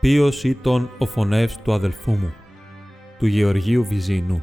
Ποιος ήταν ο φωνεύς του αδελφού μου, του Γεωργίου Βυζινού.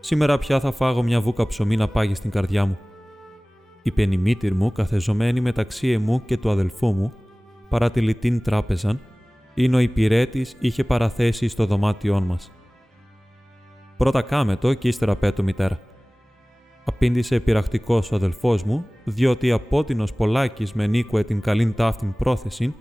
Σήμερα πια θα φάγω μια βούκα ψωμί να πάγει στην καρδιά μου. Είπε η μήτυρ μου καθεζωμένη μεταξύ εμού και του αδελφού μου, παρατηλητήν τράπεζαν, είναι ο υπηρέτης είχε παραθέσει στο δωμάτιόν μας. Πρώτα κάμε το και ύστερα πέτω μητέρα. Απήντησε πειραχτικό ο αδελφός μου, διότι απότινο Πολάκης με νίκουε την καλήν ταύτην πρόθεση,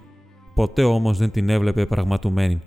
ποτέ όμως δεν την έβλεπε πραγματουμένη.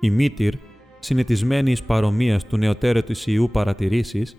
Η μήτυρ, συνετισμένη εις παρομοίας του νεωτέρετου Ιού παρατηρήσεις,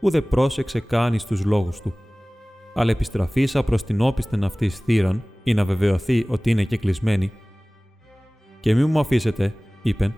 ούτε πρόσεξε καν στου λόγους του. Αλλά επιστραφήσα προς την όπισθεν αυτής θύραν, ή να βεβαιωθεί ότι είναι και κλεισμένη. Και μη μου αφήσετε, είπεν,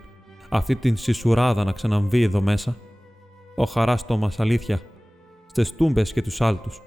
αυτή την σισουράδα να ξαναμβεί εδώ μέσα. Ο χαράστο μα αλήθεια, στες τούμπες και τους άλτους.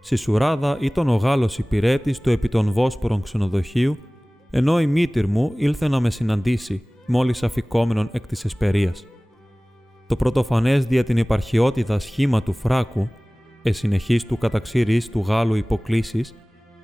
Σισουράδα ήταν ο Γάλλος υπηρέτης του επί των Βόσπορων ξενοδοχείου, ενώ η μήτυρ μου ήλθε να με συναντήσει, μόλις αφικόμενον εκ της εσπερίας. Το πρωτοφανές δια την υπαρχιότητα σχήμα του φράκου, εσυνεχή του καταξήρη του Γάλλου υποκλήσει,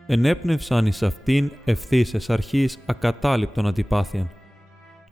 ενέπνευσαν εις αυτήν ευθύς εσ' αρχής ακατάληπτον αντιπάθειαν.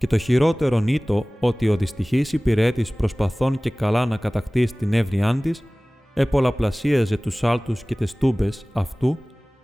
Και το χειρότερο νήτο ότι ο δυστυχής υπηρέτης προσπαθών και καλά να κατακτήσει την εύνοιά της, επολαπλασίαζε τους άλτους και τες τούμπες αυτού,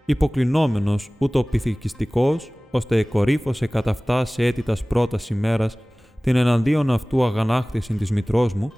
υποκλεινόμενος ούτω πυθικιστικός, ώστε εκορύφωσε κατά αυτά σε έτητας πρώτας ημέρας την εναντίον αυτού αγανάκτηση της μητρός μου,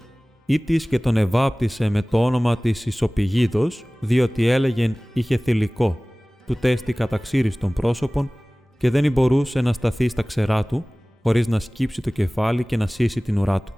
ή της και τον ευάπτισε με το όνομα της Ισοπηγίδος, διότι έλεγεν είχε θηλυκό του τέστη καταξύριστων πρόσωπων και δεν μπορούσε να σταθεί στα ξερά του, χωρίς να σκύψει το κεφάλι και να σύσει την ουρά του.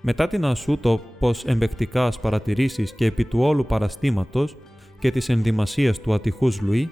Μετά την ασούτο πως εμπεκτικάς παρατηρήσεις και επί του όλου παραστήματος και της ενδυμασίας του ατυχούς Λουί,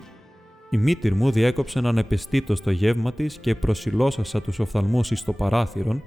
η μήτυρ μου διέκοψε έναν επιστήτο στο γεύμα της και προσιλώσασα τους οφθαλμούς εις το παράθυρον,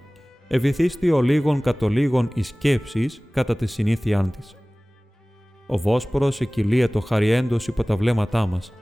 ευηθίστη ο λίγων κατολίγων εις σκέψεις κατά τη συνήθειά της. Ο Βόσπορος εκκυλίετο χαριέντος υπό τα βλέμματά μας.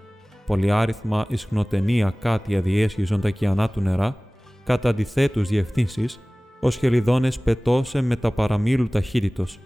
Πολυάριθμα ισχνοτενία κάτι αδιέσχιζον τα κιανά του νερά, κατά αντιθέτους διευθύνσεις, ο χελιδόνες πετώσε με τα παραμίλου ταχύτητος.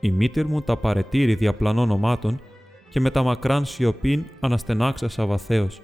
Η μήτυρ μου τα παρετήρη διαπλανών ομάτων και με τα μακράν σιωπήν αναστενάξασα βαθέως.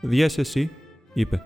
«Διές εσύ», είπε,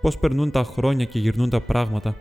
«πώς περνούν τα χρόνια και γυρνούν τα πράγματα.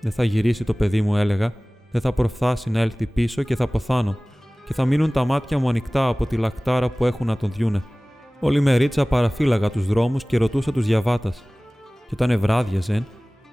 Δεν θα γυρίσει το παιδί μου, έλεγα, δεν θα προφθάσει να έλθει πίσω και θα ποθάνω και θα μείνουν τα μάτια μου ανοιχτά από τη λακτάρα που έχουν να τον διούνε. Όλη μερίτσα παραφύλαγα τους δρόμους και ρωτούσα τους διαβάτας. Και όταν ευράδιαζε,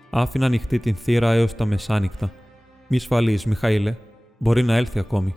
άφηνα ανοιχτή την θύρα έως τα μεσάνυχτα. Μη σφαλείς, Μιχαήλε, μπορεί να έλθει ακόμη.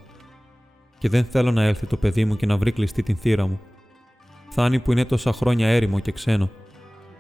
Και δεν θέλω να έλθει το παιδί μου και να βρει κλειστή την θύρα μου. Θάνει που είναι τόσα χρόνια έρημο και ξένο.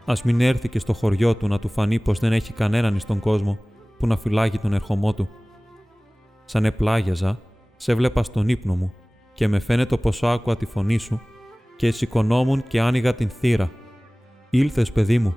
Α μην έρθει και στο χωριό του να του φανεί πως δεν έχει κανέναν στον κόσμο που να φυλάγει τον ερχομό του. Σαν επλάγιαζα, σε βλέπα στον ύπνο μου και με φαίνεται πως άκουα τη φωνή σου και σηκωνόμουν και άνοιγα την θύρα. Ήλθες, παιδί μου.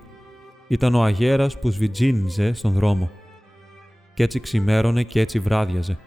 Ήταν ο αγέρας που σβιτζίνιζε στον δρόμο. Κι έτσι ξημέρωνε και έτσι βράδιαζε.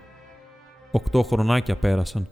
Οκτώ χρονάκια πέρασαν.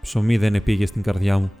Ψωμί δεν επήγε στην καρδιά μου.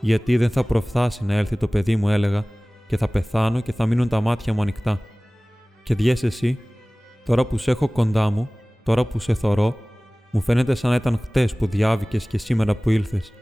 Γιατί δεν θα προφθάσει να έλθει το παιδί μου, έλεγα, και θα πεθάνω και θα μείνουν τα μάτια μου ανοιχτά. Και διέσαι εσύ, τώρα που σε έχω κοντά μου, τώρα που σε θωρώ, μου φαίνεται σαν να ήταν χτες που διάβηκες και σήμερα που ήλθες.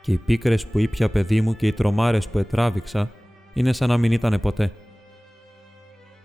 Και οι πίκρες που ήπια παιδί μου και οι τρομάρες που ετράβηξα είναι σαν να μην ήταν ποτέ.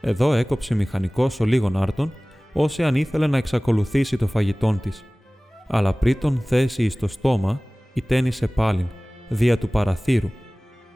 Εδώ έκοψε μηχανικός ο λίγων άρτων, όσοι αν ήθελε να εξακολουθήσει το φαγητόν της. Αλλά πριν τον θέσει εις το στόμα, η τένισε πάλιν, δια του παραθύρου.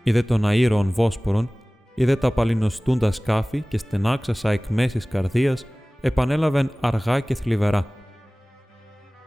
Είδε τον αήρων Βόσπορον, είδε τα παλινοστούντα σκάφη και στενάξασα εκ μέσης καρδίας, επανέλαβεν αργά και θλιβερά.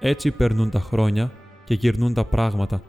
Έτσι περνούν τα χρόνια και γυρνούν τα πράγματα.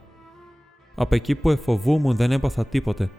Από εκεί που εφοβούμουν δεν έπαθα τίποτε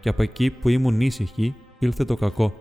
και από εκεί που ήμουν ήσυχη ήλθε το κακό.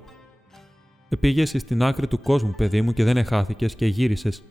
Επήγεσαι στην άκρη του κόσμου, παιδί μου, και δεν εχάθηκες και γύρισες.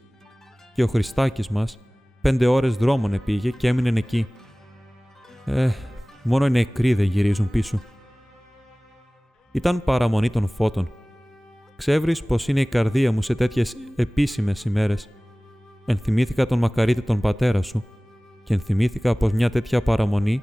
Και ο Χριστάκης μας πέντε ώρες δρόμων επήγε και έμεινε εκεί. Ε, μόνο οι νεκροί δεν γυρίζουν πίσω. Ήταν παραμονή των φώτων. Ξέβρι πως είναι η καρδία μου σε τέτοιες επίσημες ημέρες ενθυμήθηκα τον μακαρίτη τον πατέρα σου και ενθυμήθηκα πως μια τέτοια παραμονή,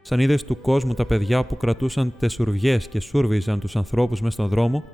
σαν είδες του κόσμου τα παιδιά που κρατούσαν τεσουρβιέ και σούρβιζαν τους ανθρώπους μες στον δρόμο,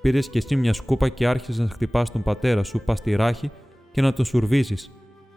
πήρες και εσύ μια σκούπα και άρχισες να χτυπάς τον πατέρα σου πας στη ράχη και να τον σουρβίζεις,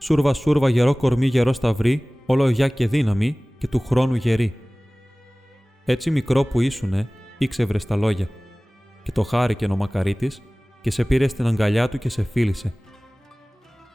Σούρβα σούρβα γερό κορμί γερό σταυρί, όλο γιά και δύναμη και του χρόνου γερή. Έτσι μικρό που ήσουνε, ήξευρε τα λόγια. Και το χάρηκε ο μακαρίτη και σε πήρε στην αγκαλιά του και σε φίλησε.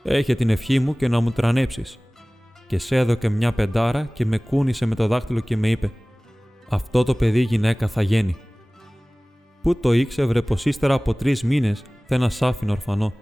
Έχε την ευχή μου και να μου τρανέψεις. Και σε έδωκε μια πεντάρα και με κούνησε με το δάχτυλο και με είπε «Αυτό το παιδί γυναίκα θα γίνει». Πού το ήξευρε πως ύστερα από τρεις μήνες θα ένα σάφιν ορφανό;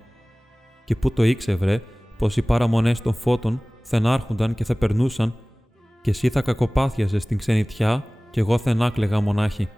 Και πού το ήξευρε πως οι παραμονές των φώτων θα ενάρχονταν και θα περνούσαν; Και εσύ θα κακοπάθιαζες στην ξενιτιά και εγώ θα ενάκλεγα μονάχη.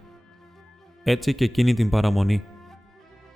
Έτσι και εκείνη την παραμονή.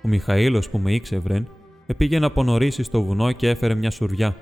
Ο Μιχαήλος που με ήξευρεν επήγε από νωρίς στο βουνό και έφερε μια σουρβιά.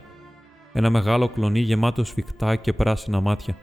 Ένα μεγάλο κλονί γεμάτο σφιχτά και πράσινα μάτια.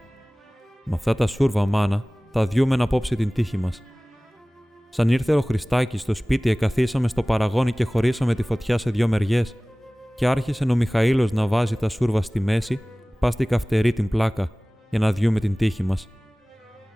Με αυτά τα σούρβα μάνα τα διούμε να απόψε την τύχη μας. Σαν ήρθε ο Χριστάκης στο σπίτι, εκαθίσαμε στο παραγόνι και χωρίσαμε τη φωτιά σε δυο μεριές, και άρχισε ο Μιχαήλος να βάζει τα σούρβα στη μέση, πας στη καυτερή την πλάκα, για να διούμε την τύχη μας.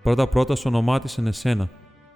Πρώτα-πρώτα ονομάτισε εσένα,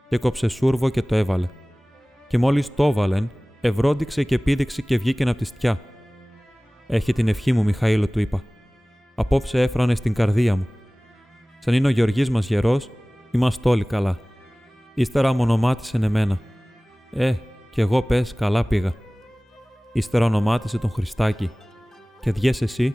και κόψε σούρβο και το έβαλε. Και μόλις το έβαλεν, ευρόντιξε και πήδηξε και βγήκε από τη στιά. Έχει την ευχή μου, Μιχαήλο, του είπα. Απόψε έφρανε στην καρδία μου. Σαν είναι ο Γεωργής μας γερός, είμαστε όλοι καλά. Ύστερα ονομάτισε εμένα. Ε, κι εγώ πες καλά πήγα. Ύστερα ονομάτισε τον Χριστάκη. Και διές εσύ,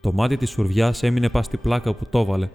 το μάτι της σουρβιάς έμεινε πας στη πλάκα που το έβαλε,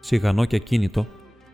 σιγανό και ακίνητο,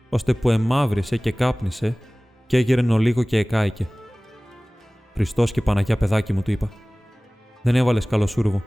ώστε που εμάβρισε και κάπνισε και έγειρε λίγο και εκάηκε. Χριστός και Παναγιά παιδάκι μου, του είπα. Δεν έβαλες καλό σούρβο.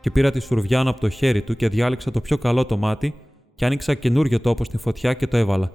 Και πήρα τη σουρβιά από το χέρι του και διάλεξα το πιο καλό το μάτι και άνοιξα καινούριο τόπο στη φωτιά και το έβαλα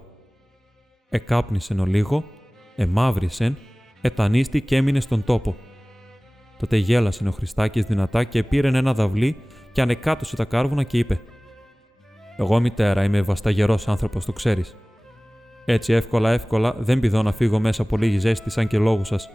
εκάπνισεν ο λίγο, εμάβρισεν, ετανίστη και έμεινε στον τόπο. Τότε γέλασε ο Χριστάκης δυνατά και πήρε ένα δαυλί και ανεκάτωσε τα κάρβουνα και είπε «Εγώ μητέρα είμαι βασταγερός άνθρωπος, το ξέρεις. Έτσι εύκολα εύκολα δεν πηδώ να φύγω μέσα από λίγη ζέστη σαν και λόγου σας.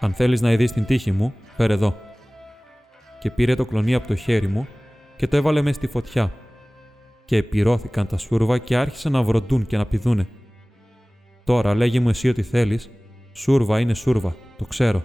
Αν θέλεις να ειδείς την τύχη μου, φέρε εδώ». Και πήρε το κλονί από το χέρι μου και το έβαλε μέσα στη φωτιά. Και επιρώθηκαν τα σούρβα και άρχισαν να βροντούν και να πηδούνε. Τώρα λέγει μου εσύ ότι θέλεις, σούρβα είναι σούρβα, το ξέρω.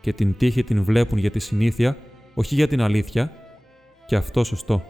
Και την τύχη την βλέπουν για τη συνήθεια, όχι για την αλήθεια, και αυτό σωστό.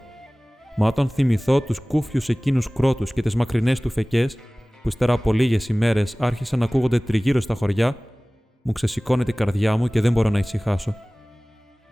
Μα όταν θυμηθώ τους κούφιους εκείνους κρότους και τις μακρινές του φεκές, που ύστερα από λίγες ημέρες άρχισαν να ακούγονται τριγύρω στα χωριά, μου ξεσηκώνεται η καρδιά μου και δεν μπορώ να ησυχάσω.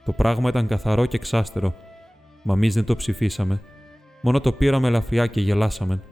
Το πράγμα ήταν καθαρό και εξάστερο. Μα εμείς δεν το ψηφίσαμε. Μόνο το πήραμε ελαφριά και γελάσαμε.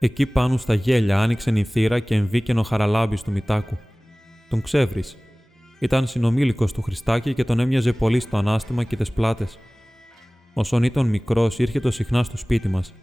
Εκεί πάνω στα γέλια άνοιξε η θύρα και εμβήκαινε ο χαραλάμπης του Μητάκου. Τον ξεύρει. Ήταν συνομήλικος του Χριστάκη και τον έμοιαζε πολύ στο ανάστημα και τις πλάτες. Όσον ήταν μικρός, ήρθε το συχνά στο σπίτι μας.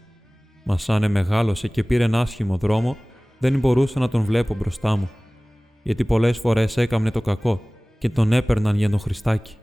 Μα σαν μεγάλωσε και πήρε ένα άσχημο δρόμο, δεν μπορούσα να τον βλέπω μπροστά μου. Γιατί πολλές φορές έκαμνε το κακό και τον έπαιρναν για τον Χριστάκη.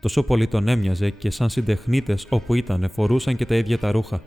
Τόσο πολύ τον έμοιαζε και σαν συντεχνίτες όπου ήταν φορούσαν και τα ίδια τα ρούχα.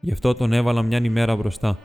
Γι' αυτό τον έβαλα μια ημέρα μπροστά.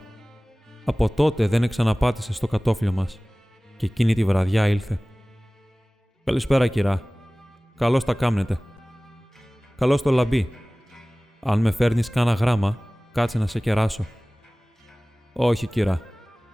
Από τότε δεν εξαναπάτησε στο κατόφλιο μας και εκείνη τη βραδιά ήλθε. Καλησπέρα, κυρά. Καλώς τα κάμνετε. Καλώς το λαμπί. Αν με φέρνεις κάνα γράμμα, κάτσε να σε κεράσω. Όχι, κυρά.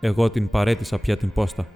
Εγώ την παρέτησα πια την πόστα.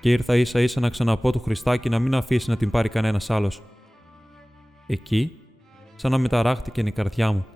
Και ήρθα ίσα ίσα να ξαναπώ του Χριστάκη να μην αφήσει να την πάρει κανένας άλλος. Εκεί, σαν να μεταράχτηκε η καρδιά μου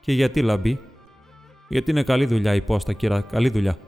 και γιατί λαμπή; Γιατί είναι καλή δουλειά η πόστα, κύρα, καλή δουλειά.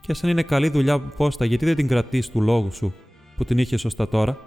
Και αν είναι καλή δουλειά η πόστα, γιατί δεν την κρατείς του λόγου σου που την είχες σωστά τώρα;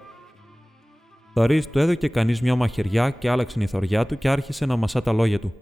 Θαρή του έδωκε κανείς μια μαχαιριά και άλλαξε η θωριά του και άρχισε να μασά τα λόγια του.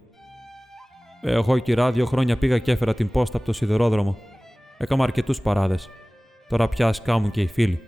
Εγώ, κυρά, δύο χρόνια πήγα και έφερα την πόστα από το σιδερόδρομο. Έκανα αρκετούς παράδες. Τώρα πια σκάμουν και οι φίλοι.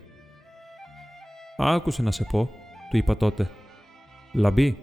Άκουσε να σε πω, του είπα τότε. Λαμπή,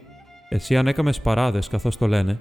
εσύ αν έκαμες παράδες, καθώς το λένε,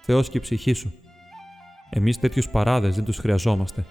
Θεός και η ψυχή σου. Εμείς τέτοιους παράδες δεν τους χρειαζόμαστε.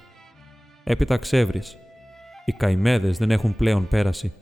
Έπειτα ξεύρει. Οι καημέδες δεν έχουν πλέον πέραση.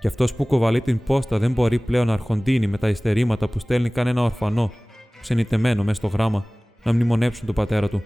Και αυτός που κοβαλεί την πόστα δεν μπορεί πλέον να αρχοντίνει με τα υστερήματα που στέλνει κανένα ορφανό, ξενιτεμένο μέσα στο γράμμα, να μνημονέψουν τον πατέρα του.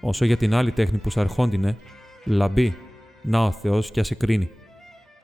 Όσο για την άλλη τέχνη που αρχόντινε, λαμπή, να ο Θεός και ας κρίνει.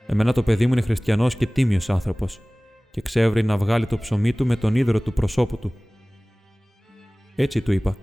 Εμένα το παιδί μου είναι χριστιανός και τίμιος άνθρωπος και ξεύρει να βγάλει το ψωμί του με τον ίδρο του προσώπου του. Έτσι του είπα,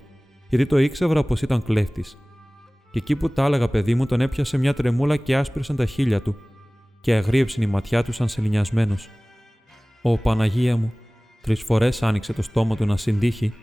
γιατί το ήξερα πως ήταν κλέφτης. Και εκεί που τα έλεγα, παιδί μου, τον έπιασε μια τρεμούλα και άσπρεσαν τα χείλια του, και αγρίεψε η ματιά του σαν σελινιασμένο. Ω Παναγία μου, τρεις φορές άνοιξε το στόμα του να συντύχει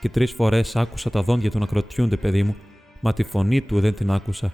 και τρεις φορές άκουσα τα δόντια του να κροτιούνται, παιδί μου, μα τη φωνή του δεν την άκουσα.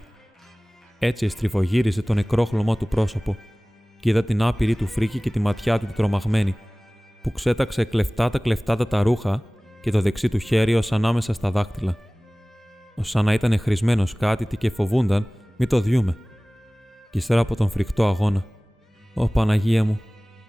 Έτσι εστριβογύριζε το νεκρό του πρόσωπο και είδα την άπειρη του φρίκη και τη ματιά του τη τρομαγμένη, που ξέταξε κλεφτά τα κλεφτάτα τα ρούχα και το δεξί του χέρι ως ανάμεσα στα δάχτυλα. Ω σαν να ήταν χρησμένος κάτι και φοβούνταν μη το διούμε. Κι ύστερα από τον φρικτό αγώνα. Ω Παναγία μου,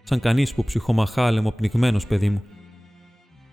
σαν κανείς που ψυχομαχά πνιγμένος παιδί μου.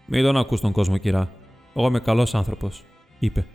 Μην τον ακούς τον κόσμο, κυρά. Εγώ είμαι καλός άνθρωπος, είπε.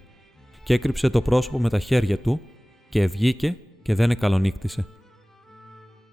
Και έκρυψε το πρόσωπο με τα χέρια του και βγήκε και δεν εκαλονύκτησε.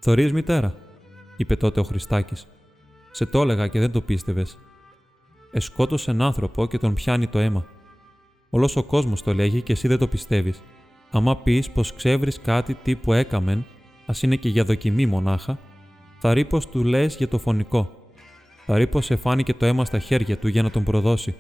Θωρείς μητέρα, είπε τότε ο Χριστάκης. Σε το έλεγα και δεν το πίστευες. Εσκότωσε έναν άνθρωπο και τον πιάνει το αίμα. Όλος ο κόσμος το λέγει και εσύ δεν το πιστεύεις. Αμά πεις πως ξέβρεις κάτι τι που έκαμεν, ας είναι και για δοκιμή μονάχα, θα rí πω του λες για το φωνικό. Θα rí πω εφάνηκε το αίμα στα χέρια του για να τον προδώσει.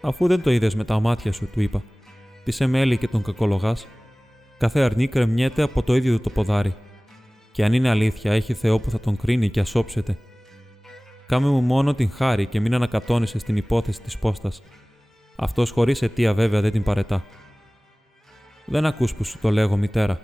Αφού δεν το είδες με τα μάτια σου, του είπα. Τι σε μέλη και τον κακολογάς. Κάθε αρνή κρεμιέται από το ίδιο το ποδάρι. Και αν είναι αλήθεια, έχει Θεό που θα τον κρίνει και ασόψεται. Κάμε μου μόνο την χάρη και μην ανακατώνεσαι στην υπόθεση της πόστας. Αυτός χωρίς αιτία βέβαια δεν την παρετά. Δεν ακούς που σου το λέγω, μητέρα,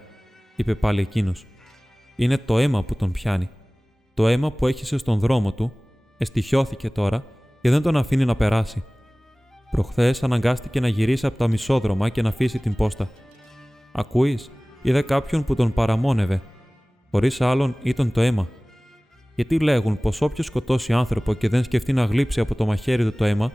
είπε πάλι εκείνος. Είναι το αίμα που τον πιάνει. Το αίμα που έχησε στον δρόμο του, εστιχιώθηκε τώρα και δεν τον αφήνει να περάσει. Προχθές αναγκάστηκε να γυρίσει από τα μισόδρομα και να αφήσει την πόστα. Ακούεις, είδε κάποιον που τον παραμόνευε. Χωρίς άλλον ήταν το αίμα. Γιατί λέγουν πως όποιος σκοτώσει άνθρωπο και δεν σκεφτεί να γλύψει από το μαχαίρι του το αίμα,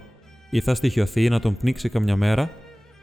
ή θα στοιχειωθεί να τον πνίξει καμιά μέρα,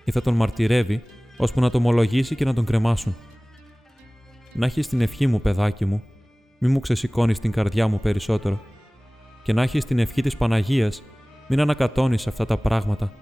ή θα τον μαρτυρεύει, ώσπου να το ομολογήσει και να τον κρεμάσουν. Να έχεις την ευχή μου, παιδάκι μου, μη μου ξεσηκώνεις την καρδιά μου περισσότερο. Και να έχεις την ευχή της Παναγίας, μην ανακατώνεις αυτά τα πράγματα,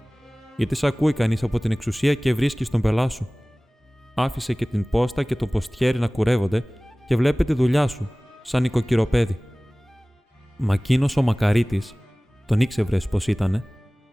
γιατί σε ακούει κανείς από την εξουσία και βρίσκει τον πελά σου. Άφησε και την πόστα και το ποστιέρι να κουρεύονται και βλέπε τη δουλειά σου, σαν νοικοκυροπέδι. Μα εκείνος ο μακαρίτης, τον ήξευρες πως ήτανε,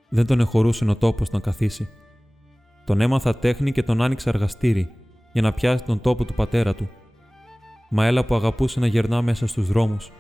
δεν τον εχωρούσε ο τόπος να καθίσει. Τον έμαθα τέχνη και τον άνοιξε εργαστήρι, για να πιάσει τον τόπο του πατέρα του. Μα έλα που αγαπούσε να γερνά μέσα στους δρόμους.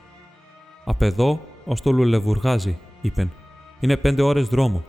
Απ' εδώ ως το λουλεβουργάζι, είπεν. Είναι πέντε ώρες δρόμο.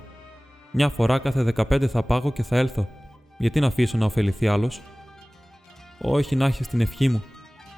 Μια φορά κάθε δεκαπέντε θα πάγω και θα έλθω. Γιατί να αφήσω να ωφεληθεί άλλος; Όχι να έχεις την ευχή μου.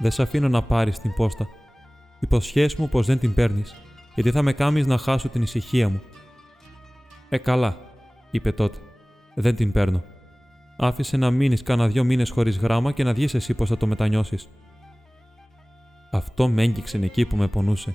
Δεν σε αφήνω να πάρεις την πόστα. Υποσχέσου μου πως δεν την παίρνεις, γιατί θα με κάνει να χάσω την ησυχία μου. Ε, καλά, είπε τότε. Δεν την παίρνω. Άφησε να μείνεις κάνα δυο μήνες χωρίς γράμμα και να δει εσύ πώ θα το μετανιώσεις. Αυτό με έγκυξε εκεί που με πονούσε.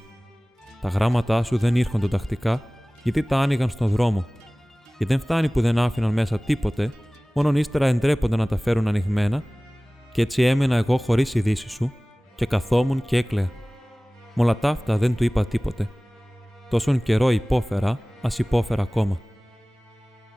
Τα γράμματά σου δεν ήρχονταν τακτικά γιατί τα άνοιγαν στον δρόμο. Και δεν φτάνει που δεν άφηναν μέσα τίποτε, μόνο ύστερα εντρέπονται να τα φέρουν ανοιγμένα, και έτσι έμενα εγώ χωρίς ειδήσεις σου, και καθόμουν και έκλαια. Μόλα ταύτα δεν του είπα τίποτε. Τόσον καιρό υπόφερα, ας υπόφερα ακόμα.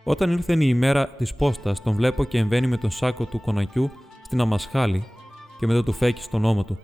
Όταν ήρθε η ημέρα της πόστας, τον βλέπω και εμβαίνει με τον σάκο του κονακιού στην αμασχάλη και μετά του φέκει στον ώμο του.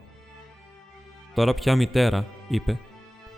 Τώρα πια μητέρα, είπε,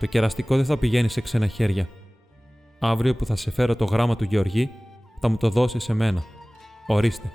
το κεραστικό δεν θα πηγαίνει σε ξένα χέρια. Αύριο που θα σε φέρω το γράμμα του Γεωργή, θα μου το δώσεις σε μένα. Ορίστε.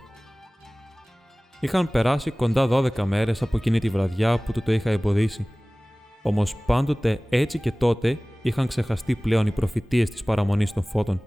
Είχαν περάσει κοντά 12 μέρες από εκείνη τη βραδιά που του το είχα εμποδίσει. Όμως πάντοτε έτσι και τότε είχαν ξεχαστεί πλέον οι προφητείες της παραμονής των φώτων.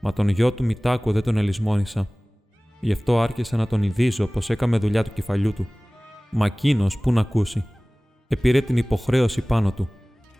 Μα τον γιο του Μητάκου δεν τον ελισμόνησα. Γι' αυτό άρχισα να τον ειδίζω πως έκαμε δουλειά του κεφαλιού του. Μα εκείνος που να ακούσει. Επήρε την υποχρέωση πάνω του.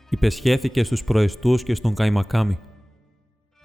Υπεσχέθηκε στους προεστούς και στον Καϊμακάμι.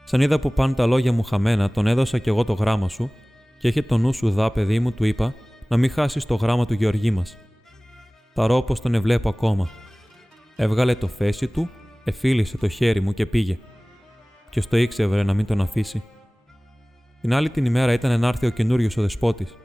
Σαν είδα που πάνε τα λόγια μου χαμένα, τον έδωσα κι εγώ το γράμμα σου και είχε το νου σου δά, παιδί μου, του είπα, να μην χάσεις το γράμμα του Γεωργή μας. ρω πω τον εβλέπω ακόμα. Έβγαλε το φέση του, εφίλησε το χέρι μου και πήγε. Ποιο το ήξερε να μην τον αφήσει. Την άλλη την ημέρα ήταν να έρθει ο καινούριος ο δεσπότης.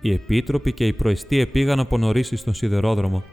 Οι επίτροποι και οι προεστοί πήγαν από νωρίς στον σιδερόδρομο.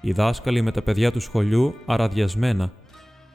Οι δάσκαλοι με τα παιδιά του σχολείου αραδιασμένα.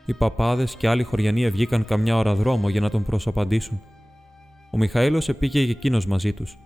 Οι παπάδες και άλλοι χωριανοί βγήκαν καμιά ώρα δρόμο για να τον προσαπαντήσουν. Ο Μιχαήλος επήγε και εκείνος μαζί τους.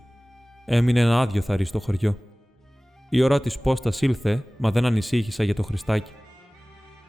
Έμεινε ένα άδειο θαρή στο χωριό. Η ώρα της πόστας ήλθε, μα δεν ανησύχησα για το Χριστάκι.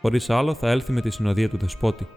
Χωρίς άλλο θα έλθει με τη συνοδεία του δεσπότη.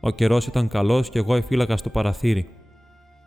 Ο καιρός ήταν καλός και εγώ εφύλαγα στο παραθύρι.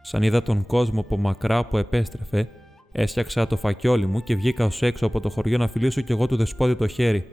Σαν είδα τον κόσμο από μακρά που επέστρεφε, έσιαξα το φακιόλι μου και βγήκα ως έξω από το χωριό να φιλήσω κι εγώ του δεσπότη το χέρι.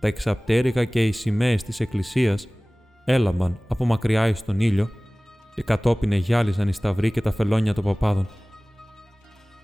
Τα εξαπτέρικα και οι σημαίες της εκκλησίας έλαμπαν από μακριά εις τον ήλιο και κατόπιν εγιάλιζαν οι σταυροί και τα φελόνια των παπάδων.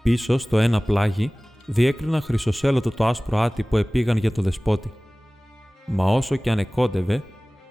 Πίσω στο ένα πλάγι διέκρινα χρυσοσέλωτο το άσπρο άτι που επήγαν για το δεσπότη. Μα όσο και αν εκόντευε,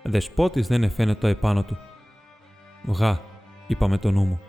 δεσπότης δεν εφαίνεται επάνω του. «Βγά», είπα με το νου μου,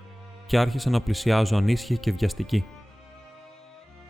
και άρχισα να πλησιάζω ανίσχυη και βιαστική.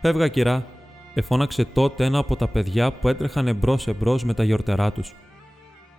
«Φεύγα, κυρά», εφώναξε τότε ένα από τα παιδιά που έτρεχαν εμπρό εμπρό με τα γιορτερά τους.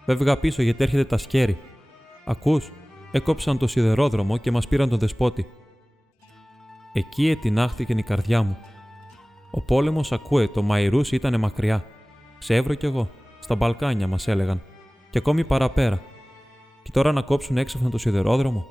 Φεύγα πίσω γιατί έρχεται τα σκέρι. Ακούς, έκοψαν το σιδερόδρομο και μας πήραν τον δεσπότη. Εκεί ετεινάχθηκε η καρδιά μου. Ο πόλεμος ακούε, το Μαϊρούς ήταν μακριά. Ξεύρω κι εγώ. Στα Μπαλκάνια μας έλεγαν. Και ακόμη παραπέρα. Και τώρα να κόψουν έξαφνα το σιδερόδρομο.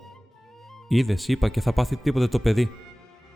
Είδες, είπα και θα πάθει τίποτε το παιδί.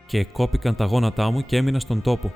Και κόπηκαν τα γόνατά μου και έμεινα στον τόπο.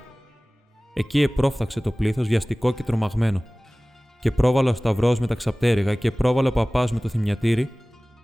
Εκεί επρόφθαξε το πλήθος βιαστικό και τρομαγμένο. Και πρόβαλε ο Σταυρός με τα ξαπτέρυγα και πρόβαλε ο παπάς με το θυμιατήρι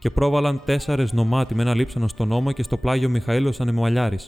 και πρόβαλαν τέσσερες νομάτι με ένα λείψανο στον ώμο και στο πλάγιο Μιχαήλο ανεμουαλιάρη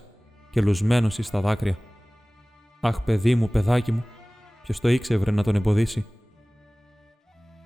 και λουσμένος στα δάκρυα. Αχ, παιδί μου, παιδάκι μου, ποιος το ήξερε να τον εμποδίσει.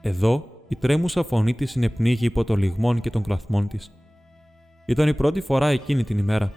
Εδώ η τρέμουσα φωνή της συνεπνίγει υπό το λιγμόν και των κλαθμών της. Ήταν η πρώτη φορά εκείνη την ημέρα,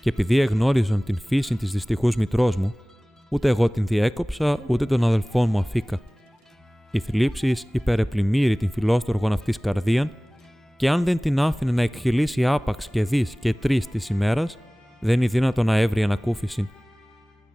και επειδή εγνώριζαν την φύση της δυστυχούς μητρός μου, ούτε εγώ την διέκοψα, ούτε τον αδελφό μου αφήκα. Η θλίψης υπερεπλημμύρει την φιλόστοργον αυτής καρδίαν, και αν δεν την άφηνε να εκχυλήσει άπαξ και δις και τρεις της ημέρας, δεν είναι δύνατο να έβρει ανακούφιση.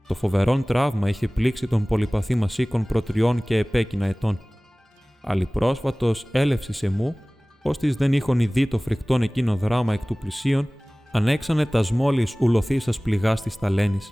Το φοβερόν τραύμα είχε πλήξει τον πολυπαθή μας οίκον προτριών και επέκεινα ετών. Αλληπρόσφατο έλευσης σε μου, ώστις δεν είχον ειδή το φρικτόν εκείνο δράμα εκ του πλησίον, ανέξανε τας σμόλη ουλωθήσα πληγάς της ταλένης.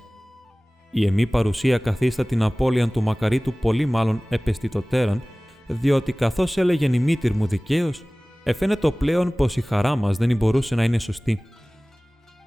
Η εμή παρουσία καθίστα την απώλεια του μακαρίτου πολύ μάλλον επαισθητοτέραν, διότι καθώς έλεγε η μήτυρ μου δικαίως, εφαίνεται πλέον πως η χαρά μας δεν μπορούσε να είναι σωστή.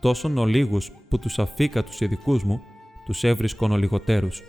Τόσον ολίγου που τους αφήκα τους ειδικούς μου, τους έβρισκον ολιγοτέρους.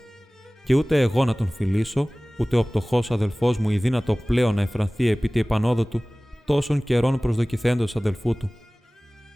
Και ούτε εγώ να τον φιλήσω, ούτε ο πτωχός αδελφός μου η δύνατο πλέον να εφρανθεί επί τη επανόδο του τόσων καιρών προσδοκιθέντο αδελφού του.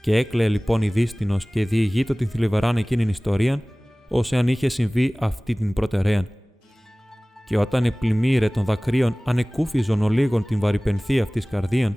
Και έκλαιε λοιπόν η δίστηνο και διηγείτο την θλιβεράν εκείνη ιστορία, ω αν είχε συμβεί αυτή την προτεραίαν. Και όταν επλημμύρε των δακρύων ανεκούφιζον ολίγων την βαρυπενθή αυτής καρδίαν,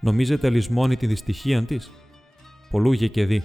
νομίζετε λησμόνη τη δυστυχία της; Πολλούγε και δει.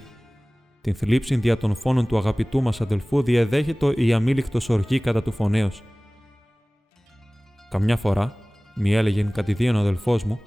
Την θλίψη δια των φόνων του αγαπητού μας αδελφού διεδέχεται η αμήλικτο οργή κατά του φωνέως. Καμιά φορά, μη έλεγε κατηδίαν ο αδελφός μου,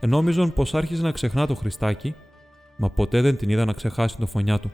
ενόμιζον πως άρχιζε να ξεχνά το Χριστάκι, μα ποτέ δεν την είδα να ξεχάσει το φωνιά του.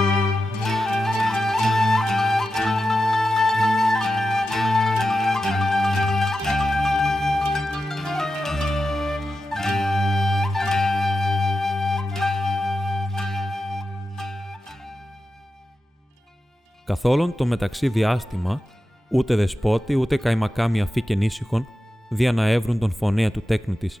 Καθόλων το μεταξύ διάστημα, ούτε δεσπότη ούτε καημακάμι αφή και νήσυχον, δια να έβρουν τον φωνέα του τέκνου της.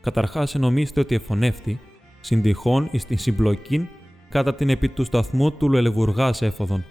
Καταρχάς ενομίστε ότι εφωνεύτη, συντυχών εις την συμπλοκήν κατά την επί του σταθμού του Λελεβουργά έφοδον.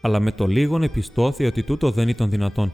Αλλά με το λίγον επιστώθη ότι τούτο δεν ήταν δυνατόν.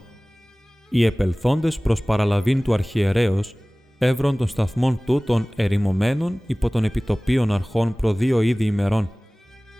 Οι επελθόντες προς παραλαβήν του αρχιερέως έβρον των σταθμών τούτων ερημωμένων υπό των επιτοπίων αρχών προ δύο είδη ημερών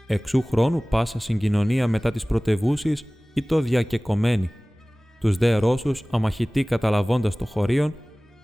εξού χρόνου πάσα συγκοινωνία μετά τις πρωτευούσει ή το διακεκομένη. Τους δε Ρώσους αμαχητή καταλαβώντας το χωρίον,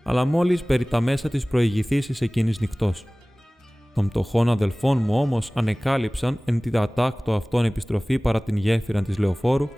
αλλά μόλις περί τα μέσα της προηγηθήσεις εκείνης νυχτός. Των πτωχών αδελφών μου όμως ανεκάλυψαν εν τη δατάκτο αυτόν επιστροφή παρά την γέφυρα της Λεωφόρου,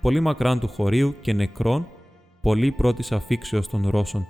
πολύ μακράν του χωρίου και νεκρών, πολύ πρώτης αφήξεως των Ρώσων.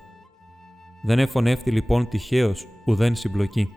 Δεν εφωνεύτη λοιπόν τυχαίως ουδέν συμπλοκή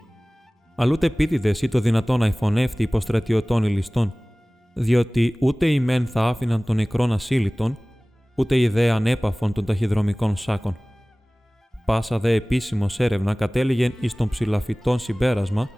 αλλούτε επίτηδε ή το δυνατό να εφωνεύτη υποστρατιωτών ηλιστών, διότι ούτε οι μεν θα άφηναν των νεκρών ασύλλητων, ούτε οι δε ανέπαφων των ταχυδρομικών σάκων. Πάσα δε επίσημος έρευνα κατέληγε εις των ψηλαφιτών συμπέρασμα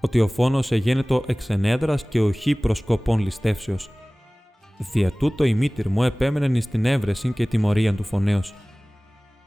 ότι ο φόνος εγένετο εξενέδρας και οχή προσκοπών ληστεύσεως. Δια τούτο η μήτυρ μου επέμενε εις την έβρεση και τιμωρία του φωνέως.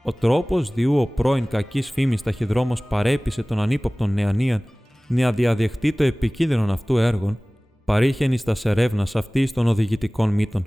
ο τρόπος διού ο πρώην κακής φήμης ταχυδρόμος παρέπεισε τον ανύποπτον νεανίαν να διαδεχτεί το επικίνδυνο αυτού έργων, παρήχαινη στα σερεύνας αυτή των οδηγητικών μύτων.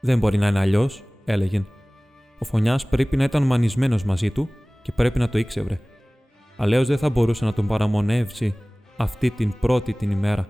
Δεν μπορεί να είναι αλλιώς, έλεγε. Ο φωνιάς πρέπει να ήταν μανισμένος μαζί του και πρέπει να το ήξευρε. Αλέω δεν θα μπορούσε να τον παραμονεύσει αυτή την πρώτη την ημέρα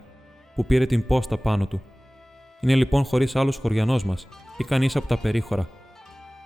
που πήρε την πόστα πάνω του. Είναι λοιπόν χωρίς άλλου χωριανός μας ή κανείς από τα περίχωρα.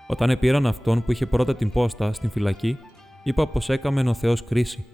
Όταν επήραν αυτόν που είχε πρώτα την πόστα στην φυλακή, είπα πως έκαμε ο Θεός κρίση.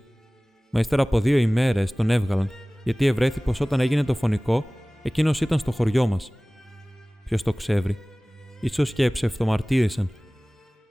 Μα ύστερα από δύο ημέρες τον έβγαλαν, γιατί ευρέθη πως όταν έγινε το φωνικό, εκείνος ήταν στο χωριό μας. Ποιος το ξέβρει, ίσως και ψευτομαρτύρησαν.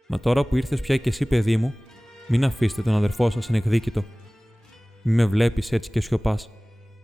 Μα τώρα που ήρθες πια και εσύ, παιδί μου, μην αφήσετε τον αδερφό σας ανεκδίκητο. Μη με βλέπεις έτσι και σιωπάς.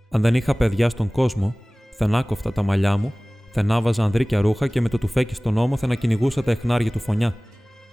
Αν δεν είχα παιδιά στον κόσμο, θα ανάκοφτα τα μαλλιά μου, θα ανάβαζα ανδρίκια ρούχα και με το τουφέκι στον ώμο θα ανακυνηγούσα τα εχνάρια του φωνιά,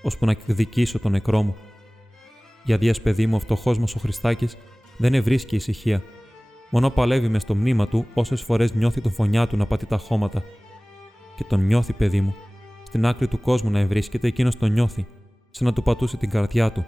ώσπου να εκδικήσω τον νεκρό μου. Για δίας παιδί μου, ο φτωχός μας ο Χριστάκης δεν ευρίσκει ησυχία. Μόνο παλεύει μες στο μνήμα του όσες φορές νιώθει το φωνιά του να πατεί τα χώματα. Και τον νιώθει, παιδί μου. Στην άκρη του κόσμου να ευρίσκεται, εκείνος τον νιώθει, σαν να του πατούσε την καρδιά του.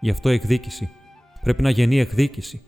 Γι' αυτό εκδίκηση. Πρέπει να γεννεί εκδίκηση.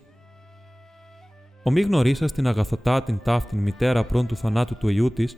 Ο μη γνωρίσα την αγαθοτά την ταύτην μητέρα πρών του θανάτου του ιού της,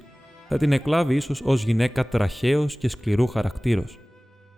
θα την εκλάβει ίσως ως γυναίκα τραχαίος και σκληρού χαρακτήρος.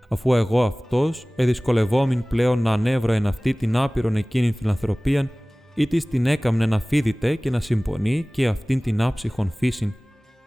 Αφού εγώ αυτός εδυσκολευόμην πλέον να ανέβρω εν αυτή την άπειρον εκείνη φιλανθρωπίαν, ή της την έκαμνε να φίδεται και να συμπονεί και αυτήν την άψυχον φύσιν,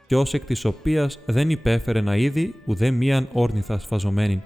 και ως εκ της οποίας δεν υπέφερε να είδη ουδέ μίαν όρνηθα σφαζομένη.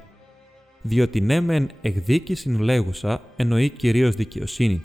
Διότι ναι μεν εκδίκησιν λέγουσα εννοεί κυρίως δικαιοσύνη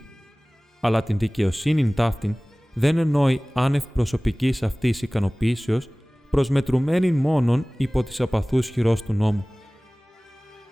αλλά την δικαιοσύνη ταύτην δεν εννοεί άνευ προσωπικής αυτής ικανοποίησεως, προσμετρουμένη μόνον υπό τις απαθούς χειρός του νόμου.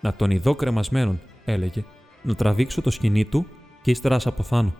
Να τον ειδώ κρεμασμένον, έλεγε, να τραβήξω το σκηνή του και ύστερα αποθάνω.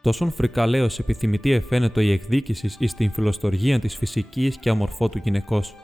Τόσον φρικαλαίω επιθυμητή εφαίνεται η εκδίκησης εις την φιλοστοργία της φυσικής και αμορφότου γυναικός.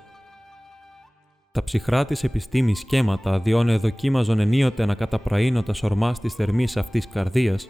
Τα ψυχρά της επιστήμης σκέματα διόν δοκίμαζον ενίοτε να καταπραίνω τα σορμά τη θερμής αυτής καρδίας,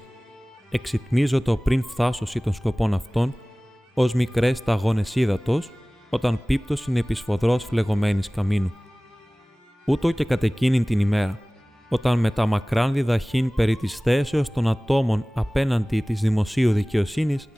εξυτμίζω το πριν φθάσωση των σκοπών αυτών, ως μικρές σταγόνε ύδατος, όταν πίπτω είναι επισφοδρός φλεγωμένης καμίνου. Ούτω και κατ' εκείνην την ημέρα, όταν με τα μακράν διδαχήν περί της θέσεως των ατόμων απέναντι της δημοσίου δικαιοσύνης,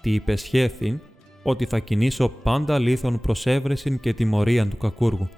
τι υπεσχέθην ότι θα κινήσω πάντα λίθον προσέβρεσιν και τιμωρίαν του κακούργου.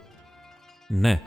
Ναι,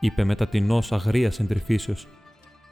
είπε μετατινός αγρίας εντρυφήσεως,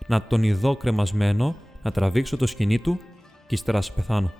να τον ειδώ κρεμασμένο να τραβήξω το σκηνή του και ύστερα να πεθάνω.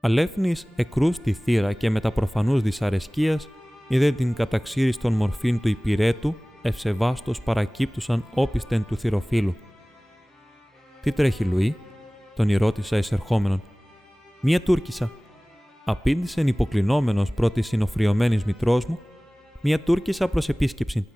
Αλέφνης εκρούς στη θύρα και με τα προφανούς δυσαρεσκίας είδε την καταξύριστον μορφήν του υπηρέτου ευσεβάστος παρακύπτουσαν όπιστεν του θυροφύλου. «Τι τρέχει, Λουί» τον ρώτησα εισερχόμενον. «Μία Τούρκισσα», απήντησε υποκλεινόμενος πρώτη συνοφριωμένης μητρός μου, «Μία Τούρκισσα προς επίσκεψη».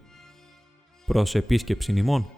«Προς επίσκεψη ημών»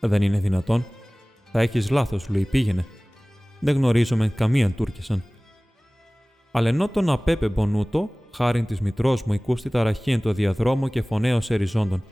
δεν είναι δυνατόν. Θα έχεις λάθος, Λουί, πήγαινε. Δεν γνωρίζομαι καμίαν Τούρκισαν. Αλλά ενώ τον απέπεμπον ούτω, χάρη της μητρός μου οικούστη ταραχή εν το διαδρόμο και φωναίω εριζόντων.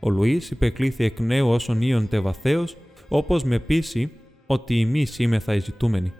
Ο Λουίς υπεκλήθη εκ νέου όσων ίον τεβαθέως, όπως με πείσει ότι εμεί είμαι θα ζητούμενοι.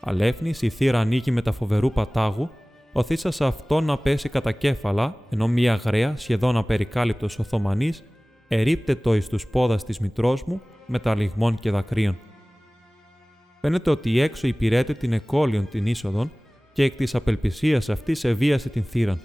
Αλέφνης η θύρα ανοίγει με τα φοβερού πατάγου, οθήσα αυτό να πέσει κατά κέφαλα, ενώ μία γραία, σχεδόν απερικάλυπτος Οθωμανής, ερείπτετο εις τους πόδας της μητρός μου μεταλλιγμών και δακρύων. Φαίνεται ότι έξω υπηρέται την εκόλιον την είσοδον και εκ της απελπισίας αυτής εβίασε την θύραν.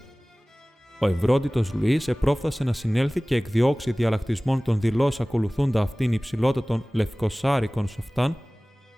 Ο ευρώντιτο Λουίς επρόφθασε να συνέλθει και εκδιώξει διαλακτισμών των δηλώς ακολουθούντα αυτήν υψηλότατων λευκοσάρικων σοφτάν,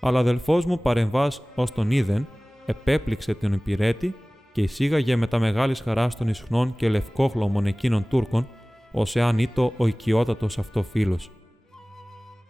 αλλά αδελφός μου παρεμβάς ως τον είδεν, επέπληξε τον υπηρέτη και εισήγαγε με τα μεγάλης χαράς των ισχνών και λευκόχλωμων εκείνων Τούρκων, ως εάν ήτο ο οικειότατος αυτό φίλο.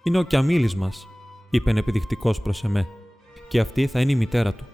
Είναι ο Κιαμίλης μας, είπε επιδεικτικό προς εμέ, και αυτή θα είναι η μητέρα του.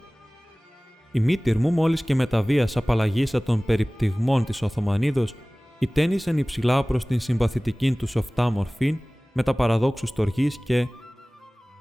Η μήτυρ μου, μόλις και με τα βία απαλλαγήσα των περιπτυγμών της Οθωμανίδος, ητένισαν υψηλά προς την συμπαθητική του σοφτά μορφή με τα παραδόξους στοργή και.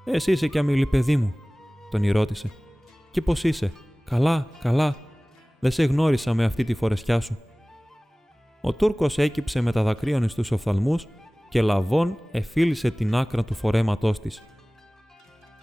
Εσύ είσαι Κιαμίλη, παιδί μου, τον ρώτησε. Και πώς είσαι, καλά, καλά. Δεν σε γνώρισα με αυτή τη φορεσιά σου. Ο Τούρκος έκυψε με τα δακρύων στου οφθαλμούς και λαβών εφίλησε την άκρα του φορέματός της.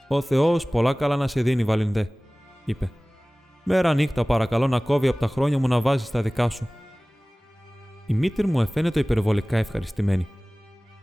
Ο Θεός πολλά καλά να σε δίνει, Βαλιντέ, είπε. Μέρα νύχτα παρακαλώ να κόβει από τα χρόνια μου να βάζεις τα δικά σου. Η μήτρη μου εφαίνεται υπερβολικά ευχαριστημένη.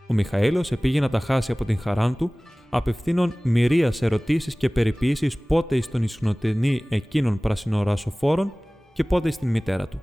Ο Μιχαήλος επήγε να τα χάσει από την χαρά του, απευθύνων μυρίας ερωτήσεις και περιποίησει πότε εις τον ισχνοτενή εκείνων πρασινορασοφόρων και πότε στην μητέρα του.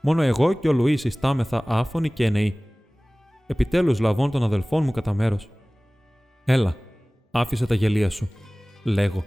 Μόνο εγώ και ο Λουίς ιστάμεθα άφωνοι και ενεοί. Επιτέλους λαβών των αδελφών μου κατά μέρος. Έλα, άφησε τα γελία σου, λέγω.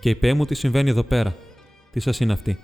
Και είπε μου τι συμβαίνει εδώ πέρα. Τι σας είναι αυτή.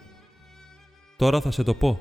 Τώρα θα σε το πω,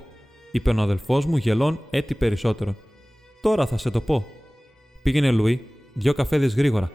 είπε ο αδελφός μου γελών έτη περισσότερο. Τώρα θα σε το πω. Πήγαινε Λουί, δυο καφέδες γρήγορα.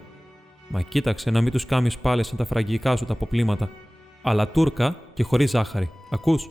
Μα κοίταξε να μην τους κάμεις πάλι σαν τα φραγκικά σου τα αποπλήματα. Αλλά τούρκα και χωρίς ζάχαρη. Ακούς;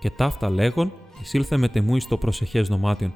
Και ταύτα λέγον, εισήλθε με τεμούι στο προσεχές δωμάτιον.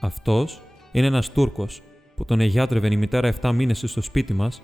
Αυτός είναι ένας Τούρκος που τον εγιάτρευε η μητέρα 7 μήνες στο σπίτι μας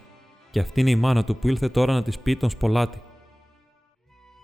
και αυτή είναι η μάνα του που ήλθε τώρα να της πει τον σπολάτη.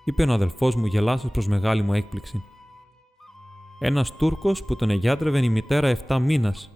Είπε ο αδελφός μου γελάσο προς μεγάλη μου έκπληξη. Ένας Τούρκος που τον εγιάτρευε η μητέρα 7 μήνας.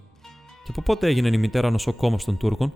Και από πότε έγινε η μητέρα νοσοκόμας των Τούρκων,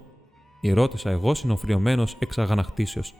η ρώτησα εγώ συνοφριωμένος εξ αγανακτήσεως.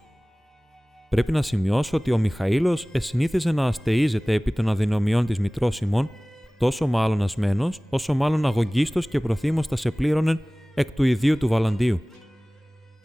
Πρέπει να σημειώσω ότι ο Μιχαήλος εσυνήθιζε να αστείζεται επί των αδυναμιών της μητρός τόσο μάλλον ασμένος, όσο μάλλον αγωγίστος και προθύμως τα σε πλήρωνε εκ του ιδίου του Βαλαντίου.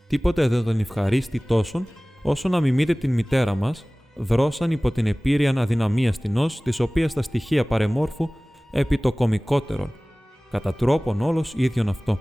Τίποτε δεν τον ευχαρίστη τόσο, όσο να μιμείται την μητέρα μας, δρόσαν υπό την επίρρεια αδυναμίας την της οποίας τα στοιχεία παρεμόρφου επί το κομικότερον, κατά τρόπον όλος ίδιον αυτό.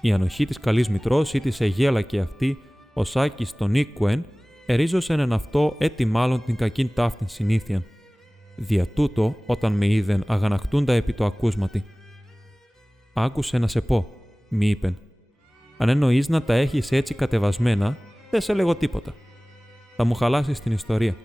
Η ανοχή της καλής μητρός ή της Αιγέλα και αυτή, ο Σάκης των Ίκουεν, ερίζωσεν εν αυτό έτι μάλλον την κακή ταύτην συνήθειαν. Δια τούτο, όταν με είδεν αγανακτούντα επί το ακούσματι. Άκουσε να σε πω, μη είπεν. Αν εννοείς να τα έχεις έτσι κατεβασμένα, δεν σε λέγω τίποτα. Θα μου χαλάσεις την ιστορία.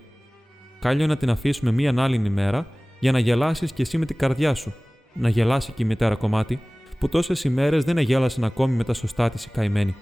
Κάλιο να την αφήσουμε μία άλλη ημέρα για να γελάσεις κι εσύ με την καρδιά σου. Να γελάσει και η μητέρα κομμάτι, που τόσες ημέρες δεν αγέλασαν ακόμη με τα σωστά της η καημένη.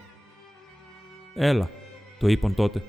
Έλα, το είπαν τότε.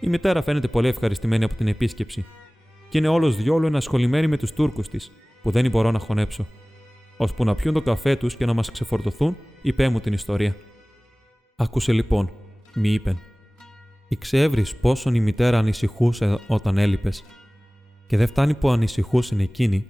Η μητέρα φαίνεται πολύ ευχαριστημένη από την επίσκεψη και είναι όλος διόλου ενασχολημένη με τους Τούρκους της, που δεν μπορώ να χωνέψω. Ώσπου να πιούν το καφέ τους και να μας ξεφορτωθούν, είπε μου την ιστορία. Άκουσε λοιπόν, μη είπεν. Ήξεύρει πόσον η μητέρα ανησυχούσε όταν έλειπες. Και δεν φτάνει που ανησυχούσε εκείνη,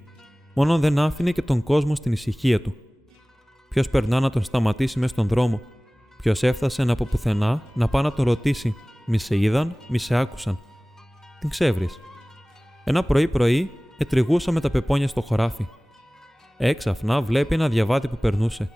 μόνο δεν άφηνε και τον κόσμο στην ησυχία του. Ποιος περνά να τον σταματήσει μέσα στον δρόμο, ποιος έφτασε από πουθενά να πάει να τον ρωτήσει, μη σε είδαν, μη σε άκουσαν. Την ξεύρει. Ένα πρωί-πρωί ετριγούσα με τα πεπόνια στο χωράφι. Έξαφνα βλέπει ένα διαβάτη που περνούσε.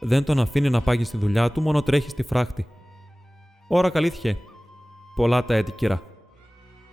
Δεν τον αφήνει να πάγει στη δουλειά του, μόνο τρέχει στη φράχτη. Ωρα καλήθηκε. Πολλά τα έτη, κυρά.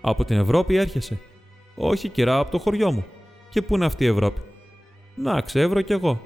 Από την Ευρώπη έρχεσαι. Όχι, κυρά, από το χωριό μου. Και πού είναι αυτή η Ευρώπη; Να, ξεύρω κι εγώ.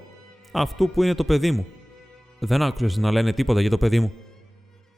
Αυτού που είναι το παιδί μου. Δεν άκουσες να λένε τίποτα για το παιδί μου;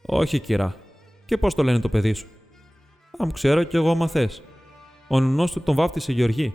Όχι, κυρά. Και πώς το λένε το παιδί σου; Αν ξέρω κι εγώ μαθέ. Ο νουνό του τον βάφτισε Γεωργή.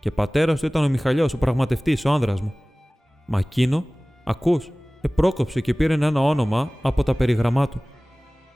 Και πατέρας του ήταν ο Μιχαλιός, ο πραγματευτής, ο άνδρας μου. Μα εκείνο, ακούς, επρόκοψε και πήρε ένα όνομα από τα περιγραμμά του.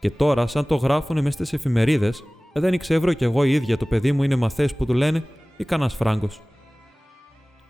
Και τώρα, σαν το γράφουνε μέσα στις εφημερίδες, δεν ήξερα κι εγώ η ίδια το παιδί μου είναι μαθές που του λένε ή κανένα φράγκος.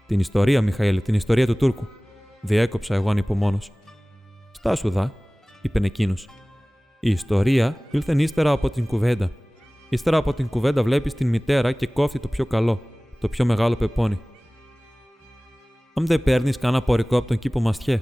Την ιστορία, Μιχαήλ, την ιστορία του Τούρκου. Διέκοψα εγώ ανυπομόνο. Στάσου δα, είπε εκείνος. Η ιστορία ήλθε ύστερα από την κουβέντα Ύστερα από την κουβέντα βλέπεις την μητέρα και κόφτει το πιο καλό, το πιο μεγάλο πεπόνι. Αν δεν παίρνεις κανένα πορικό από τον κήπο Μαστιέ.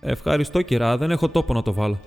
Ευχαριστώ, κυρά, δεν έχω τόπο να το βάλω.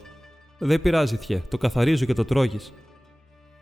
Δεν πειράζει, θιέ, το καθαρίζω και το τρώγεις.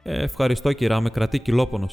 Ε, ευχαριστώ, κυρά, με κρατεί κυλόπονο.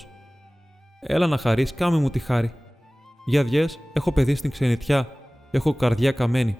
Έλα να χαρείς, κάμε μου τη χάρη. Για διέ, έχω παιδί στην ξενιτιά, έχω καρδιά καμένη.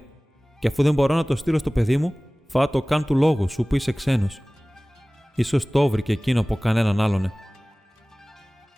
Και αφού δεν μπορώ να το στείλω στο παιδί μου, φάτο καν του λόγου σου που είσαι ξένος ίσως το βρήκε εκείνο από κανέναν άλλον.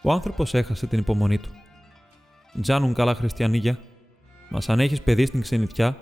Ο άνθρωπος έχασε την υπομονή του. Τζάνουν καλά χριστιανίγια, μας αν έχει παιδί στην ξενιτιά,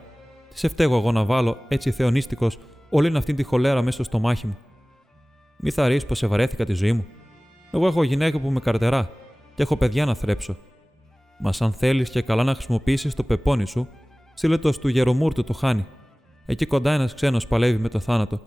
τις σε φταίγω εγώ να βάλω έτσι θεονίστικος όλη αυτή τη χολέρα μέσα στο μάχη μου. Μη θα πως σε βαρέθηκα τη ζωή μου. Εγώ έχω γυναίκα που με καρτερά και έχω παιδιά να θρέψω. Μα αν θέλεις και καλά να χρησιμοποιήσεις το πεπόνι σου, στείλε το του Γερομούρτου το χάνει. Εκεί κοντά ένας ξένος παλεύει με το θάνατο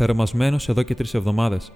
θερμασμένος εδώ και τρεις εβδομάδες.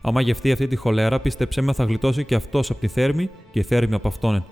Άμα γευτεί αυτή τη χολέρα, πίστεψέ με θα γλιτώσει και αυτός από τη θέρμη και η θέρμη από αυτόν.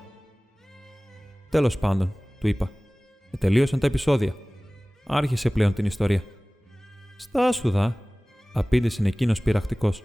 Τέλος πάντων, του είπα. Ετελείωσαν τα επεισόδια. Άρχισε πλέον την ιστορία. Στάσου δα, απήντησε εκείνος πειραχτικός.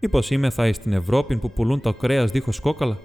Μήπως είμαι θα στην Ευρώπη που πουλούν το κρέας δίχως κόκαλα;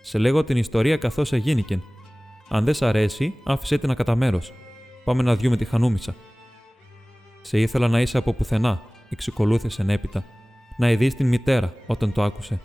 Σε λέγω την ιστορία καθώς εγίνηκεν. Αν δεν σ' αρέσει, άφησε την κατά μέρος. Πάμε να διούμε τη χανούμισα. Σε ήθελα να είσαι από πουθενά, εξοκολούθησε έπειτα, να ειδείς την μητέρα όταν το άκουσε.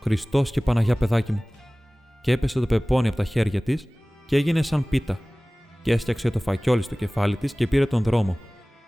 Χριστός και Παναγιά, παιδάκι μου. Και έπεσε το πεπόνι από τα χέρια της και έγινε σαν πίτα. Και έστιαξε το φακιόλι στο κεφάλι της και πήρε τον δρόμο,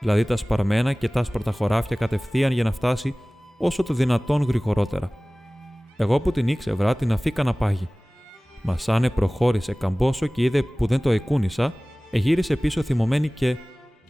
δηλαδή τα σπαρμένα και τα άσπρα χωράφια κατευθείαν για να φτάσει όσο το δυνατόν γρηγορότερα. Εγώ που την ήξευρα την αφήκα να πάγει. Μας άνε προχώρησε καμπόσο και είδε που δεν το εκούνησα, εγύρισε πίσω θυμωμένη και.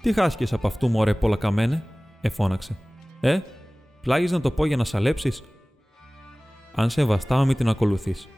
Τι χάσκε από αυτού, μωρέ, πολλακαμένε, εφώναξε. Ε, πλάγεις να το πω για να σαλέψεις; Αν σε βαστάω, μην την ακολουθείς.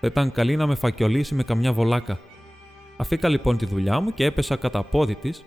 Θα ήταν καλή να με φακιολίσει με καμιά βολάκα. Αφήκα λοιπόν τη δουλειά μου και έπεσα κατά πόδι της.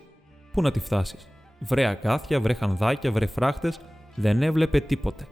Πού να τη φτάσεις. Βρε αγκάθια, βρε χανδάκια, βρε φράχτες, δεν έβλεπε τίποτε.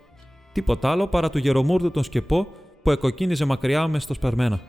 Τίποτα άλλο παρά του γερομούρδου τον σκεπό που εκοκίνιζε μακριά μες στο σπερμένα.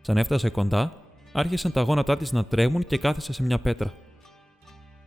Σαν έφτασε κοντά, άρχισαν τα γόνατά της να τρέμουν και κάθεσε σε μια πέτρα.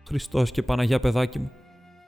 Χριστός και Παναγιά, παιδάκι μου,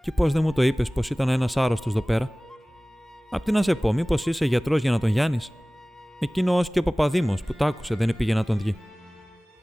και πώς δεν μου το είπες πως ήταν ένας άρρωστος εδώ πέρα; Απ' τι να σε πως, μήπω είσαι γιατρός για να τον Γιάννη. Εκείνο ως και ο Παπαδήμος που τ' άκουσε δεν πήγε να τον δει.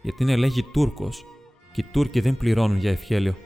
Γιατί είναι λέγει Τούρκος, και οι Τούρκοι δεν πληρώνουν για ευχέλιο.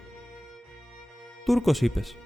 Τούρκος είπες,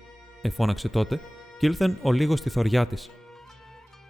εφώναξε τότε, και ήλθεν ο λίγος στη θωριά της.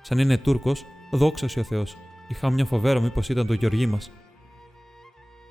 Σαν είναι Τούρκος, δόξα ο Θεός. Είχα μια φοβέρα μήπως ήταν το Γεωργί μας.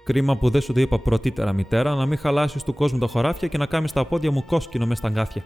Κρίμα που δεν σου το είπα πρωτήτερα, μητέρα, να μην χαλάσεις του κόσμου τα χωράφια και να κάνει τα πόδια μου κόσκινο μες στα αγκάθια.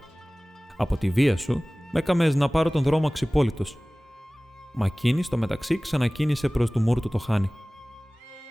Από τη βία σου, με έκαμες να πάρω τον δρόμο αξιπόλυτος. Μα εκείνη στο μεταξύ ξανακίνησε προς του μούρτου το χάνι.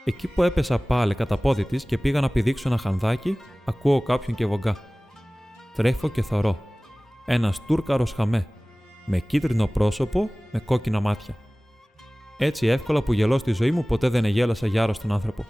Εκεί που έπεσα πάλι κατά πόδι της και πήγα να πηδήξω ένα χανδάκι, ακούω κάποιον και βογκά. Τρέφω και θωρώ. Ένας τούρκαρος χαμέ, με κίτρινο πρόσωπο, με κόκκινα μάτια. Έτσι εύκολα που γελώ στη ζωή μου ποτέ δεν εγέλασα για άρρωστον άνθρωπο.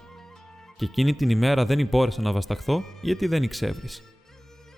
Και εκείνη την ημέρα δεν υπόρεσα να βασταχθώ γιατί δεν ήξευρη.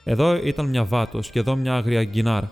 Εδώ ήταν μια βάτος και εδώ μια άγρια γκινάρα.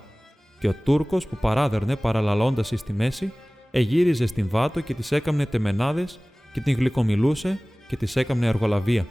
Και ο Τούρκος που παράδερνε παραλαλώντας στη μέση, εγύριζε στην βάτο και της έκαμνε τεμενάδες και την γλυκομιλούσε και της έκαμνε εργολαβία.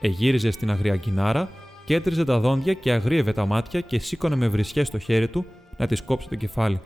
Εγύριζε στην αγρία γκινάρα κέντριζε τα δόντια και αγρίευε τα μάτια και σήκωνε με βρισχές στο χέρι του να της κόψει το κεφάλι.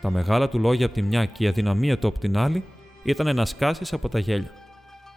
Τα μεγάλα του λόγια από τη μια και η αδυναμία του από την άλλη ήταν να σκάσεις από τα γέλια.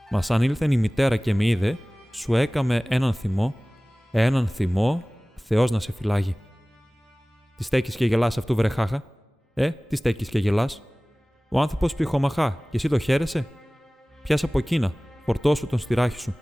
Μας αν ήλθε η μητέρα και με είδε, σου έκαμε έναν θυμό, έναν θυμό, Θεός να σε φυλάγει. Τι στέκεις και γελάς αυτού, βρεχάχα. Ε, τι στέκεις και γελάς. Ο άνθρωπος πηχομαχά, και εσύ το χαίρεσαι; Πιάσα από εκείνα, φορτώσου τον στηράχη σου.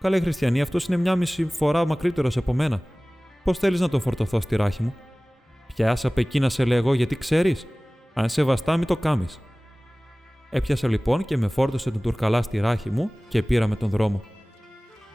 Καλέ Χριστιανή, αυτός είναι μια μισή φορά μακρύτερος από μένα. Πώς θέλεις να τον φορτωθώ στη ράχη μου; Πιάσα από εκεί να σε λέγω γιατί ξέρεις. Αν σε βαστά, μην το κάμεις. Έπιασα λοιπόν και με φόρτωσε τον τουρκαλά στη ράχη μου και πήραμε τον δρόμο.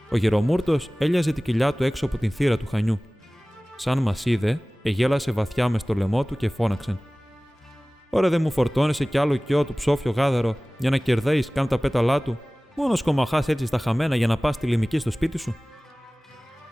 Ο γερομούρτος έλιαζε την κοιλιά του έξω από την θύρα του χανιού. Σαν μας είδε, εγέλασε βαθιά μες στο λαιμό του και φώναξε. Ωραία δεν μου φορτώνεσαι κι άλλο κιό του ψόφιο γάδαρο για να κερδέει καν τα πέταλά του Μόνος σκομαχά έτσι στα χαμένα για να πας τη λιμική στο σπίτι σου.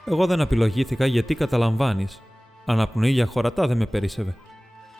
Εγώ δεν απειλογήθηκα γιατί καταλαμβάνεις. Αναπνοή για χωρατά δεν με περίσευε.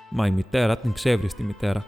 Μα η μητέρα την ξέβρι στη μητέρα.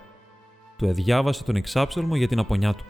Του εδιάβασε τον εξάψελμο για την απονιά του.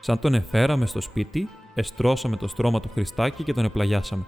Σαν τον εφέραμε στο σπίτι, εστρώσαμε το στρώμα του Χριστάκη και τον επλαγιάσαμε.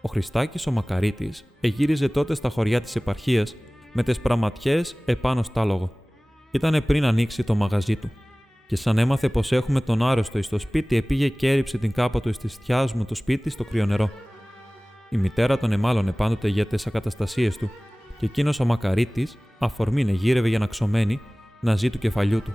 Ο Χριστάκης ο Μακαρίτης εγύριζε τότε στα χωριά της επαρχίας με τι πραματιές επάνω στα λόγο. Ήτανε πριν ανοίξει το μαγαζί του και σαν έμαθε πως έχουμε τον άρρωστο στο σπίτι, επήγε και έριψε την κάπα του τη θιά μου το σπίτι στο κρύο νερό. Η μητέρα τον εμάλωνε πάντοτε για τι ακαταστασίες του, και εκείνος ο μακαρίτης, αφορμήνε γύρευε για να ξωμένη, να ζει του κεφαλιού του.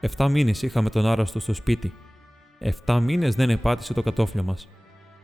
Εφτά μήνες είχαμε τον άρρωστο στο σπίτι. Εφτά μήνες δεν επάτησε το κατόφλιο μας.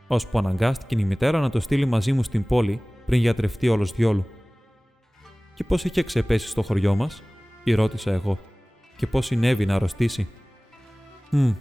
Ώσπου αναγκάστηκε η μητέρα να το στείλει μαζί μου στην πόλη πριν γιατρευτεί όλος διόλου. Και πώς είχε ξεπέσει στο χωριό μας, η ρώτησα εγώ και πώς συνέβη να αρρωστήσει. Μμ,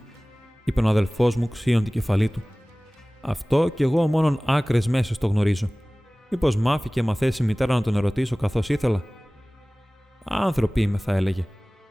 είπε ο αδελφός μου ξύον την κεφαλή του. Αυτό κι εγώ μόνον άκρες μέσα το γνωρίζω. Μήπως μάφη και μαθέσει η μητέρα να τον ερωτήσω καθώς ήθελα. Άνθρωποι είμαι, θα έλεγε.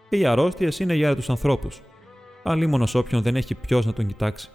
Και οι αρρώστιες είναι για τους ανθρώπους. Αλλήμονο όποιον δεν έχει ποιος να τον κοιτάξει.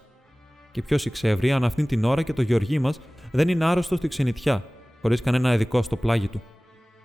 Και ποιος εξεύρει αν αυτήν την ώρα και το γεωργί μας δεν είναι άρρωστο στη ξενιτιά, χωρίς κανένα ειδικό στο πλάγι του.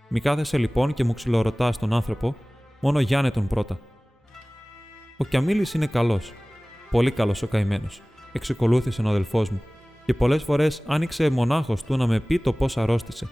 Μη κάθεσαι λοιπόν και μου ξυλορωτάς τον άνθρωπο Μόνο Γιάννε τον πρώτα. Ο Κιαμίλης είναι καλός. Πολύ καλός ο καημένος, εξεκολούθησε ο αδελφός μου, και πολλές φορές άνοιξε μονάχος του να με πει το πώς αρρώστησε.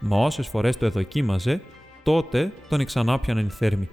Μα όσες φορές το εδοκίμαζε, τότε τον εξανάπιαναν οι θέρμοι.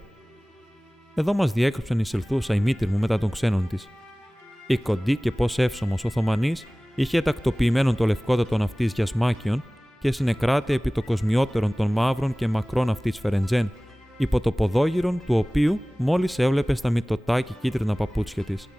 Εδώ μας διέκρυψαν η σελθούσα η μήτρη μου μετά των ξένων της. Η κοντή και πώς εύσωμος Οθωμανή είχε τακτοποιημένο το λευκότατο ναυτί για σμάκιον και συνεκράτη επί το κοσμιότερον των μαύρων και μακρών αυτής Φερεντζέν, υπό το ποδόγυρον του οποίου μόλις έβλεπε στα μυτωτά και κίτρινα παπούτσια της.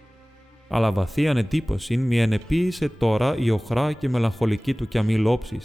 Αλλά βαθύαν εντύπωση μη ενεποίησε τώρα η οχρά και μελαγχολική του κι λόψη,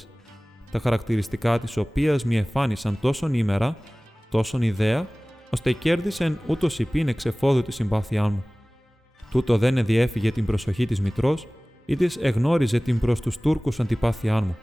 τα χαρακτηριστικά της οποίας μη εφάνισαν τόσον ήμερα, τόσον ιδέα, ώστε κέρδισεν ούτως υπήν εξεφόδου τη συμπάθειά μου. Τούτο δεν διέφυγε την προσοχή της μητρός ή της εγνώριζε την προς τους Τούρκους αντιπάθειά μου.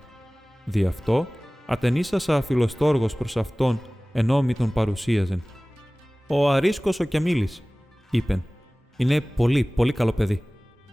Δι' αυτό ατενίσασα αφιλοστόργο προς αυτόν ενώ μη τον παρουσίαζεν. Ο Αρίσκος ο Κιαμίλη, είπεν. Είναι πολύ, πολύ καλό παιδί.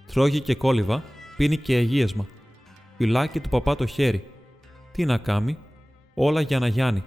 Τρώγει και κόλληβα, πίνει και αγίασμα. Φυλάκι του παπά το χέρι. Τι να κάνει, όλα για να γιάνει.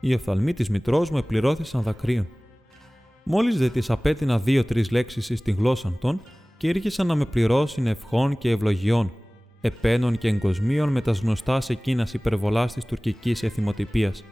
Οι οφθαλμοί της μητρός μου επληρώθησαν δακρύων. Μόλις δε τη απέτεινα δύο-τρεις λέξεις στην γλώσσα των και ήρχισαν να με πληρώσουν ευχών και ευλογιών, επένων και εγκοσμίων με τα γνωστάς σε εκείνας υπερβολάς της τουρκικής εθιμοτυπίας.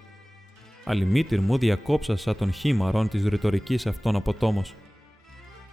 Αλλημήτυρ μου διακόψασα των χήμαρων της ρητορικής αυτών αποτόμω.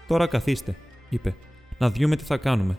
Τώρα καθίστε, είπε, να δούμε τι θα κάνουμε.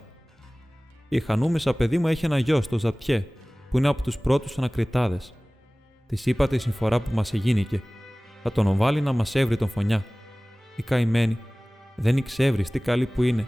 Η Χανούμησα παιδί μου έχει ένα γιο, το Ζαπτιέ, που είναι από τους πρώτους ανακριτάδες. Της είπα τη συμφορά που μας εγίνηκε. Θα τον βάλει να μας έβρει τον φωνιά. Η καημένη. Δεν ήξευρει τι καλή που είναι.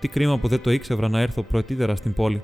Τι κρίμα που δεν το ήξευρα να έρθω πρωτήτερα στην πόλη.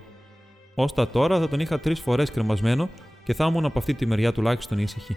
Ώστα τώρα θα τον είχα τρεις φορές κρεμασμένο και θα ήμουν από αυτή τη μεριά τουλάχιστον ήσυχη.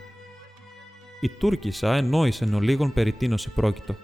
Η Τούρκισσα ενόησε εν ολίγων περί τίνος πρόκειτο.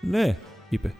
Ναι, είπε.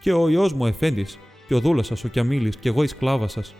Και ο ιό μου Εφέντης, και ο δούλο σα ο Κιαμίλης, και εγώ η σκλάβα σας.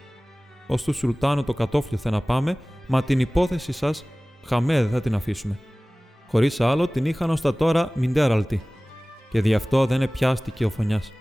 Ω τους Σουλτάνου το κατόφλιο θα να πάμε, μα την υπόθεση σας χαμέ δεν θα την αφήσουμε. Χωρίς άλλο την είχαν ως τα τώρα μιντέραλτη, και δι' αυτό δεν επιάστηκε ο φωνιάς.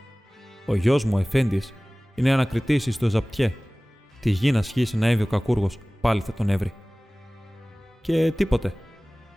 Ο γιος μου Εφέντης είναι ανακριτής στο Ζαπτιέ. Τη γη να σχίσει να έβει ο κακούργος, πάλι θα τον έβρει. Και τίποτε,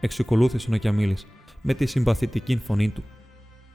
εξοκολούθησε ο Κιαμίλη με τη συμπαθητική φωνή του.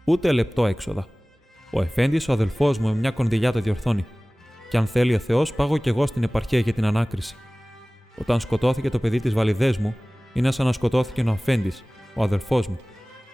Ούτε λεπτό έξοδα. Ο Εφέντης, ο αδελφός μου, με μια κονδυλιά το διορθώνει. Και αν θέλει ο Θεός, πάγω κι εγώ στην επαρχία για την ανάκριση. Όταν σκοτώθηκε το παιδί της βαλιδές μου, είναι σαν να σκοτώθηκε ο Αφέντης, ο αδελφός μου.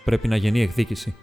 Πρέπει να γεννεί εκδίκηση.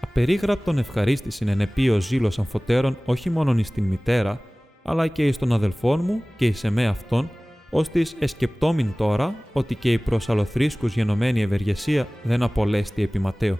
Απερίγραπτον ευχαρίστηση ενεπεί ο ζήλος αμφωτέρων όχι μόνο εις την μητέρα, αλλά και εις τον αδελφόν μου και εις εμέ αυτόν, ώστε εσκεπτόμην τώρα ότι και η προς αλλοθρίσκους γενομένη ευεργεσία δεν απολέστη επί Ματέο.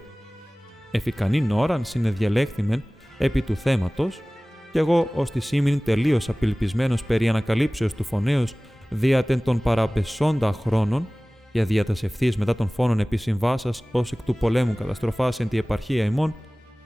Εφικανήν ώραν συνεδιαλέχθημεν επί του θέματος, κι εγώ ως της σήμην τελείως απελπισμένος περί ανακαλύψεως του φωνέως διατεν των παραπεσόντα χρόνων, για διατασευθεί μετά των φόνων επί συμβάσας ως εκ του πολέμου καταστροφάς εν τη επαρχία ημών,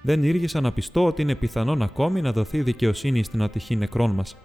δεν ήργησα να πιστώ ότι είναι πιθανόν ακόμη να δοθεί δικαιοσύνη στην ατυχή νεκρών μας.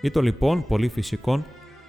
Ήτο λοιπόν πολύ φυσικόν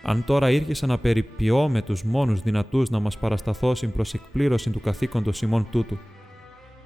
αν τώρα ήρχεσαι να περιποιώ με τους μόνους δυνατούς να μας παρασταθώσουν προς εκπλήρωση του καθήκοντος ημών τούτου.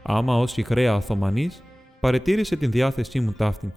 Άμα ω η χρέα Οθωμανή, παρετήρησε την διάθεσή μου ταύτην.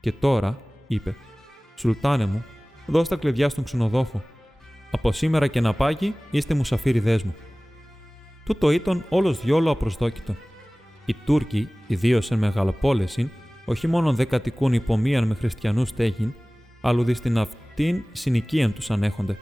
Και τώρα, είπε, Σουλτάνε μου, δώσ' τα κλειδιά στον ξενοδόχο. Από σήμερα και να πάγει, είστε μουσαφίριδές μου. Τούτο ήταν όλος διόλο απροσδόκητο. Οι Τούρκοι, ιδίως εν μεγαλοπόλεσιν, όχι μόνο δεν κατοικούν υπομείαν με χριστιανούς στέγην, αλλούδι στην αυτήν συνοικίαν τους ανέχονται.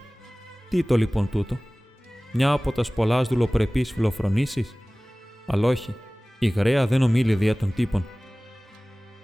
Τι το λοιπόν τούτο, μια από τας πολλάς δουλοπρεπείς φιλοφρονήσεις, αλλά όχι, η γραία δεν ομίλει δια των τύπων.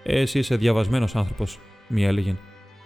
Ε, εσύ είσαι διαβασμένος άνθρωπος, μη έλεγε,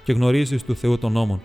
και γνωρίζεις του Θεού των νόμων.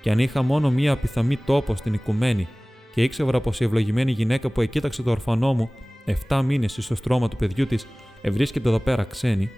Και αν είχα μόνο μία πιθαμή τόπο στην οικουμένη και ήξερα πως η ευλογημένη γυναίκα που εκείταξε το ορφανό μου 7 μήνες στο στρώμα του παιδιού της ευρίσκεται εδώ πέρα ξένη,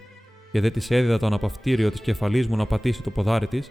και δεν της έδιδα το αναπαυτήριο της κεφαλής μου να πατήσει το ποδάρι της,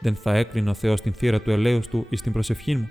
δεν θα έκρινε ο Θεός την θύρα του ελέους του εις την προσευχή μου.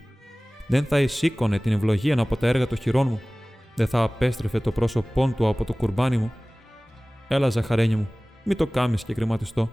Δεν θα εισήκωνε την ευλογία από τα έργα των χειρών μου. Δεν θα απέστρεφε το πρόσωπό του από το κουρμπάνι μου. Έλα, ζαχαρένι μου, μη το κάμεις και κρυματιστό.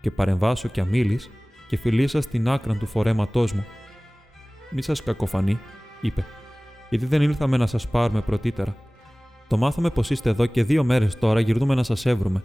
Και παρεμβάσω κι αμήλει και φιλήσα στην άκρα του φορέματός μου. Μη σας κακοφανεί, είπε, γιατί δεν ήλθαμε να σας πάρουμε πρωτύτερα. Το μάθαμε πως είστε εδώ και δύο μέρες τώρα γυρνούμε να σας έβρουμε.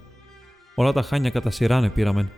Όλα τα χάνια κατά σειράνε πήραμε.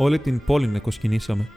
Όλη την πόλη νεκοσκινήσαμε.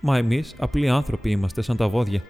Μα εμείς απλοί άνθρωποι είμαστε σαν τα βόδια.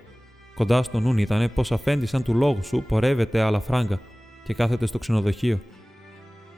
Κοντά στο νου ήταν πως αφέντη σαν του λόγου σου πορεύεται άλλα φράγκα και κάθεται στο ξενοδοχείο.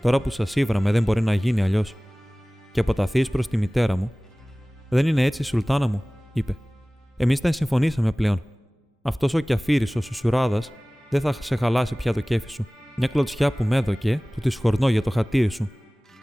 Τώρα που σας ήβραμε δεν μπορεί να γίνει αλλιώς. Και αποταθεί προς τη μητέρα μου. Δεν είναι έτσι, Σουλτάνα μου, είπε. Εμείς τα συμφωνήσαμε πλέον. Αυτός ο κιαφύρης, ο Σουσουράδας, δεν θα σε χαλάσει πια το κέφι σου. Μια κλωτσιά που με έδωκε, του της χορνώ για το χατήρι σου.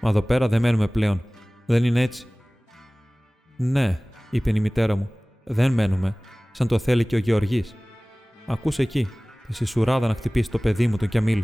Μα εδώ πέρα δεν μένουμε πλέον. Δεν είναι έτσι. Ναι, είπε η μητέρα μου. Δεν μένουμε, σαν το θέλει και ο Γεωργής. Ακούσε εκεί, τη σισουράδα να χτυπήσει το παιδί μου, τον Κιαμίλ.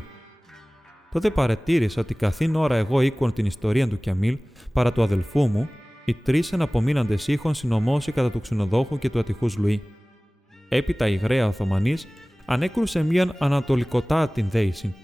Τότε παρατήρησα ότι καθήν ώρα εγώ οίκουον την ιστορία του Κιαμίλ παρά του αδελφού μου, οι τρεις εναπομείναντες είχαν συνωμώσει κατά του ξενοδόχου και του ατυχούς Λουί. Έπειτα η γραία Οθωμανής ανέκρουσε μίαν ανατολικοτά την δέηση.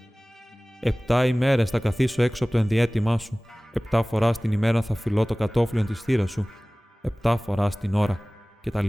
Επτά ημέρες θα καθίσω έξω από το ενδιέτημά σου. Επτά φορά την ημέρα θα φυλώ το κατόφλιο της θύρας σου. Επτά φορά την ώρα κτλ.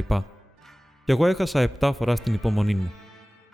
Κι εγώ έχασα επτά φορά την υπομονή μου.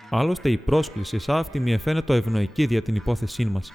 Άλλωστε η πρόσκληση αυτή μη εφαίνεται ευνοϊκή δια την υπόθεσή μας.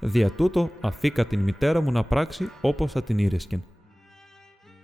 Δια τούτο αφήκα την μητέρα μου να πράξει όπως θα την ήρεσκεν.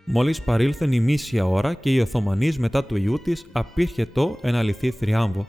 Μόλις παρήλθεν η μίσια ώρα και η Οθωμανής μετά του ιού της απήρχετο ένα λυθή θριάμβο,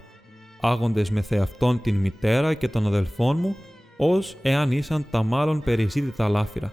άγοντες με θεαυτόν την μητέρα και των αδελφών μου, ως εάν ήσαν τα μάλλον περιζήτητα λάφυρα.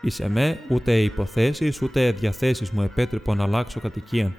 Εις με ούτε υποθέσεις ούτε διαθέσεις μου επέτρεπο να αλλάξω κατοικίαν.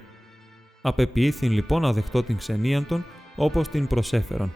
Απεποιήθην λοιπόν να δεχτώ την ξενίαν των όπως την προσέφερον.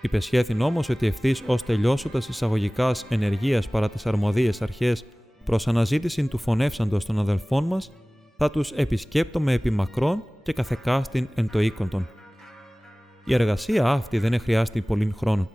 Υπεσχέθην όμως ότι ευθύς ως τελειώσω τας εισαγωγικάς ενεργείας παρά τις αρμοδίες αρχές προς αναζήτηση του φωνεύσαντος των αδελφών μας, θα τους επισκέπτομαι επί μακρόν και καθεκάστην εν το οίκον Η εργασία αυτή δεν χρειάζεται πολύ χρόνο,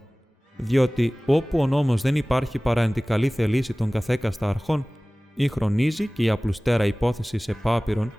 διότι όπου ο νόμος δεν υπάρχει παρά εν τη καλή θελήση των καθέκαστα αρχών, ή χρονίζει και η απλουστέρα υπόθεση σε πάπυρον,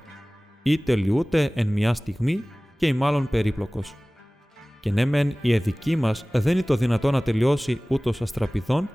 ή τελειούται εν μια στιγμή και η μάλλον περίπλοκος. Και ναι μεν η εδική μας δεν είναι το δυνατό να τελειώσει ούτως αστραπηδών,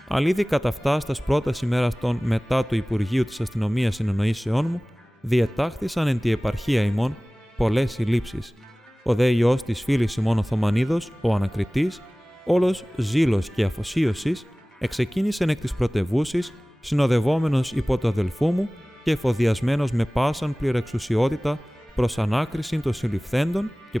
αλλά ήδη κατά αυτά στα πρώτας ημέρας των μετά του Υπουργείου της Αστυνομίας Συνεννοήσεών μου, διετάχθησαν εν τη επαρχία ημών πολλές συλλήψεις. Ο δε ιό της φίλης ημών Οθωμανίδος, ο Ανακριτής, όλος ζήλος και αφοσίωσης, εξεκίνησε εκ της πρωτευούσης, συνοδευόμενος υπό το αδελφού μου και εφοδιασμένος με πάσαν πληρεξουσιότητα προς ανάκριση των συλληφθέντων και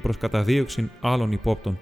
προς καταδίωξη άλλων υπόπτων.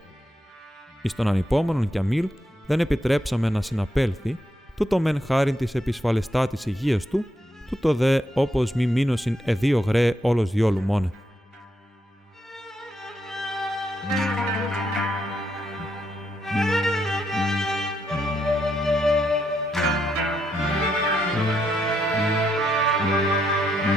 Εις τον ανυπόμονον Κιαμίλ δεν επιτρέψαμε να συναπέλθει, τούτο μεν χάριν της επισφαλεστά τη υγείας του, τούτο δε όπως μη μείνωσιν εδίο γρέ όλος διόλου μόνε.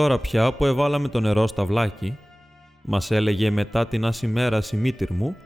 Τώρα πια που εβάλαμε το νερό στα βλάκι, μας έλεγε μετά την άση μέρα η μήτυρ μου,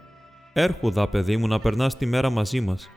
Έρχουδα, παιδί μου, να περνάς τη μέρα μαζί μας.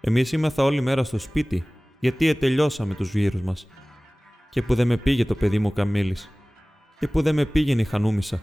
Εμείς είμεθα όλη μέρα στο σπίτι, γιατί ετελειώσαμε τους γύρους μας. Και που δεν με πήγε το παιδί μου Καμίλης, και που δεν με πήγαινε η Χανούμισα.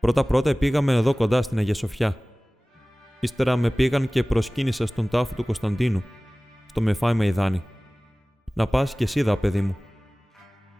Πρώτα-πρώτα πήγαμε εδώ κοντά στην Αγία Σοφιά. Ύστερα με πήγαν και προσκύνησα στον τάφο του Κωνσταντίνου, στο Μεφάι Μαϊδάνη. Να πας κι εσύ, δα, παιδί μου,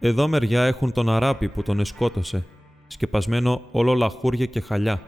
εδώ μεριά έχουν τον αράπη που τον εσκότωσε, σκεπασμένο όλο λαχούρια και χαλιά.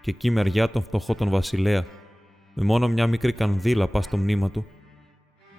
Και εκεί μεριά τον φτωχό τον βασιλέα, με μόνο μια μικρή κανδύλα πά στο μνήμα του.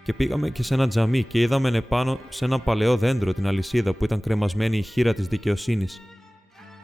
Και πήγαμε και σε ένα τζαμί και είδαμε επάνω σε ένα παλαιό δέντρο την αλυσίδα που ήταν κρεμασμένη η χείρα της δικαιοσύνης.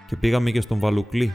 Και πήγαμε και στον Βαλουκλή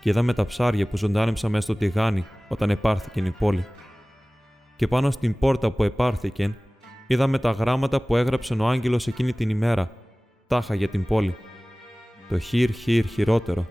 και είδαμε τα ψάρια που ζωντάνεψα μέσα στο τηγάνι όταν επάρθηκε η πόλη. Και πάνω στην πόρτα που επάρθηκεν είδαμε τα γράμματα που έγραψε ο άγγελος εκείνη την ημέρα, τάχα για την πόλη. Το χειρ χειρ χειρότερο.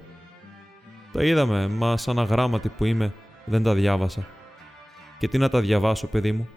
Τα είδαμε, μα σαν αγράμματι που είμαι, δεν τα διάβασα. Και τι να τα διαβάσω, παιδί μου;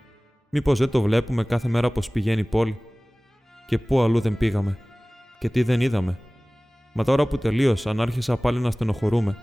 Μήπως δεν το βλέπουμε κάθε μέρα πως πηγαίνει η πόλη; Και πού αλλού δεν πήγαμε; Και τι δεν είδαμε; Μα τώρα που τελείωσαν, άρχισα πάλι να στενοχωρούμε.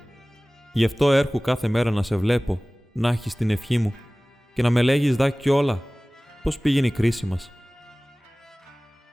Γι' αυτό έρχου κάθε μέρα να σε βλέπω, να έχεις την ευχή μου και να με λέγεις δά κι όλα πώς πήγαινε η κρίση μας.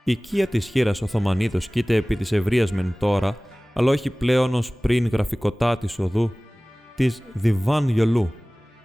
Η οικία της χείρας Οθωμανίδος κοίται επί της ευρείας μεν τώρα, αλλά όχι πλέον ως πριν γραφικοτά της οδού, της Διβάν Γιολού,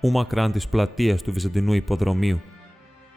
ου μακράν της πλατείας του Βυζαντινού υποδρομίου.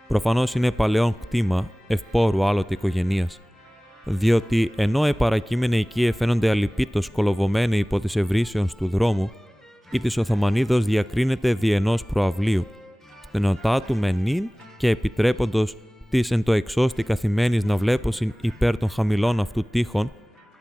Προφανώς είναι παλαιόν κτήμα ευπόρου άλλοτε οικογενείας, διότι ενώ επαρακείμενε εκεί φαίνονται αλυπήτως κολοβωμένοι υπό της ευρύσεων του δρόμου, ή της Οθωμανίδος διακρίνεται διενός προαυλίου, στενοτά του μενήν και επιτρέποντος της εν το εξώστη καθημένης να βλέπωσιν υπέρ των χαμηλών αυτού τείχων,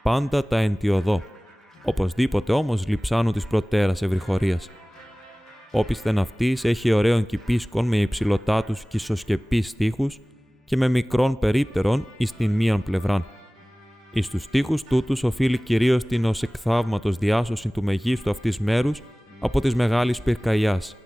πάντα τα εντιοδό. Οπωσδήποτε όμως λειψάνου της προτέρας ευρυχωρίας. Όπισθεν αυτής έχει ωραίων κυπίσκων με υψηλωτάτου κισοσκεπείς τείχου και με μικρών περίπτερων εις την μίαν πλευράν. Εις τους τείχου τούτους οφείλει κυρίως την ως εκθαύματος διάσωση του μεγίστου αυτής μέρους από της μεγάλης πυρκαγιάς,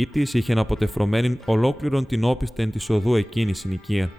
ή της είχε αποτεφρωμένη ολόκληρον την όπισθεν της οδού εκείνη συνοικία.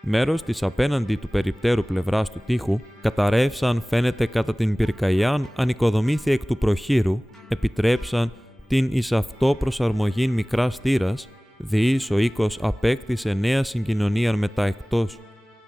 Μέρος της απέναντι του περιπτέρου πλευράς του τείχου καταρρεύσαν φαίνεται κατά την πυρκαγιάν ανοικοδομήθη εκ του προχείρου, επιτρέψαν την εις αυτό προσαρμογήν μικρά στήρας, διείς ο οίκος απέκτησε νέα συγκοινωνία μετά εκτός,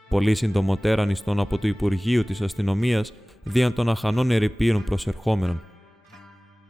πολύ συντομότερα νηστών από του Υπουργείου της Αστυνομίας δίαν των αχανών ερυπείων προσερχόμενων.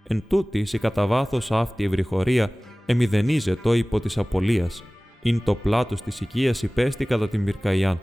Εν τούτη, η κατά βάθος αυτή ευρυχωρία εμιδενίζεται υπό της απολίας, ειν το πλάτος της οικίας υπέστη κατά την πυρκαγιάν,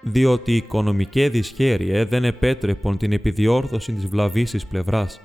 διότι η οικονομική δυσχέρεια δεν επέτρεπον την επιδιόρθωση της βλαβήσης πλευράς,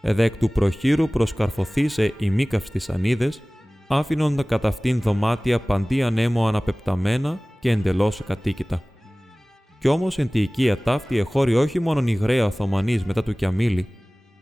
εδέκ του προχείρου προσκαρφωθήσε οι μήκαυστη ανίδες, άφηνοντα κατά αυτήν δωμάτια παντί ανέμο αναπεπταμένα και εντελώς κατοίκητα. Κι όμως εν τη οικία ταύτη εχώρη όχι μόνον η γραία Οθωμανής μετά του Κιαμίλη,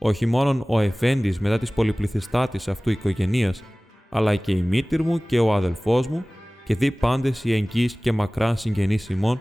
όχι μόνον ο Εφέντης μετά τη πολυπληθιστάτης αυτού οικογενείας, αλλά και η μήτυρ μου και ο αδελφός μου, και δι πάντες οι εγγύη και μακράν συγγενείς ημών,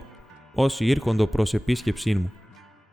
όσοι ήρχοντο προς επίσκεψή μου.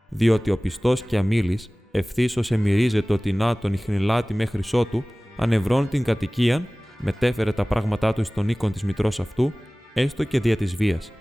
Διότι ο πιστός Κιαμίλη ευθύσω εμμυρίζεται ότι να τον ιχνηλάτη μέχρι σώτου, ανεβρώνει την κατοικία, μετέφερε τα πράγματά του στον οίκον της μητρός αυτού, έστω και δια της βίας.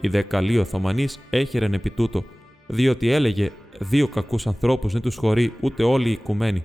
Η δε καλή Οθωμανής έχερεν επί τούτο, διότι έλεγε δύο κακούς ανθρώπους δεν τους χωρεί ούτε όλοι οι οικουμένοι,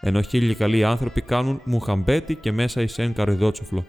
ενώ χίλιοι καλοί άνθρωποι κάνουν μουχαμπέτι και μέσα εις εν καροϊδότσουφλο.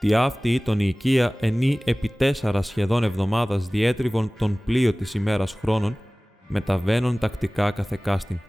Τι αυτή ήταν η οικία ενή επί τέσσερα σχεδόν εβδομάδας διέτριβον τον πλοίο της ημέρας χρόνων, μεταβαίνουν τακτικά καθεκάστην.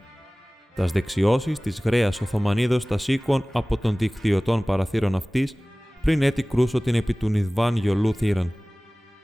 Τας δεξιώσεις της γραία Οθωμανίδος τα σήκων από τον δικτυωτών παραθύρων αυτής, πριν έτη κρούσω την επί του Νιδβάν γιολού θύραν.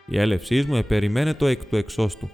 Η έλευσής μου επεριμένετο εκ του εξώστου.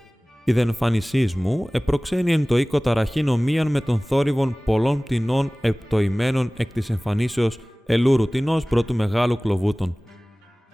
Η δενφανισή μου επροξένει εν το οίκο ταραχήν ομοίαν με τον θόρυβον πολλών πτηνών επτοημένων εκ της εμφανίσεως ελούρου τεινός πρώτου μεγάλου κλοβούτων.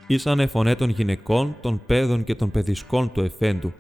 Ήσανε φωνέ των γυναικών, των παιδών και των παιδισκών του εφέντου,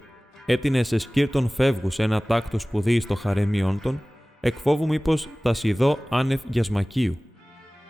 έτεινε σε σκύρτον φεύγους σε ένα τάκτος σπουδή στο χαρέμιόν των, εκφόβου μήπως τα σιδώ άνευ γιασμακίου.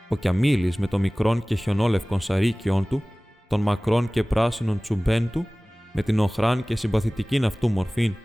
Ο Κιαμίλης με το μικρόν και χιονόλευκον σαρίκιον του, των μακρών και πράσινων τσουμπέν του, με την οχράν και συμπαθητικήν αυτού μορφήν,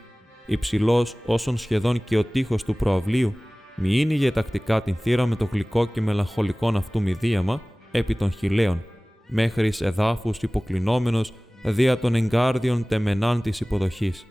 υψηλός όσον σχεδόν και ο τείχος του προαυλίου, μη ίνιγε τακτικά την θύρα με το γλυκό και μελαγχολικό αυτού μηδίαμα επί των χιλέων, μέχρι εδάφου υποκλεινόμενος δια των εγκάρδιων τεμενάν της υποδοχής.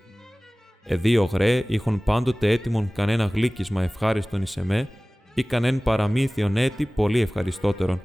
Εδίο γρέ είχον πάντοτε έτοιμον κανένα γλύκισμα ευχάριστον εις εμέ ή κανέν παραμύθιον έτη πολύ ευχαριστότερον.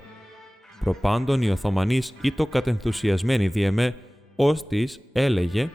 Προπάντων οι Οθωμανείς το κατενθουσιασμένοι δι' εμέ, ως της έλεγε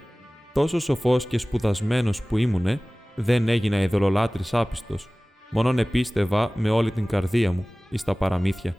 «Τόσο σοφός και σπουδασμένος που ήμουνε, δεν έγινα ειδωλολάτρης άπιστος, μόνον επίστευα με όλη την καρδία μου εις τα παραμύθια.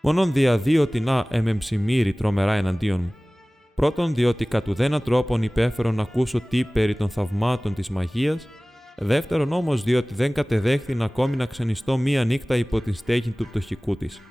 Μόνον δια δύο τεινά εμεμψημύρι τρομερά εναντίον μου. Πρώτον, διότι κατ' ουδένα τρόπον υπέφερω να ακούσω τι περί των θαυμάτων της μαγείας. Δεύτερον, όμως, διότι δεν κατεδέχθη ακόμη να ξενιστώ μία νύχτα υπό την στέγη του πτωχικού της.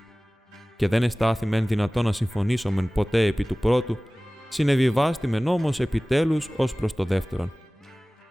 Και δεν εστάθη μεν δυνατό να συμφωνήσω μεν ποτέ επί του πρώτου, συνεβιβάστη μεν όμως επιτέλους ως προς το δεύτερον.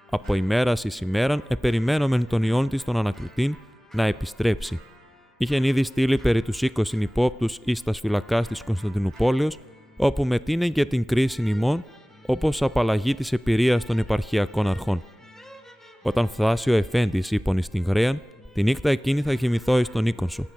Από ημέρας εις ημέραν επεριμένομεν τον ιόν της τον ανακριτήν να επιστρέψει. Είχεν ήδη στείλει περί τους 20 υπόπτους εις τας φυλακάς της Κωνσταντινούπολεως όπου μετείνε για την κρίση ημών, όπως απαλλαγή της επηρείας των επαρχιακών αρχών. Όταν φτάσει ο Εφέντης, είπων στην Γρέαν, τη νύχτα εκείνη θα κοιμηθώ εις τον οίκον σου.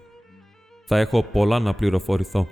Θα έχω πολλά να πληροφορηθώ.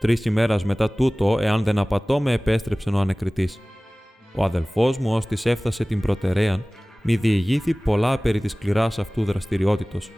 Τρεις ημέρας μετά τούτο, εάν δεν απατώ, με επέστρεψε ο ανεκριτής. Ο αδελφός μου, ως της έφτασε την προτεραίαν, μη διηγήθη πολλά περί της σκληράς αυτού δραστηριότητος.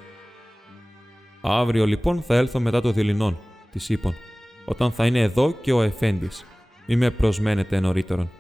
Αύριο λοιπόν θα έλθω μετά το δειλινόν, της είπων όταν θα είναι εδώ και ο Εφέντης. Μη με προσμένετε νωρίτερον.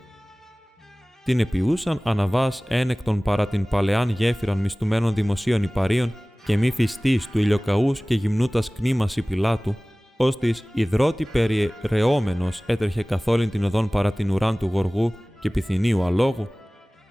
Την επιούσαν αναβάς ένεκτον παρά την παλαιάν γέφυραν μισθουμένων δημοσίων υπαρίων και μη φυστής του ηλιοκαούς και γυμνούτας κνήμας πιλάτου, ω της υδρότη περιρεόμενος έτρεχε καθόλην την οδόν παρά την ουράν του γοργού και πυθυνίου αλόγου,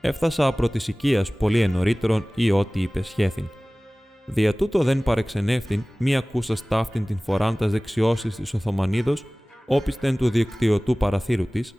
έφτασα απρο της οικίας πολύ ενωρίτερον ή ό,τι υπεσχέθην. Δια τούτο δεν παρεξενεύτην μη ακούσας στάφτην την φοράν τας δεξιώσεις της Οθωμανίδος, όπιστεν του διεκτυωτού παραθύρου της,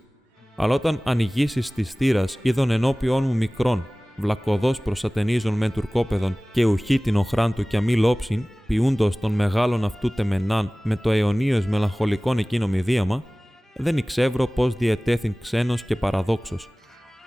αλλά όταν ανοιγήσει της θύρα είδον ενώπιον μου μικρόν, βλακοδό προσατενίζων με τουρκόπεδων και ουχή την οχράν του κι αμή λόψιν, ποιούντο των μεγάλων αυτού τεμενάν με το αιωνίως μελαγχολικόν εκείνο μηδίαμα, δεν εξεύρω πώς διετέθην ξένος και παραδόξος.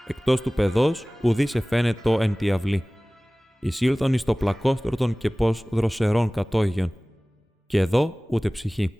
Εκτός του παιδός, ουδής σε φαίνεται εν τη αυλή. Εισήλθον εις το πλακόστρωτον και πώς δροσερών κατόγιον. Και εδώ ούτε ψυχή.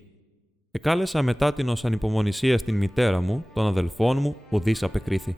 Εκάλεσα μετά την ως ανυπομονησία στην μητέρα μου, των αδελφών μου, ουδής απεκρίθη.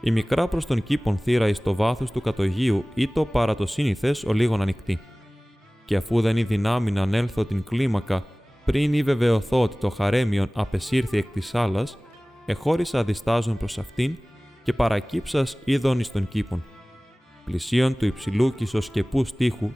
Η μικρά προς τον κήπον θύρα εις το βάθος του κατογείου ή το παρά το σύνηθες ο λίγον ανοιχτή. Και αφού δεν η δυνάμει να ανέλθω την κλίμακα πριν ή βεβαιωθώ ότι το χαρέμιον απεσύρθη εκ της άλλας, εχώρισα διστάζον προς αυτήν και παρακύψας είδον εις τον κήπον. Πλησίον του υψηλού κισοσκεπού στίχου,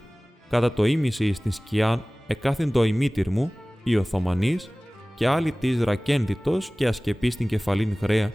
κατά το ίμιση εις την σκιάν, εκάθιν το ημίτυρ μου, η Οθωμανής, και άλλη της ρακέντητος και ασκεπής στην κεφαλήν γραία,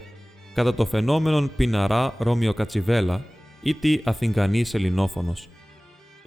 κατά το φαινόμενον πιναρά Ρώμιο Κατσιβέλα ή τη Αθηγανής Ελληνόφωνος.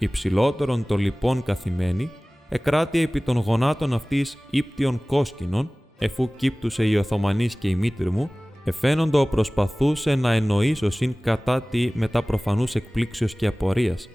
Υψηλότερον το λοιπόν καθημένη, εκράτη επί των γονάτων αυτής ύπτιων κόσκινων, εφού κύπτουσε η Οθωμανής και η μήτρη μου, εφαίνοντο προσπαθούσε να εννοήσωσιν κατά τη μετά προφανούς εκπλήξεως και απορίας.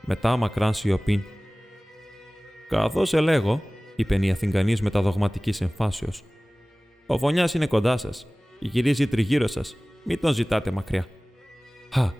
Μετά μακράν σιωπήν. «Καθώς ελέγω», είπε η Αθηγανής μεταδογματικής εμφάσεως, «ο φωνιάς είναι κοντά σας Γυρίζει τριγύρω σας. Μην τον ζητάτε μακριά. Χα,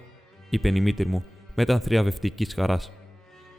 είπε η μήτρη μου, μετά θριαβευτική χαράς.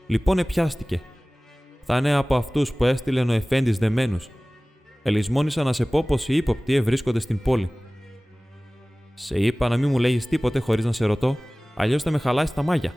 Λοιπόν, επιάστηκε. Θα είναι από αυτούς που έστειλε ο Εφέντης δεμένους. Ελισμόνησα να σε πω πως οι ύποπτοι ευρίσκονται στην πόλη. Σε είπα να μην μου λέγεις τίποτε χωρίς να σε ρωτώ, αλλιώς θα με χαλάει τα μάγια,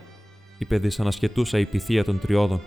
είπε δυσανασχετούσα η πυθία των τριώδων.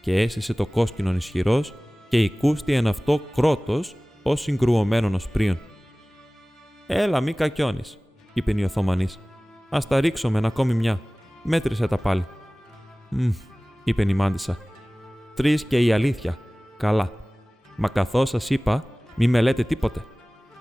Και έσυσε το κόσκινον ισχυρός και η κούστη εν αυτό κρότος ως συγκρουωμένον ως πρίον. Έλα, μη κακιώνεις, είπε η Οθωμανή. Α τα ρίξουμε ακόμη μια. Μέτρησε τα πάλι. Μμ, είπε η Μάντισα. Τρεις και η αλήθεια. Καλά. Μα καθώς σας είπα, μη με λέτε τίποτε.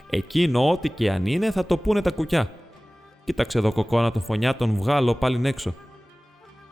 Εκείνο, ό,τι και αν είναι, θα το πούνε τα κουκιά. Κοίταξε εδώ κοκόνα τον φωνιά, τον βγάλω πάλι έξω.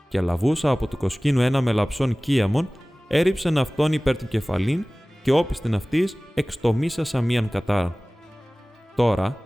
Και λαβούσα από του κοσκίνου ένα μελαψόν κύαμον, έριψεν αυτόν υπέρ του κεφαλήν και όπιστην αυτής εξτομίσασα μίαν κατάρα. Τώρα,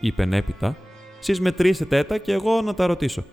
είπε έπειτα, «Σεις μετρήσετε τα και εγώ να τα ρωτήσω».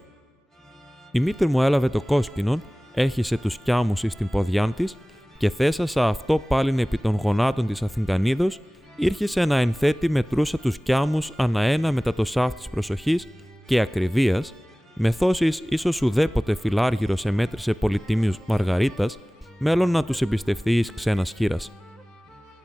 Η μήτρη μου έλαβε το κόσκινον, έχισε τους κιάμους στην ποδιάν της και θέσασα αυτό πάλιν επί των γονάτων της Αθηγανίδος, ήρχισε να ενθέτει μετρούσα τους κιάμους αναένα μετά το σάφ της προσοχής και ακριβίας, μεθόσεις ίσως ουδέποτε φιλάργυρος εμέτρησε πολυτίμιους Μαργαρίτας, μέλλον να τους εμπιστευτεί εις ξένας χείρας.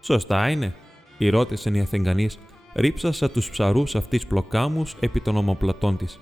«Σωστά είναι», η ρώτησε η Αθηγανής, ρίψασα τους ψαρούς αυτής πλοκάμους επί των ομοπλατών της.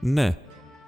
«Ναι»,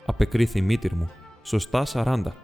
απεκρίθη η μήτυρ μου, «σωστά σαράντα».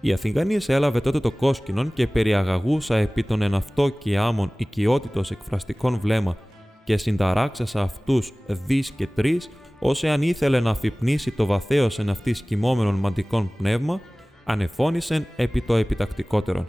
Η Αθηγανής έλαβε τότε το κόσκινον και περιαγαγούσα επί των εναυτό και άμμων οικειότητος εκφραστικών βλέμμα και συνταράξασα αυτούς δις και τρεις, ώστε αν ήθελε να αφυπνήσει το βαθέως εν αυτής κοιμόμενων μαντικών πνεύμα, ανεφώνησεν επί το επιτακτικότερον.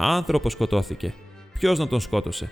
Άνθρωπος σκοτώθηκε. Ποιος να τον σκότωσε;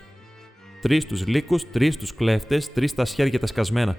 Τρεις τους λύκους, τρεις τους κλέφτες, τρεις τα σχέδια τα σκασμένα,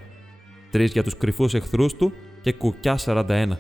τρεις για τους κρυφούς εχθρούς του και κουκιά 41.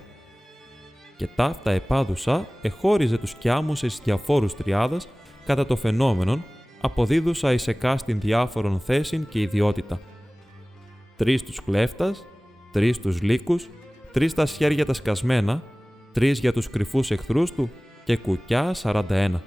Και ταύτα επάδουσα εχώριζε τους κιάμου εις διαφόρους τριάδας κατά το φαινόμενον, αποδίδουσα εις εκάστην διάφορων θέσεων και ιδιότητα. Τρεις τους κλέφτας, τρεις τους λύκους, τρεις τα σχέδια τα σκασμένα, τρεις για τους κρυφούς εχθρούς του και κουκιά 41.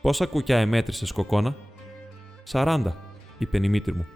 Πόσα κουκιά εμέτρησες κοκόνα, Σαράντα, είπε η μήτρη μου.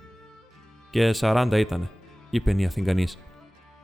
Και σαράντα ήτανε, είπε η Αθηγανή.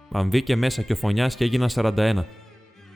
Μα μπήκε μέσα και ο φωνιάς και έγινα 41.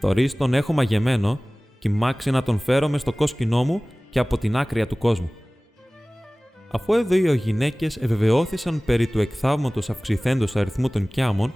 Θωρεί τον έχω μαγεμένο και μάξι να τον φέρω μες στο κόσκινό μου και από την άκρη του κόσμου. Αφού οι δύο γυναίκες ευεβαιώθησαν περί του εκθαύματος αυξηθέντος αριθμού των κιάμων,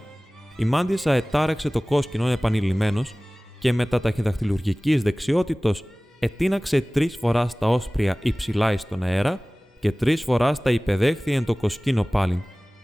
η μάντισα ετάραξε το κόσκινο επανειλημμένος και με τα ταχυδαχτυλουργική δεξιότητος ετίναξε τρεις φοράς τα όσπρια υψηλά στον αέρα και τρεις φοράς τα υπεδέχθη εν το κοσκίνο πάλιν,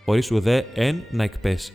χωρίς ουδέ εν να εκπέσει.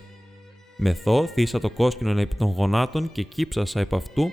Μεθό θύσα το κόσκινο επί των γονάτων και κύψασα επ' αυτού,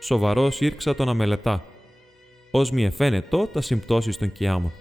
σοβαρός ήρξα τον αμελετά. Ω μη εφαίνετο τα συμπτώσεις των κοιάμων.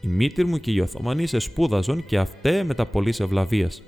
Η μήτυρ μου και οι Οθωμανοί σε σπούδαζον και αυτέ με τα πολλής ευλαβίας.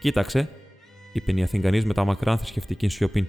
Κοίταξε, είπε η Αθηγανή με τα μακράν θρησκευτική σιωπή.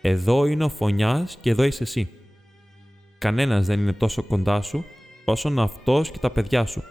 Εδώ είναι ο φωνιάς και εδώ είσαι εσύ. Κανένας δεν είναι τόσο κοντά σου όσον αυτός και τα παιδιά σου.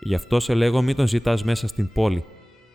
Γι' αυτό σε λέγω μη τον ζητάς μέσα στην πόλη,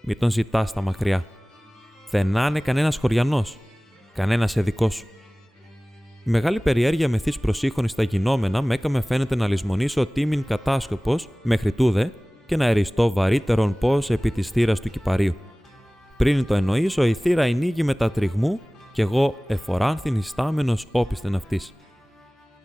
μη τον ζητάς στα μακριά. Δεν να είναι κανένας χωριανός, κανένας εδικός σου. Η μεγάλη περιέργεια μεθύς προσήχων στα γινόμενα με έκαμε φαίνεται να λησμονήσω τίμην κατάσκοπος μέχρι τούδε και να εριστώ βαρύτερον πώς επί της θύρας του κυπαρίου. Πριν το εννοήσω, η θύρα εινήγει τα τριγμού κι εγώ εφοράνθην ιστάμενος όπισθεν αυτής.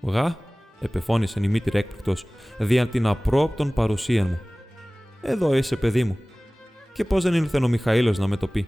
Γα, επεφώνησε η μήτηρ έκπληκτο, δια την απρόπτων παρουσία μου. Εδώ είσαι, παιδί μου. Και πώς δεν ήλθε ο Μιχαήλος να με το πει.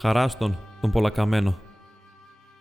Χαράστον, τον πολλακαμένο.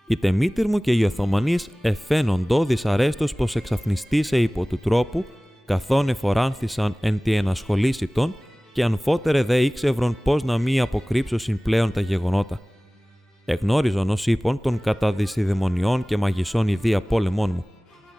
Η τεμήτηρ μου και οι Οθωμανείς εφαίνοντο δυσαρέστο πως εξαφνιστήσε υπό του τρόπου, καθόν εφοράνθησαν εν τη ενασχολήσει των, και ανφότερε δε ήξευρον πώς να μη αποκρύψωσιν πλέον τα γεγονότα. Εγνώριζον ως ύπον των κατά δυσιδαιμονιών και μαγισσών ιδία πόλεμών μου.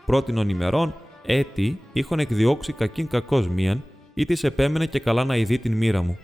Πρότινον ημερών, έτη είχον εκδιώξει κακήν κακός μίαν, ή της επέμενε και καλά να ειδεί την μοίρα μου.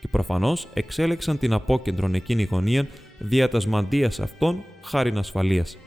Και προφανώς εξέλεξαν την απόκεντρον εκείνη γωνία δια τας μαντίας αυτών χάριν ασφαλείας.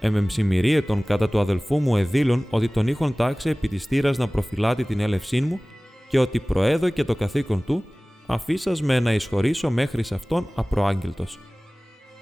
Εμεμψημυρίε τον κατά του αδελφού μου εδήλων ότι τον είχον τάξει επί της θύρα να προφυλάτει την έλευσή μου και ότι προέδωκε το καθήκον του, αφήσας με να εισχωρήσω μέχρι σε αυτόν απροάγγελτος.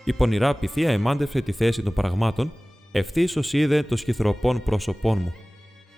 Η πονηρά πυθία εμάντευσε τη θέση των πραγμάτων, ευθύσω είδε το σχηθροπών πρόσωπών μου,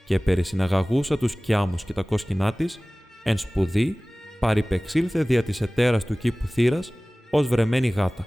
και περισυναγαγούσα τους κιάμους και τα κόσκινά της, εν σπουδή, παρυπεξήλθε δια της ετέρα του κήπου θύρας ως βρεμένη γάτα.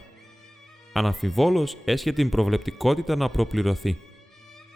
Αναφιβόλω έσχε την προβλεπτικότητα να προπληρωθεί.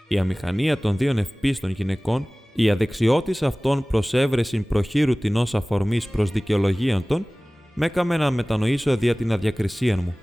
Η αμηχανία των δύο ευπίστων γυναικών, η αδεξιότης αυτών προσέβρεσιν προχείρου την ω αφορμή προς δικαιολογίαν των, με έκαμε να μετανοήσω δια την αδιακρισία μου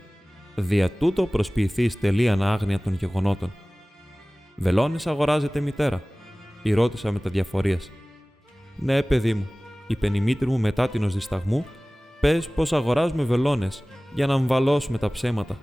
δια τούτο προσποιηθείς τελείαν άγνοια των γεγονότων. Βελόνε αγοράζεται μητέρα, η ρώτησα με τα διαφορία. Ναι, παιδί μου, είπε η μήτρη μου μετά την ω δισταγμού, πες πως αγοράζουμε βελόνες για να αμβαλώσουμε τα ψέματα.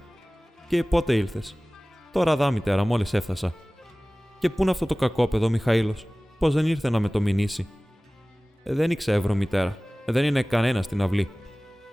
Και πότε ήλθες; Τώρα δά, μητέρα, μόλις έφτασα. Και πού είναι αυτό το κακόπεδο, Μιχαήλος, πώ δεν ήρθε να με το μηνύσει; «Ε, δεν ήξερα, μητέρα. Δεν είναι κανένας στην αυλή.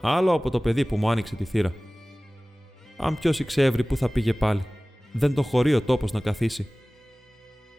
Άλλο από το παιδί που μου άνοιξε τη θύρα. Αν ποιος ξεύρει που θα πήγε πάλι; Δεν τον χωρεί ο τόπος να καθίσει.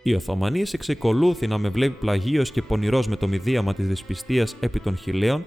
Η Οθωμανή εξεκολούθη να με βλέπει πλαγίω και πονηρός με το μηδίαμα της δυσπιστίας επί των χιλέων,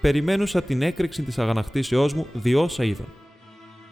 περιμένουσα την έκρηξη της αγανακτήσεώς μου διόσα είδων.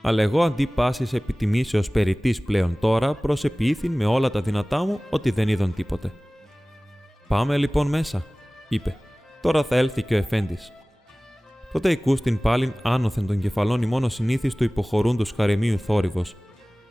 Αλλά εγώ αντί πάσης επιτιμήσεως περιττής πλέον τώρα, προσεποιήθην με όλα τα δυνατά μου ότι δεν είδον τίποτε. Πάμε λοιπόν μέσα, είπε. Τώρα θα έλθει και ο Εφέντης. Τότε οικούστην πάλιν άνωθεν των κεφαλών ημών ο συνήθι του χαρεμίου θόρυβος.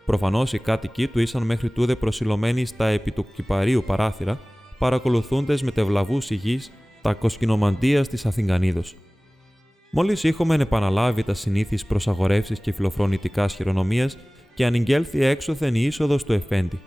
Προφανώς οι κάτοικοι του ήσαν μέχρι τούδε προσιλωμένοι στα επί του κυπαρίου παράθυρα, παρακολουθούντες με τευλαβούς υγιή τα κοσκινομαντία της Αθηγανίδο. Μόλις είχομεν επαναλάβει τα συνήθεις προσαγορεύσεις και φιλοφρονητικά χειρονομία και ανηγγέλθη έξωθεν η είσοδος του Εφέντη.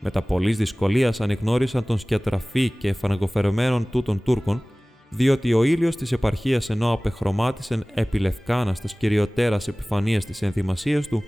Με τα πολλής δυσκολίας ανεγνώρισαν τον σκιατραφή και φαναγκοφερωμένων τούτων Τούρκων, διότι ο ήλιος της επαρχίας ενώ απεχρωμάτισεν επί λευκάνας στα κυριωτέρας επιφανίας της ενθυμασίας του,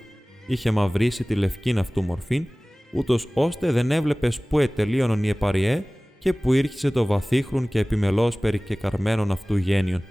είχε μαυρίσει τη λευκήν αυτού μορφήν, ούτως ώστε δεν έβλεπες που ετελείωνον η επαριέ και που ήρχισε το βαθύχρουν και επιμελώς περικεκαρμένων αυτού γένιον.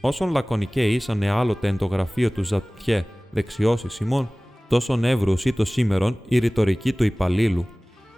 Όσον λακωνικέ ήσανε άλλοτε εν το γραφείο του Ζατιέ δεξιώσει Σιμών, τόσο νεύρους ή το σήμερον η ρητορική του υπαλλήλου,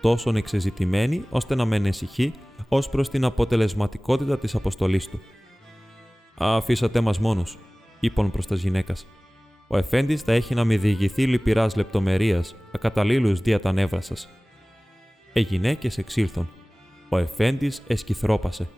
τόσο εξεζητημένη ώστε να με ενεσυχεί ως προς την αποτελεσματικότητα της αποστολής του. Αφήσατε μας μόνους, είπαν προς τα γυναίκα. Ο Εφέντης θα έχει να με διηγηθεί λυπηράς λεπτομερίας, ακαταλήλου δια τα νεύρα σας. Οι γυναίκες εξήλθον. Ο Εφέντης εσκυθρόπασε.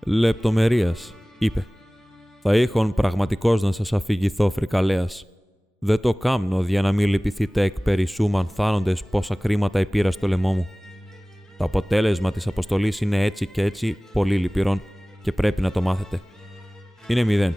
Λεπτομερίας, είπε. Θα είχον πραγματικώ να σας αφηγηθώ, φρικαλέας. Δεν το κάμνω για να μην λυπηθείτε εκ περισσού μανθάνοντε πόσα κρίματα επήρα στο λαιμό μου. Το αποτέλεσμα της αποστολής είναι έτσι και έτσι πολύ λυπηρόν και πρέπει να το μάθετε. Είναι μηδέν.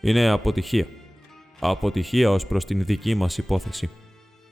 Είναι αποτυχία. Αποτυχία ως προς την δική μας υπόθεση.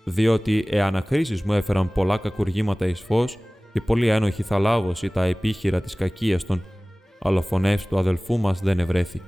Διότι εάν ακρίσεις μου έφεραν πολλά κακουργήματα εις φως και πολύ ένοχη θα λάβωση τα επίχειρα της κακίας των, αλλά φωνεύς του αδελφού μας δεν ευρέθη.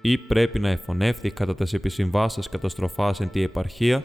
Ή πρέπει να εφωνεύθει κατά τις επισυμβάσεις καταστροφάς εν τη επαρχία,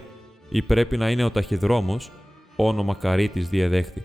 ή πρέπει να είναι ο ταχυδρόμος, όνομα καρίτης διεδέχθη.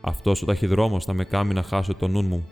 Αυτός ο ταχυδρόμος θα με κάνει να χάσω τον νου μου.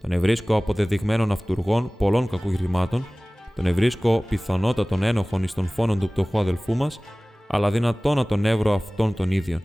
Τον ευρίσκω αποδεδειγμένων αυτούργων πολλών κακουργημάτων, τον ευρίσκω πιθανότατον ένοχων εις των φόνων του πτωχού αδελφού μας, αλλά δυνατό να τον έβρω αυτόν τον ίδιον.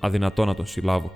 Αδυνατό να τον συλλάβω.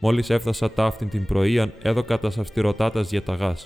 Μόλις έφτασα ταύτην την πρωίαν, έδωκα τα σαυστηρωτάτα διαταγά.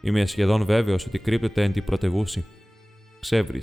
Είμαι σχεδόν βέβαιος ότι κρύπτεται εν την πρωτευούση. Ξεύρει,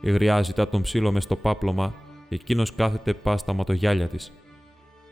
η γριά ζητά τον ψήλο μες στο πάπλωμα και εκείνος κάθεται πα στα ματογιάλια της.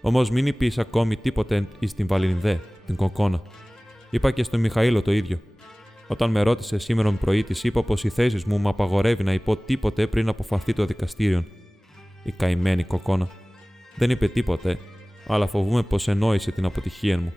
Όμως μην πει ακόμη τίποτε εις την Βαλινδέ, την κοκόνα. Είπα και στον Μιχαήλο το ίδιο. Όταν με ρώτησε σήμερα πρωί, της είπα πως η θέση μου μου απαγορεύει να υπό τίποτε πριν αποφαθεί το δικαστήριο. Η καημένη κοκόνα. Δεν είπε τίποτε, αλλά φοβούμαι πως ενόησε την αποτυχία μου.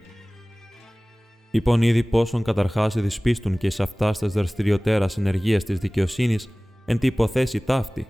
Είπαν ήδη πόσον καταρχάς δυσπίστουν και σε αυτά στι δραστηριοτέρα ενεργεία της δικαιοσύνης εν τη υποθέσει ταύτη.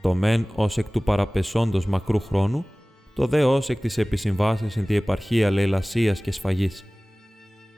Το μεν ως εκ του παραπεσόντος μακρού χρόνου, το δε ως εκ της επισυμβάση εν τη επαρχία λαιλασία και σφαγής.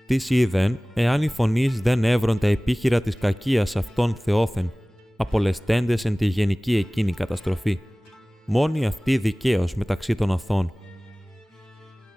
Τις είδεν, εάν οι φωνή δεν έβρον τα επίχειρα της κακίας αυτών θεόθεν, απολεστέντες εν τη γενική εκείνη καταστροφή. Μόνοι αυτοί δικαίως μεταξύ των αθών.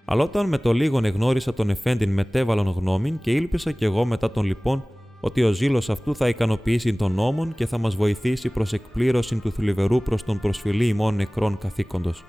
Αλλά όταν με το λίγον εγνώρισα τον Εφέντην μετέβαλον γνώμην και ήλπισα κι εγώ μετά τον λοιπόν ότι ο ζήλος αυτού θα ικανοποιήσει τον νόμον και θα μας βοηθήσει προς εκπλήρωση του θλιβερού προς τον προσφυλή ημών νεκρών καθήκοντος.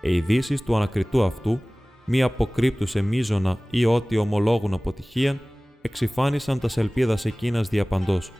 Οι ειδήσεις του ανακριτού αυτού, μη αποκρύπτουσε μίζωνα ή ό,τι ομολόγουν αποτυχίαν, εξυφάνισαν τας σελπίδα εκείνας διαπαντός.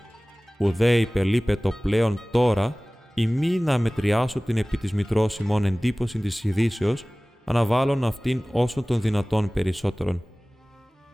Ουδέ υπελείπε το πλέον τώρα, ή μη να μετριάσω την επί της μητρός ημών εντύπωση της ειδήσεως, αναβάλλον αυτήν όσο των δυνατόν περισσότερον.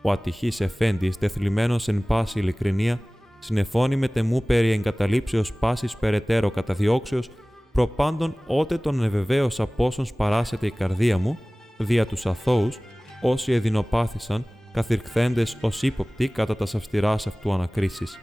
Ο ατυχής Εφέντης, τεθλιμμένος εν πάση ειλικρινία, συνεφώνει με τεμού περί εγκαταλείψεως πάσης περαιτέρω καταδιώξεως, προπάντων ότε τον εβεβαίως από όσων σπαράσεται η καρδία μου, δια τους αθώους, όσοι εδεινοπάθησαν, καθυρκθέντες ως ύποπτοι κατά τας αυστηράς αυτού ανακρίσεις.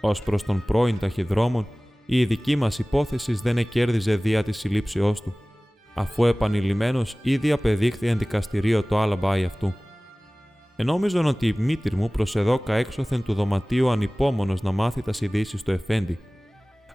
Ω προς τον πρώην ταχυδρόμων, η δική μας υπόθεση δεν εκέρδιζε δια της συλλήψεώς του, αφού επανειλημμένος ήδη απεδείχθη εν δικαστηρίο το άλαμπάι αυτού. Ενόμιζον ότι η μήτρη μου προσεδόκα έξωθεν του δωματίου ανυπόμονος να μάθει τας ειδήσεις του Εφέντη.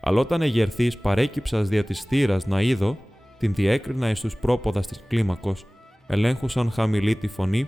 Αλλά όταν εγερθείς παρέκυψας δια της θύρας να είδω, την διέκρινα εις τους πρόποδας της κλίμακος, ελέγχουσαν χαμηλή τη φωνή,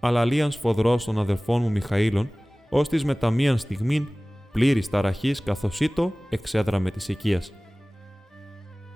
αλλά λίαν σφοδρός των αδερφών μου Μιχαήλων, ως της μετά μίαν στιγμήν πλήρης ταραχής καθώς ήτο εξέδραμε της οικίας.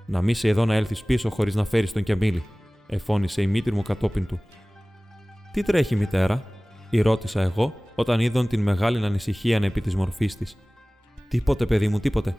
Να μη σε εδώ να έλθεις πίσω χωρίς να φέρεις τον Κιαμίλη, εφώνησε η μήτρη μου κατόπιν του. Τι τρέχει, μητέρα, η ρώτησα εγώ, όταν είδον την μεγάλη ανησυχία επί της μορφής της. Τίποτε, παιδί μου, τίποτε.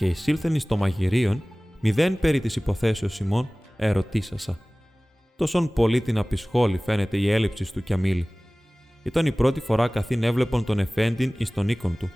Και εισήλθεν εις το μαγειρίον, μηδέν περί της υποθέσεως Σιμών, ερωτήσασα. Τόσον πολύ την απεισχόλη φαίνεται η έλλειψη του Κιαμίλη. Ήταν η πρώτη φορά καθήν έβλεπον τον Εφέντιν εις τον οίκον του.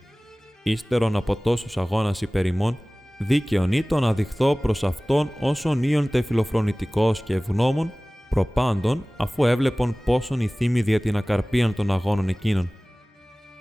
Ύστερον από τόσους αγώνας υπερημών, δίκαιον ή το να δειχθώ προς αυτόν όσον ίον τεφιλοφρονητικό και ευγνώμων, προπάντων αφού έβλεπον πόσον η θύμη δια την ακαρπίαν των αγώνων εκείνων.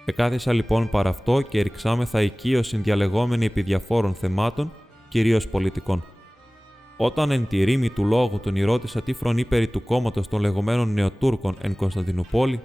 Εκάθισα λοιπόν παρά αυτό και ρηξάμεθα οικείωσιν διαλεγόμενοι επί διαφόρων θεμάτων, κυρίως πολιτικών. Όταν εν τη ρήμη του λόγου τον ρώτησα τι φρονεί περί του κόμματος των λεγόμενων Νεοτούρκων εν Κωνσταντινούπολη,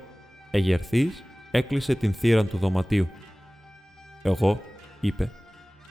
εγερθή έκλεισε την θύρα του δωματίου. Εγώ, είπε,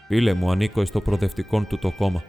φίλε μου ανήκω στο προοδευτικό του το κόμμα.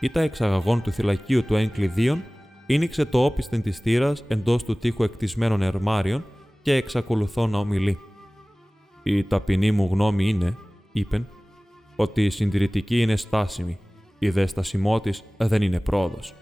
Ήτα εξαγαγών του θυλακίου του έγκλειδίων Ήνιξε το όπισθεν της θύρας εντός του τείχου εκτισμένων ερμάριων και εξακολουθώ να ομιλεί. Η ταπεινή μου γνώμη είναι, είπεν, ότι η συντηρητική είναι στάσιμη, η δε στασιμό δεν είναι πρόοδος.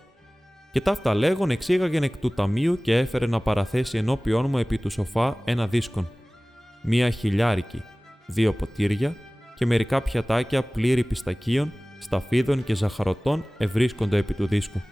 Και ταύτα λέγον εξήγαγεν εκ του ταμείου και έφερε να παραθέσει ενώπιόν μου επί του σοφά ένα δίσκον. Μία χιλιάρικη, δύο ποτήρια και μερικά πιατάκια πλήρη πιστακίων, σταφίδων και ζαχαρωτών ευρίσκονται επί του δίσκου.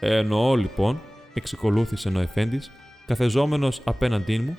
Εννοώ λοιπόν, εξεκολούθησε ο Εφέντης, καθεζόμενος απέναντί μου,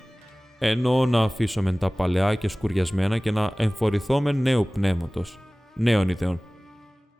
εννοώ να αφήσω μεν τα παλαιά και σκουριασμένα και να εμφορηθώ με νέου πνεύματος, νέων ιδεών.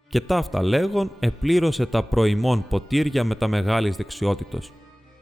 Και ταύτα λέγον επλήρωσε τα προημών ποτήρια με τα μεγάλης δεξιότητος.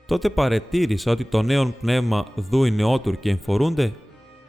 Τότε παρετήρησα ότι το νέο πνεύμα δού οι νεότουρ και εμφορούνται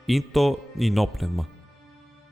είναι το ινόπνευμα.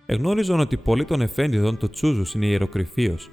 Εγνώριζαν ότι πολλοί των εφέντιδων το τσούζους είναι ιεροκρηφίος,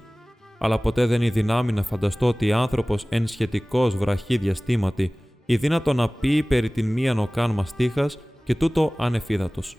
αλλά ποτέ δεν είναι δυνάμει να φανταστώ ότι άνθρωπος εν σχετικώς βραχή διαστήματι η δύνατο να πει περί την μίαν οκάν μαστίχα και τούτο ανεφίδατος.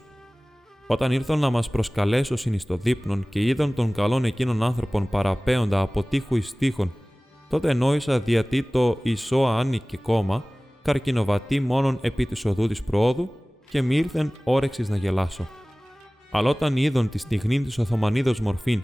Όταν ήρθαν να μας προσκαλέσω συνιστοδείπνων και είδαν τον καλόν εκείνων άνθρωπων παραπέοντα από τείχου εις τείχων, τότε ενόησα διατί το ισό άνοικε κόμμα, καρκινοβατή μόνον επί της οδού της προόδου και μη ήρθεν όρεξης να γελάσω. Αλλά όταν είδον τη στιγμή της Οθωμανίδος μορφήν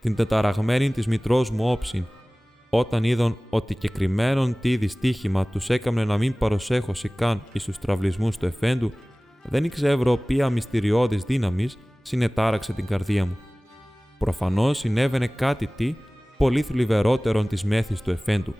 την τεταραγμένη της μητρός μου όψιν, όταν είδον ότι και κρυμμένον τι δυστύχημα τους έκαμνε να μην παροσέχωση καν εις τους τραυλισμούς του εφέντου, δεν ήξευρο ποια μυστηριώδης δύναμης συνετάραξε την καρδία μου. Προφανώς συνέβαινε κάτι τι πολύ θλιβερότερον της μέθης του εφέντου.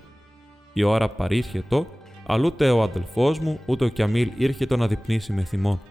Η ώρα παρήσχετο, αλλούτε ο αδελφός μου, ούτε ο Κιαμίλ ήρχετο να διπνήσει με θυμό.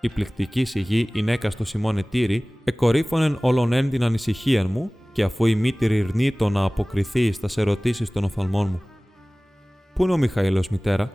Η πληκτική σιγή νέκα στο Σιμώνε εκορύφωνεν όλον την ανησυχία μου και αφού η μήτηρη ειρνήτω να αποκριθεί στα ερωτήσεις των οφθαλμών μου. Πού είναι ο Μιχαήλος, μητέρα,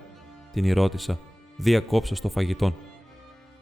την ρώτησα, διακόψα στο φαγητόν.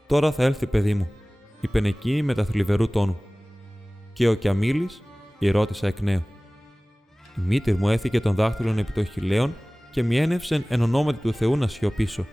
Τώρα θα έλθει, παιδί μου, είπε εκεί με τα θλιβερού τόνου. Και ο Κιαμίλης, η ρώτησα εκ νέου. Η μήτηρ μου έθηκε των δάχτυλων επί των χιλέων και μιένευσεν εν ονόματι του Θεού να σιωπήσω.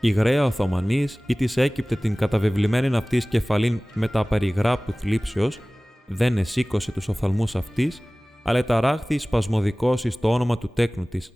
Η γραία Οθωμανής ή της έκυπτε την καταβεβλημένη αυτή κεφαλήν με τα περιγράπτου θλίψεως, δεν εσήκωσε τους οφθαλμούς αυτής, αλλά ταράχθη σπασμωδικό ει το όνομα του τέκνου της.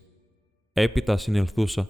Έπειτα συνελθούσα.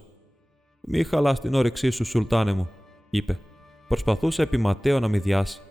Μη χαλάς την όρεξή σου, Σουλτάνε μου, είπε. Προσπαθούσε επιματέω να μη διάσει.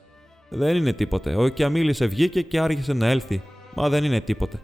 Δεν είναι τίποτε. Ο Κιαμίλη βγήκε και άρχισε να έλθει. Μα δεν είναι τίποτε.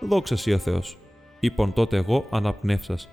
Δόξα σοι ο Θεός, είπον τότε εγώ αναπνεύσας.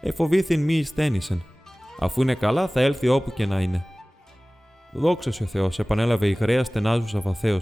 Εφοβήθην μη εισθένησεν. Αφού είναι καλά, θα έλθει όπου και να είναι. Δόξα ο Θεός, επανέλαβε η γραία στενάζουσα βαθέω,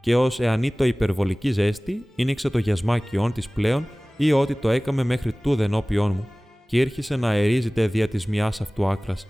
και ως εανή το υπερβολική ζέστη, ίνιξε το γιασμάκιον της πλέον ή ότι το έκαμε μέχρι τούδεν όπιον μου, και ήρχισε να αερίζεται δια της μιας αυτού άκρας.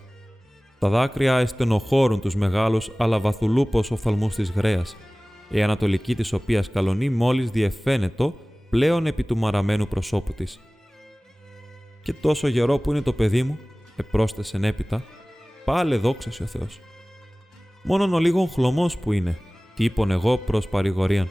Τα δάκρυα εστενοχώρουν τους μεγάλους αλλά βαθουλούπω οφθαλμού της γραία, η ανατολική της οποίας καλονή μόλις διεφαίνεται πλέον επί του μαραμένου προσώπου της. Και τόσο γερό που είναι το παιδί μου, επρόσθεσε έπειτα, πάλε δόξα ο Θεός. Μόνον ο λίγον χλωμός που είναι, τι είπων εγώ προς παρηγορίαν.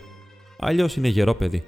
Αλλιώς είναι γερό παιδί.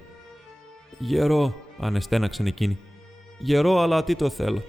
Γερό, ανεστέναξαν εκείνη. Γερό, αλλά τι το θέλω.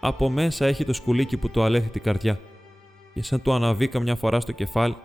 Από μέσα έχει το σκουλίκι που το αλέθει την καρδιά. Και σαν του αναβεί καμιά φορά στο κεφάλι.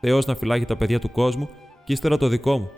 Θεός να φυλάγει τα παιδιά του κόσμου και ύστερα το δικό μου.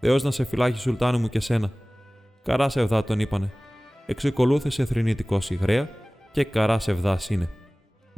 Θεός να σε φυλάγει, Σουλτάνου μου και σένα. Καρά σε ευδά τον είπανε. Εξεκολούθησε θρηνητικός υγραία και καρά σε ευδάς είναι.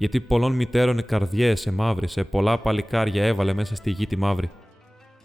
Γιατί πολλών μητέρων καρδιές σε μαύρη, πολλά παλικάρια έβαλε μέσα στη γη τη μαύρη.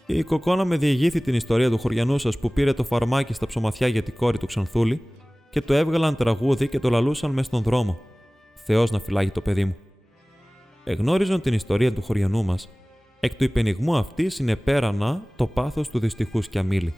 Η κοκόνα με διηγήθη την ιστορία του χωριανού σας που πήρε το φαρμάκι στα ψωματιά για την κόρη του Ξανθούλη και το έβγαλαν τραγούδι και το λαλούσαν μες στον δρόμο. Θεός να φυλάγει το παιδί μου. Εγνώριζαν την ιστορία του χωριανού μας, εκ του υπενιγμού αυτή συνεπέρανα το πάθος του δυστυχού Κιαμίλη.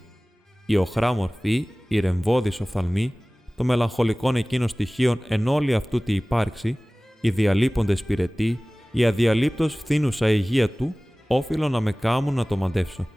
Η οχρά μορφή, η ρεμβόδης οφθαλμή, το μελαγχολικό εκείνο στοιχείο εν όλη αυτού τη υπάρξη, οι διαλείποντες πυρετοί, η αδιαλείπτως φθήνουσα υγεία του, όφιλο να με κάμουν να το μαντεύσω.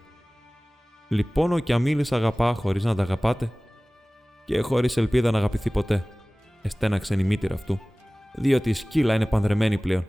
Λοιπόν, ο Κιαμίλη αγαπά χωρίς να τα αγαπάτε, και χωρίς ελπίδα να αγαπηθεί ποτέ, εστέναξε η μήτηρα αυτού, διότι η σκύλα είναι πανδρεμένη πλέον.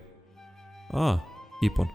Α, είπων,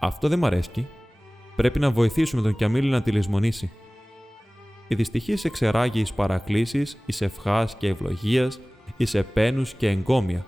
αυτό δεν μ' αρέσκει. Πρέπει να βοηθήσουμε τον Κιαμίλη να τη λησμονήσει. Η δυστυχής εξεράγει εις παρακλήσεις, εις ευχάς και ευλογίας, εις επένους και εγκόμια,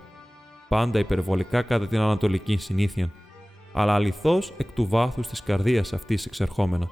πάντα υπερβολικά κατά την ανατολική συνήθεια, αλλά αληθώς εκ του βάθους της καρδίας αυτής εξερχόμενα.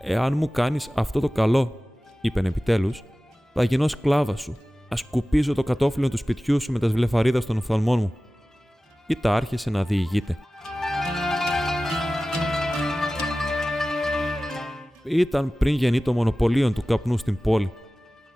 Εάν μου κάνεις αυτό το καλό, είπε επιτέλους, θα γίνω σκλάβα σου. Α σκουπίζω το κατόφλιο του σπιτιού σου με τα σβλεφαρίδα των οφθαλμών μου. Ή τα άρχισε να διηγείται. Ήταν πριν γεννεί το μονοπωλίο του καπνού στην πόλη.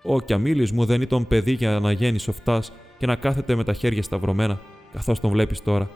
Ο Κιαμίλη μου δεν ήταν παιδί για να γίνει σοφτάς και να κάθεται με τα χέρια σταυρωμένα, καθώς τον βλέπεις τώρα.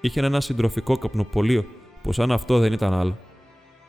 Είχε ένα συντροφικό καπνοπολείο, που σαν αυτό δεν ήταν άλλο.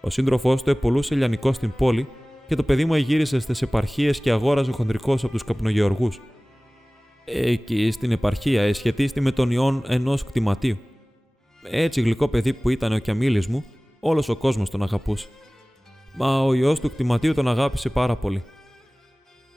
Ο σύντροφός του επολούσε λιανικό στην πόλη και το παιδί μου εγύρισε στις επαρχίες και αγόραζε χοντρικός από τους καπνογεωργούς. Εκεί στην επαρχία εσχετίστη με τον ιόν ενός κτηματίου. Έτσι γλυκό παιδί που ήταν ο Κιαμίλη μου, όλος ο κόσμος τον αγαπούσε. Μα ο ιό του κτηματίου τον αγάπησε πάρα πολύ.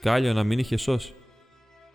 Κάλιο να μην είχε σώσει.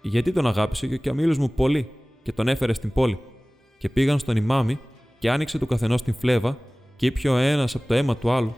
Γιατί τον αγάπησε και ο Κιαμίλος μου πολύ και τον έφερε στην πόλη. Και πήγαν στον ημάμι και άνοιξε του καθενός την φλέβα και ήπιο ο ένας από το αίμα του άλλου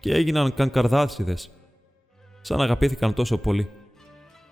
και έγιναν καν καρδάσιδες. Σαν αγαπήθηκαν τόσο πολύ.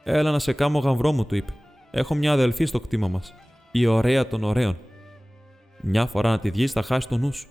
Έλα να σε κάμω γαμβρό μου, του είπε. Έχω μια αδελφή στο κτήμα μας. Η ωραία των ωραίων. Μια φορά να τη βγεις θα χάσεις το νου σου.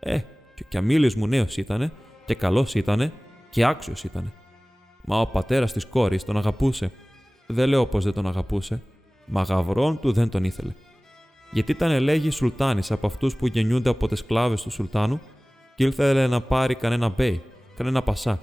Ε, και ο Κιαμίλης μου νέος ήτανε και καλός ήτανε και άξιος ήτανε. Μα ο πατέρας της κόρης τον αγαπούσε. Δεν λέω πως δεν τον αγαπούσε, μα γαβρόν του δεν τον ήθελε. Γιατί ήταν ελέγει Σουλτάνης από αυτούς που γεννιούνται από τις σκλάβες του Σουλτάνου και ήλθε να πάρει κανένα μπέι, κανένα πασά.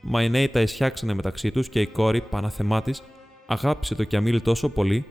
μα οι νέοι τα ισιάξανε μεταξύ τους και η κόρη, Παναθεμά της, αγάπησε το Κιαμίλ τόσο πολύ,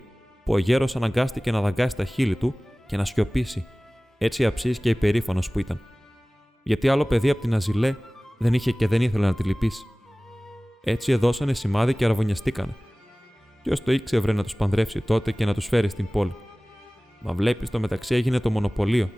που ο γέρος αναγκάστηκε να δαγκάσει τα χείλη του και να σιωπήσει, έτσι αψής και υπερήφανος που ήταν. Γιατί άλλο παιδί από την Αζιλέ δεν είχε και δεν ήθελε να τη λυπήσει. Έτσι εδώσανε σημάδι και αραβωνιαστήκανε. Ποιο το ήξερε να τους παντρεύσει τότε και να τους φέρει στην πόλη. Μα βλέπεις το μεταξύ έγινε το μονοπωλίο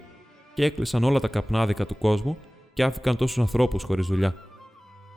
και έκλεισαν όλα τα καπνάδικα του κόσμου και άφηκαν τόσους ανθρώπους χωρίς δουλειά.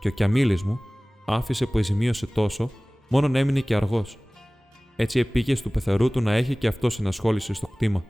Και ο Κιαμίλης μου άφησε που εζημίωσε τόσο, μόνον έμεινε και αργός. Έτσι επήγε του πεθερού του να έχει και αυτός ενασχόληση στο κτήμα.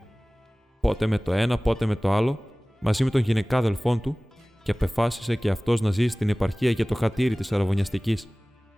Πότε με το ένα, πότε με το άλλο, μαζί με τον γυναικάδελφόν του, και απεφάσισε και αυτός να ζήσει στην επαρχία για το χατήρι της αραβωνιαστικής,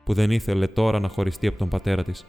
που δεν ήθελε τώρα να χωριστεί από τον πατέρα της.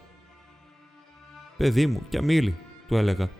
Παιδί μου, Κιαμίλη, του έλεγα,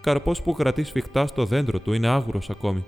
καρπός που κρατεί σφιχτά στο δέντρο του είναι άγουρος ακόμη.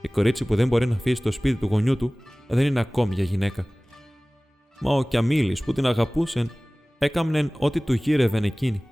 Η κορίτσι που δεν μπορεί να αφήσει το σπίτι του γονιού του δεν είναι ακόμη για γυναίκα. Μα ο Κιαμίλη που την αγαπούσε έκαμνε ό,τι του γύρευε εκείνη.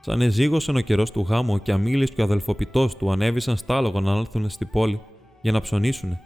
Σαν εζήγωσαν ο καιρός του γάμου, ο Κιαμίλη και ο αδελφοπιτό του ανέβησαν στάλογο να έλθουν στην πόλη για να ψωνίσουν.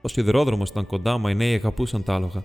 Ο σιδηρόδρομος ήταν κοντά, μα οι νέοι αγαπούσαν τα άλογα.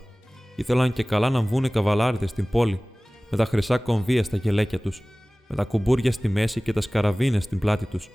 Ήθελαν και καλά να βγουν καβαλάριδες στην πόλη, με τα χρυσά κομβία στα γελέκια τους, με τα κουμπούρια στη μέση και τα σκαραβίνε στην πλάτη τους.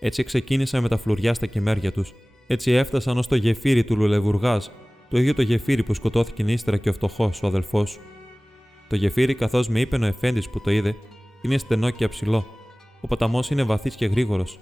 Έτσι ξεκίνησαν με τα φλουριά στα κεμέρια τους. Έτσι έφτασαν ως το γεφύρι του Λουλεβουργάς, το ίδιο το γεφύρι που σκοτώθηκε ύστερα και ο φτωχός, ο αδελφός σου. Το γεφύρι, καθώς με είπε ο Εφέντης που το είδε, είναι στενό και αψηλό. Ο ποταμός είναι βαθύς και γρήγορος.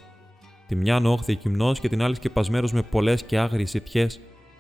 Τη μια όχθη κοιμνό και την άλλη σκεπασμένος με πολλές και άγριες ιτιέ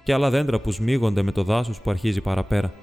και άλλα δέντρα που σμίγονται με το δάσος που αρχίζει παραπέρα.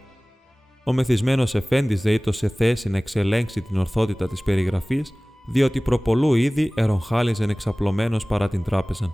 Ο μεθυσμένος Εφέντης δεν ήταν σε θέση να εξελέγξει την ορθότητα της περιγραφής, διότι προπολού ήδη εροχάλιζε εξαπλωμένος παρά την τράπεζα.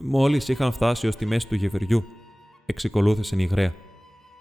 Μόλις είχαν φτάσει ως τη μέση του γεφυριού, εξεκολούθησε η γραία.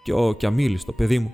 Και ο Κιαμίλη, το παιδί μου,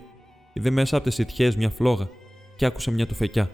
είδε μέσα από τις ιτιέ μια φλόγα και άκουσε μια τουφεκιά.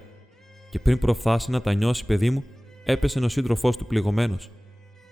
Και πριν προφθάσει να τα νιώσει, παιδί μου, έπεσε ο σύντροφός του πληγωμένος.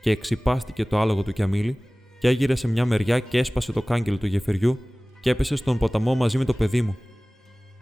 Και εξυπάστηκε το άλογο του Κιαμίλη και έγειρε σε μια μεριά και έσπασε το κάγκελο του γεφυριού και έπεσε στον ποταμό μαζί με το παιδί μου.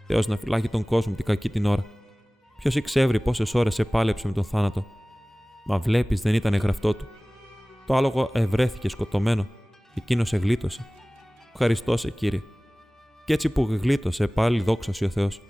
Θεός να φυλάγει τον κόσμο την κακή την ώρα. Ποιος ήξερε πόσες ώρες επάλεψε με τον θάνατο. Μα βλέπεις δεν ήταν γραφτό του. Το άλογο ευρέθηκε σκοτωμένο. Εκείνος εγλίτωσε. Ευχαριστώ σε κύριε. Κι έτσι που γλίτωσε, πάλι δόξα ο Θεός.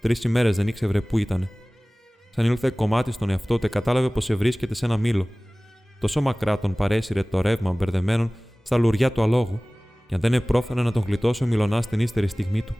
Τρεις ημέρες δεν ήξερε πού ήταν. Σαν ήλθε κομμάτι στον εαυτό του, κατάλαβε πως βρίσκεται σε ένα μήλο. Τόσο μακρά τον παρέσυρε το ρεύμα μπερδεμένων στα λουριά του αλόγου, και αν δεν επρόφερε να τον γλιτώσει ο Μιλονά την ύστερη στιγμή του.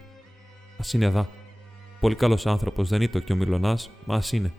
Α είναι εδώ. Πολύ καλός άνθρωπος δεν ήταν και ο Μιλονά, μα ας είναι.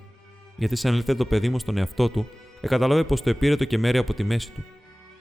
Γιατί σαν ήλθε το παιδί μου στον εαυτό του, εκαταλάβε πως το επήρε το και μέρη από τη μέση του.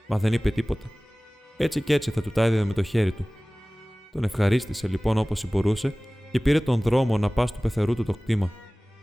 Μα δεν είπε τίποτα. Έτσι και έτσι θα του τα έδιδε με το χέρι του. Τον ευχαρίστησε λοιπόν όπως μπορούσε και πήρε τον δρόμο να πας του πεθερού του το κτήμα.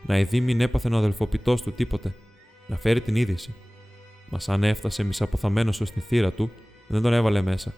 Να ειδεί μην έπαθε ο αδελφοπιτό του τίποτε. Να φέρει την είδηση. Μα αν έφτασε μισαποθαμένο ως τη θύρα του, δεν τον έβαλε μέσα.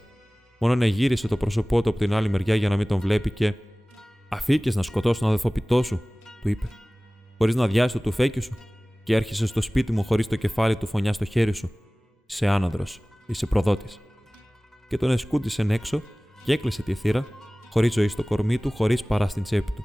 Μόνο να γύρισε το πρόσωπό του από την άλλη μεριά για να μην τον βλέπει και. Αφήκες να σκοτώσει τον αδελφοπιτό σου, του είπε. Χωρί να διάσει το τουφέκι σου, και έρχεσαι στο σπίτι μου χωρίς το κεφάλι του φωνιάς στο χέρι σου. Είσαι άναδρος, είσαι προδότης. Και τον εσκούντισε έξω και έκλεισε τη θύρα, χωρίς ζωή στο κορμί του, χωρίς παρά στην τσέπη του.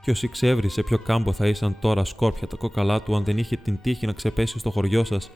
Ποιο ήξερε σε ποιο κάμπο θα ήσαν τώρα σκόρπια τα κόκαλά του αν δεν είχε την τύχη να ξεπέσει στο χωριό σας,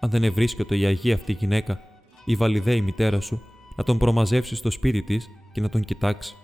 αν δεν ευρίσκεται η Αγία αυτή γυναίκα, η βαλιδέ μητέρα σου, να τον προμαζεύσεις στο σπίτι της και να τον κοιτάξει.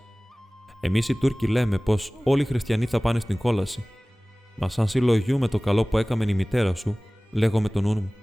Εμείς οι Τούρκοι λέμε πως όλοι οι χριστιανοί θα πάνε στην κόλαση. Μας σαν συλλογιούμε το καλό που έκαμε η μητέρα σου, λέγω με τον νου μου.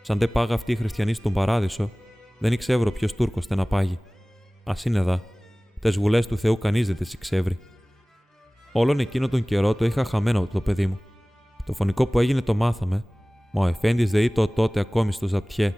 Σαν δεν πάγα αυτοί οι χριστιανοί στον παράδεισο, δεν ήξερω ποιος Τούρκος να πάγει. Α είναι εδώ. Τι βουλές του Θεού κανείς δεν τι ξεύρει. Όλον εκείνο τον καιρό το είχα χαμένο το παιδί μου. Το φωνικό που έγινε το μάθαμε, μα ο Εφέντης δε ήτο τότε ακόμη στο Ζαπτιέ,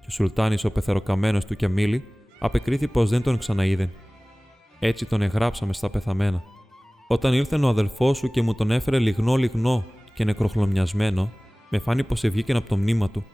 και ο Σουλτάνης ο πεθεροκαμένο του Κιαμίλη απεκρίθη πως δεν τον ξαναείδεν. Έτσι τον εγγράψαμε στα πεθαμένα. Όταν ήλθε ο αδελφός σου και μου τον έφερε λιγνό-λιγνό και νεκροχλωμιασμένο, με φάνη πως ευγήκε από το μνήμα του.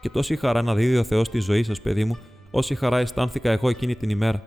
Και τόση χαρά να δίδει ο Θεός στη ζωή σας, παιδί μου, όση χαρά αισθάνθηκα εγώ εκείνη την ημέρα.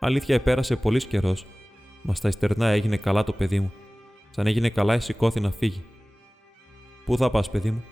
Αλήθεια, επέρασε πολύς καιρός, μα στα ιστερνά έγινε καλά το παιδί μου. Σαν έγινε καλά, σηκώθη να φύγει. Πού θα πας, παιδί μου,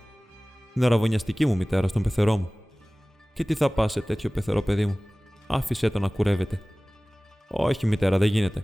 Την αραβωνιαστική μου μητέρα, στον πεθερό μου. Και τι θα πας σε τέτοιο πεθερό, παιδί μου, άφησε το να κουρεύεται. Όχι, μητέρα, δεν γίνεται.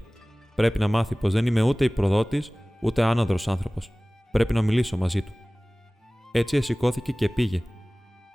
Πρέπει να μάθει πως δεν είμαι ούτε υπροδότη, ούτε άναδρος άνθρωπος. Πρέπει να μιλήσω μαζί του. Έτσι εσηκώθηκε και πήγε.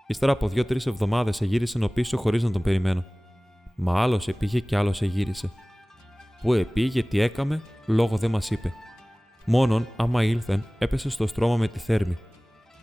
Ύστερα από δύο-τρεις εβδομάδες εγύρισε πίσω χωρίς να τον περιμένω. Μα άλλος επήγε και άλλος εγύρισε. Πού επήγε, τι έκαμε, λόγο δεν μας είπε. Μόνον, άμα ήλθεν, έπεσε στο στρώμα με τη θέρμη.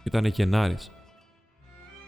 Ήτανε Γενάρης.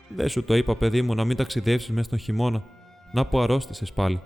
Δεν σου το είπα, παιδί μου, να μην ταξιδεύσει μέσα στον χειμώνα. Να που αρρώστησες πάλι.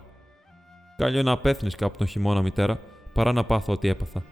Κάλιο να πέθνει κάπου τον χειμώνα, μητέρα, παρά να πάθω ό,τι έπαθα.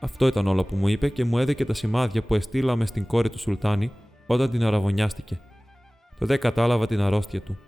Αυτό ήταν όλο που μου είπε και μου έδεκε τα σημάδια που εστήλαμε στην κόρη του Σουλτάνη όταν την αραβωνιάστηκε. Τότε κατάλαβα την αρρώστια του.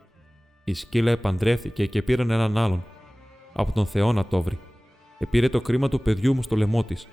Η σκύλα επαντρεύτηκε και πήραν έναν άλλον. Από τον Θεό να το βρει. Επήρε το κρίμα του παιδιού μου στο λαιμό της.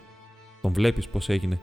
Τον βλέπεις πώς έγινε.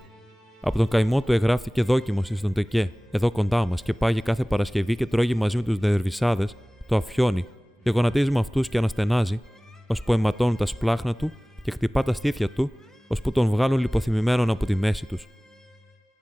Από τον καημό του εγγράφτηκε δόκιμος στον Τεκέ, εδώ κοντά μας, και πάγει κάθε Παρασκευή και τρώγει μαζί με τους δερβισάδες, το αφιόνι, και γονατίζει με αυτούς και αναστενάζει, ώσπου αιματώνουν τα σπλάχνα του και χτυπά τα στήθια του, ώσπου τον βγάλουν λιποθυμημένον από τη μέση τους.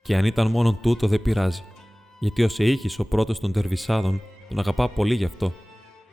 Και αν ήταν μόνο τούτο δεν πειράζει, γιατί ο Σεήχη, ο πρώτος των τερβισάδων, τον αγαπά πολύ γι' αυτό,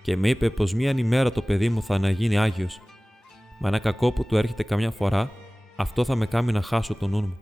και με είπε πως μίαν ημέρα το παιδί μου θα αναγίνει άγιος. Μα ένα κακό που του έρχεται καμιά φορά, αυτό θα με κάνει να χάσω τον νου μου.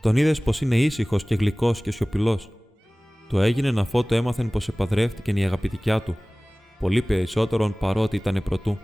Τον είδες πως είναι ήσυχος και γλυκός και σιωπηλός. Του έγινε να φώτο έμαθεν πως επαδρεύτηκε η αγαπητικιά του, πολύ περισσότερον παρότι ήταν πρωτού.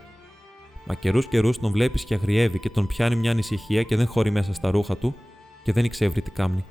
Μα καιρούς καιρούς τον βλέπεις και αγριεύει και τον πιάνει μια ανησυχία και δεν χωρεί μέσα στα ρούχα του και δεν εξεύρει τι κάμνη.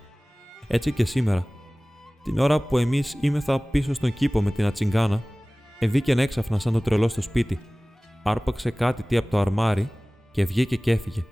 Έτσι και σήμερα. Την ώρα που εμείς είμεθα πίσω στον κήπο με την ατσιγκάνα, ευήκε έξαφνα σαν το τρελό στο σπίτι. Άρπαξε κάτι τι από το αρμάρι και βγήκε και έφυγε.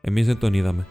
Εμείς δεν τον είδαμε.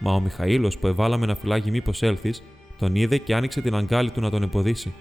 Μα ο Μιχαήλος που εβάλαμε να φυλάγει μήπως έλθεις, τον είδε και άνοιξε την αγκάλη του να τον εμποδίσει.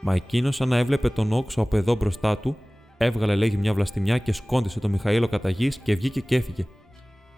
Μα εκείνος, σαν να έβλεπε τον όξο από εδώ μπροστά του, έβγαλε λέγει μια βλαστημιά και σκόντισε τον Μιχαήλο κατά γης και βγήκε και έφυγε.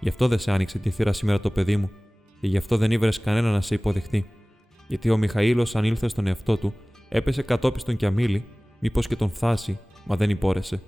Γι' αυτό δεν σε άνοιξε τη θύρα σήμερα το παιδί μου, και γι' αυτό δεν ήβρες κανένα να σε υποδεχτεί. Γιατί ο Μιχαήλος, αν ήλθε στον εαυτό του, έπεσε κατόπιστον κι αμήλη, μήπως και τον φτάσει, μα δεν υπόρεσε.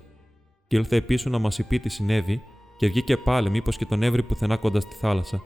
Και ήλθε επίση να μας είπε τι συνέβη, και βγήκε πάλι, μήπως και τον έβρι πουθενά κοντά στη θάλασσα.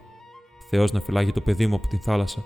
Θεός να φυλάγει το παιδί μου από την θάλασσα.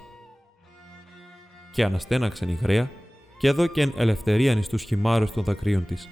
Και αναστέναξαν η γραία, και έδωκεν ελευθερίαν ει του χυμάρους των δακρύων της.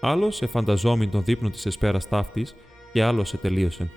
Άλλος εφανταζόμην τον δείπνο της εσπέρας ταύτης, και άλλος ετελείωσεν.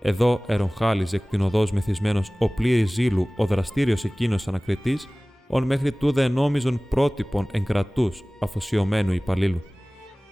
Εδώ εροχάλιζε εκ την οδό μεθυσμένος ο πλήρης ζήλου ο δραστήριος εκείνος ανακριτής, ον μέχρι τούδε ενόμιζον πρότυπων εγκρατού αφοσιωμένου υπαλλήλου.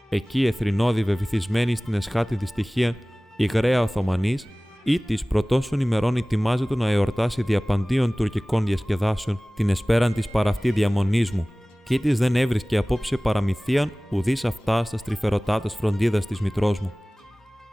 Εκεί εθρινώδη βυθισμένη στην εσχάτη δυστυχία η γραία Οθωμανής ή της πρωτόσων ημερών ετοιμάζεται να εορτάσει διαπαντίων τουρκικών διασκεδάσεων την εσπέραν της παραυτή διαμονής μου, και της δεν έβρισκε απόψε παραμυθίαν ουδής αυτά στα στριφερωτάτε φροντίδας της μητρός μου.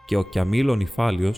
Και ο Κιαμίλ ο νυφάλιο,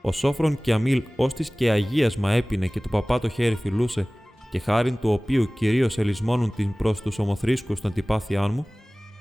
ο σόφρον Κιαμίλ ως της και αγίασμα έπινε και του παπά το χέρι φιλούσε, και χάριν του οποίου κυρίως ελισμώνουν την προς τους ομοθρίσκου των τυπάθειάν μου,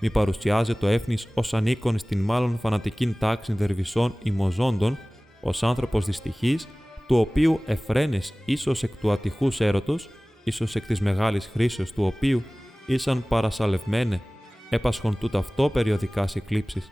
μη παρουσιάζει το έφνη ως ανήκον στην μάλλον φανατικήν τάξη δερβισών ημοζώντων ως άνθρωπος δυστυχής, του οποίου εφραίνε ίσως εκ του ατυχούς έρωτος, ίσως εκ της μεγάλης χρήσεως του οποίου ήσαν παρασαλευμένε, έπασχον τούτο αυτό περιοδικά σε κλήψεις.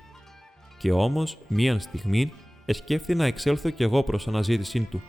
Και όμως, μίαν στιγμή, εσκέφθη να εξέλθω κι εγώ προς αναζήτησή του.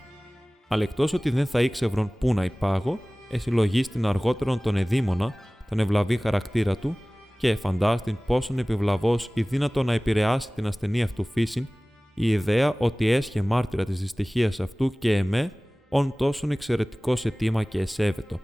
Αλλά εκτός ότι δεν θα ήξευρον πού να υπάγω, εσυλλογίστην αργότερον τον εδήμονα, τον ευλαβή χαρακτήρα του, και φαντάστην πόσον επιβλαβώ ή δύνατο να επηρεάσει την ασθενή αυτού φύσιν η ιδέα ότι έσχε μάρτυρα της δυστυχίας αυτού και εμέ, ον τόσον εξαιρετικός σε τίμα και εσέβετο.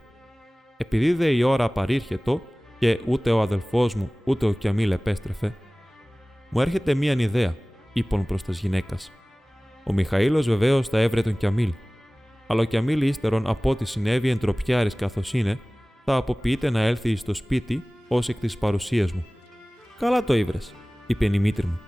Επειδή δε η ώρα απαρήρχετο και ούτε ο αδελφός μου ούτε ο Κιαμίλ επέστρεφε, μου έρχεται μίαν ιδέα, είπον προς τας γυναίκας. Ο Μιχαήλος βεβαίως θα έβρε τον Κιαμίλ, αλλά ο Κιαμίλ ύστερον από ό,τι συνέβη εντροπιάρης καθώς είναι, θα αποποιείται να έλθει στο σπίτι ως εκ της παρουσίας μου. Καλά το ήβρες, είπε η μήτρη μου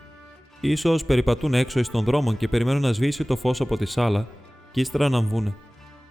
σω περιπατούν έξω εις των δρόμων και περιμένουν να σβήσει το φως από τη σάλα, και ύστερα να βγούνε.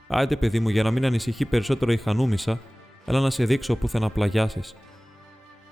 Άιτε, παιδί μου, για να μην ανησυχεί περισσότερο η χανούμισα, έλα να σε δείξω πού θα να πλαγιάσεις.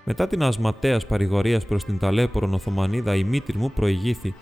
Μετά την ασματέας παρηγορίας προς την ταλέπορον Οθωμανίδα, η μήτρη μου προηγήθη.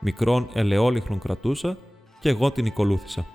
Μικρόν ελαιόλιχρον κρατούσα και εγώ την ακολούθησα.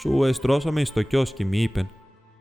Σου εστρώσαμε στο κιόσκι, μη είπεν,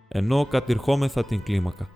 ενώ κατηρχόμεθα την κλίμακα.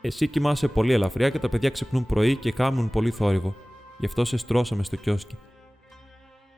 Εσύ κοιμάσαι πολύ ελαφριά και τα παιδιά ξυπνούν πρωί και κάνουν πολύ θόρυβο γι' αυτό σε στρώσαμε στο κιόσκι.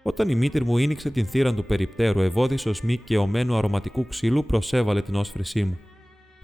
Όταν η μήτρη μου ίνιξε την θύρα του περιπτέρου, ευώδη μη και ομένου αρωματικού ξύλου προσέβαλε την όσφρησή μου.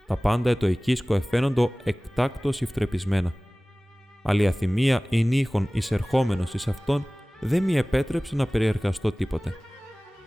Τα πάντα ετοικίσκο εφαίνοντο εκτάκτο υφτρεπισμένα. Αλλιαθυμία ή νύχων εισερχόμενος εις αυτόν δεν μη επέτρεψε να περιεργαστώ τίποτε.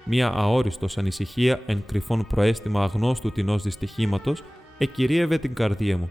Μία αόριστος ανησυχία εν κρυφόν προέστημα αγνώστου τεινό δυστυχήματος εκυρίευε την καρδία μου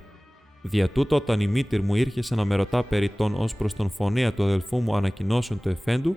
Δια τούτο, όταν η μήτυρ μου ήρχε να με ρωτά περί των ως προς τον φωνέα του αδελφού μου ανακοινώσεων του εφέντου,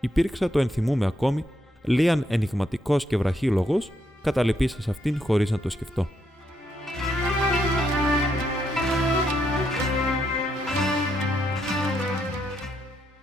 υπήρξα το ενθυμούμε ακόμη, λίαν ενηγματικός και βραχύλογο, καταλυπήσα σε αυτήν χωρίς να το σκεφτώ.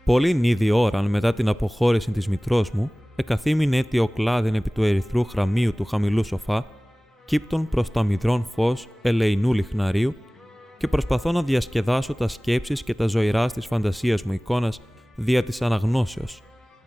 Πολύ ήδη ώραν μετά την αποχώρηση της μητρός μου, εκαθήμην ο κλάδιν επί του ερυθρού χραμίου του χαμηλού σοφά, κύπτων προς το αμυδρόν φως ελεηνού λιχναρίου και προσπαθώ να διασκεδάσω τα σκέψεις και τα ζωηρά της φαντασίας μου εικόνας δια της αναγνώσεως.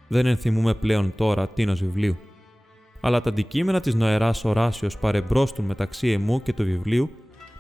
Δεν ενθυμούμε πλέον τώρα τίνος βιβλίου. Αλλά τα αντικείμενα της νοεράς οράσεως παρεμπρόστουν μεταξύ εμού και του βιβλίου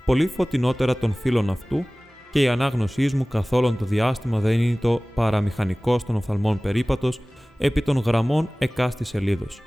πολύ φωτεινότερα των φίλων αυτού και η ανάγνωσή μου καθόλου το διάστημα δεν είναι το παραμηχανικό των οφθαλμών περίπατος επί των γραμμών εκάστη σελίδος.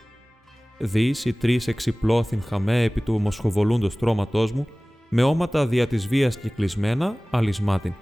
Δεις οι τρεις εξυπλώθην χαμέ επί του μοσχοβολούντος στρώματός μου, με όματα δια της βίας κυκλισμένα, αλυσμάτιν.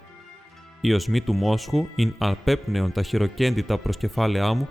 Η οσμή του μόσχου ειν αρπέπνεον τα χειροκέντητα προς κεφάλαιά μου,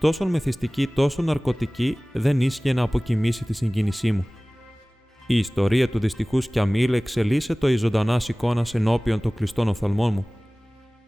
τόσο μεθυστική τόσο ναρκωτική, δεν ίσχυε να αποκοιμήσει τη συγκίνησή μου. Η ιστορία του δυστυχούς Κιαμίλ εξελίσσεται η ζωντανάς εικόνας ενώπιον των κλειστών οφθαλμών μου.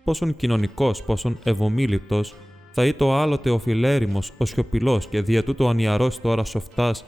Πόσον κοινωνικός, πόσον ευομήλυπτο, θα ήταν ο άλλοτε ο φιλέρημος, ο σιωπηλός και δια τούτο ανιαρός τώρα σοφτάς,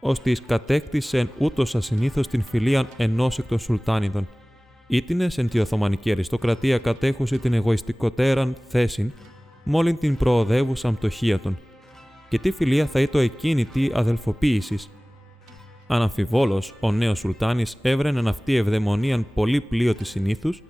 ώστε κατέκτησε ούτως ασυνήθως την φιλία ενός εκ των Σουλτάνιδων. Ήτινες εν τη Οθωμανική αριστοκρατία κατέχουσε την εγωιστικότεραν θέση, μόλιν την προοδεύουσα πτωχία των. Και τι φιλία θα ήταν εκείνη τη αδελφοποίησης, Αναμφιβόλως, ο νέος Σουλτάνης έβρενε αυτή ευδαιμονίαν πολύ πλοίο της συνήθους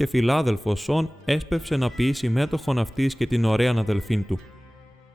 και φιλάδελφος Σον έσπευσε να ποιήσει μέτοχον αυτής και την ωραία αδελφήν του.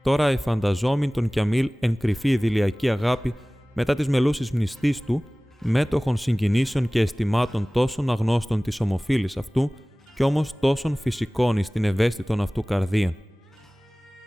Τώρα εφανταζόμην τον Κιαμίλ εν κρυφή δηλιακή αγάπη μετά τις μελούσει μνηστής του, μέτοχων συγκινήσεων και αισθημάτων τόσων αγνώστων της ομοφύλης αυτού κι όμως τόσων φυσικών εις την ευαίσθητον αυτού καρδία.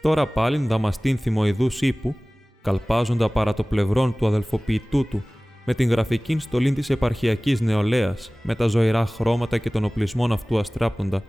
Τώρα πάλιν δαμαστήν θυμοειδούς ύπου, καλπάζοντα παρά το πλευρόν του αδελφοποιητού του, με την γραφική στολή της επαρχιακής νεολαίας, με τα ζωηρά χρώματα και τον οπλισμόν αυτού αστράπτοντα,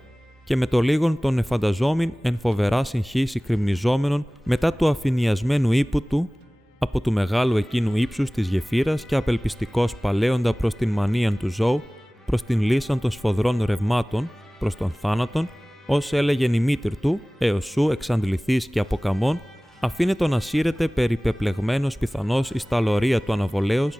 και με το λίγον τον εφανταζόμην εν φοβερά συγχύση κρυμνιζόμενων μετά του αφηνιασμένου ύπου του, από του μεγάλου εκείνου ύψους της γεφύρας και απελπιστικός παλαίοντα προς την μανίαν του ζώου, προς την λύσαν των σφοδρών ρευμάτων, προς τον θάνατον, ως έλεγε η μήτρ του, έως σου εξαντληθείς και αποκαμών, αφήνεται να σύρεται περιπεπλεγμένος πιθανώς εις τα λωρία του αναβολέως,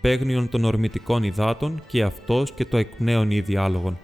παίγνιον των ορμητικών υδάτων και αυτός και το εκπνέον ή διάλογον.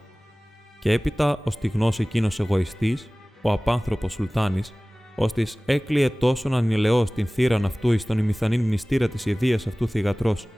Και έπειτα ο στιγνός εκείνος εγωιστής, ο απάνθρωπος Σουλτάνης, ώστε έκλειε τόσον ανηλαιός την θύραν αυτού εις τον ημιθανήν μνηστήρα της ιδίας αυτού θυγατρός.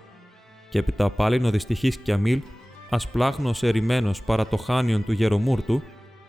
Και έπειτα πάλιν ο δυστυχής Κιαμίλ, ασπλάχνος ερημένος παρά το χάνιον του γερομούρτου,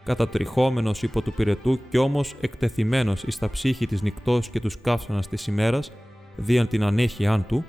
κατατριχόμενος υπό του πυρετού κι όμως εκτεθειμένος εις τα ψύχη της νυχτός και τους καύσωνας της ημέρας, δίαν την ανέχειάν του,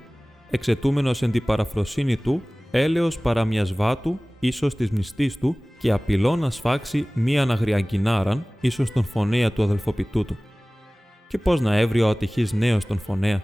εξετούμενος εν την παραφροσύνη του, έλεος παρά μια βάτου, ίσως της μνηστή του, και απειλώ να σφάξει μία αναγριαγκινάραν, ίσως τον φωνέα του αδελφοπιτού του. Και πώς να έβρει ο ατυχής νέος τον φωνέα,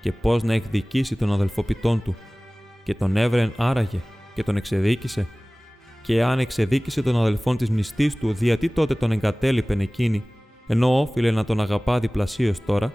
και πώς να εκδικήσει τον αδελφοπιτών του, και τον έβρεν άραγε, και τον εξεδίκησε, και αν εξεδίκησε τον αδελφόν της μνηστή του, γιατί τότε τον εγκατέλειπεν εκείνη, ενώ όφιλε να τον αγαπά διπλασίως τώρα.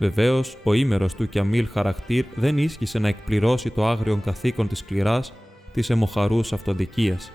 Βεβαίως, ο ήμερος του Κιαμίλ χαρακτήρ δεν ίσχυσε να εκπληρώσει το άγριο καθήκον της σκληράς, της αιμοχαρού αυτοδικίας.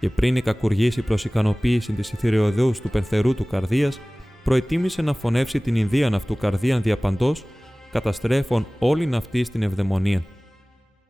Και πριν η κακουργήσει προς ικανοποίηση της ηθηριωδού του πενθερού του καρδίας, προετοίμησε να φωνεύσει την Ινδίαν αυτού καρδίαν διαπαντός, καταστρέφων όλην αυτής στην ευδαιμονία.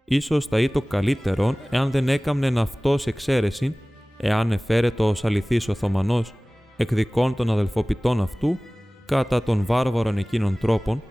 Ίσως θα ήταν καλύτερο εάν δεν έκαμνεν αυτός εξαίρεση, εάν εφέρετο ως αληθής Οθωμανός, εκδικών των αδελφοπιτών αυτού, κατά των βάρβαρων εκείνων τρόπων,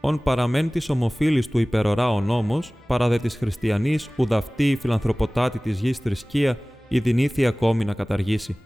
ον παραμέν της ομοφύλης του υπερορά ο νόμος, παρά δε της χριστιανής ουδαυτή η φιλανθρωποτάτη της γης θρησκεία η δυνήθη ακόμη να καταργήσει.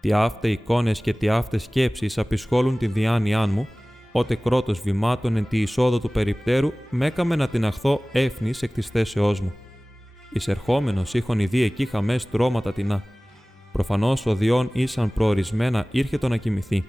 Τι αύτε εικόνες και τι αύτε σκέψεις απεισχόλουν τη διάνοιά μου, ότε κρότος βημάτων εν τη εισόδο του περιπτέρου, μέκαμε να την αχθώ έφνης εκ της θέσεώς μου. Εισερχόμενος είχον ειδεί εκεί χαμές τρώματα τεινά. Προφανώς ο Διόν ήσαν προορισμένα ήρχε το να κοιμηθεί.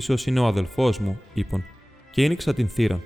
Σω είναι ο αδελφός μου, είπον, και ένιξα την θύρα.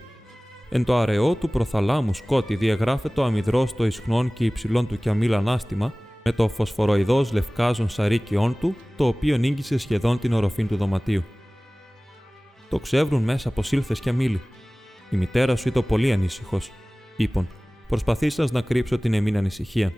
Εν το αραιό του προθαλάμου σκότη διαγράφεται το αμυδρός στο ισχνών και υψηλών του κιαμίλ ανάστημα, με το φωσφοροειδό λευκάζον σαρίκιόν του, το οποίο νίγησε σχεδόν την οροφή του δωματίου. Το ξεύρουν μέσα πω ήλθε και μίλη. Η μητέρα σου ήταν πολύ ανήσυχος, είπων, προσπαθήσας να κρύψω την εμήν ανησυχία.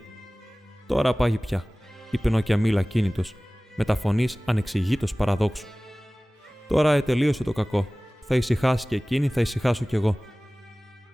Τώρα πάγει πια, είπε ο Κιαμίλ ακίνητος, με τα φωνής ανεξηγήτως παραδόξου. Τώρα ετελείωσε το κακό. Θα ησυχάσει και εκείνη, θα ησυχάσω κι εγώ.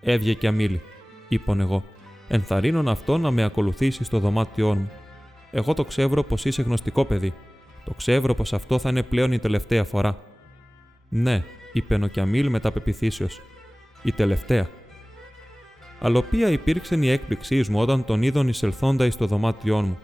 Έβγε και αμήλη, είπον εγώ. Ενθαρρύνων αυτό να με ακολουθήσει στο δωμάτιό μου. Εγώ το ξέρω πως είσαι γνωστικό παιδί. Το ξέρω πως αυτό θα είναι πλέον η τελευταία φορά. Ναι, είπε ο Κιαμίλ μετά πεπιθήσεω. Η τελευταία. Αλλοπία υπήρξε η έκπληξής μου όταν τον είδον εισελθόντα στο δωμάτιό μου.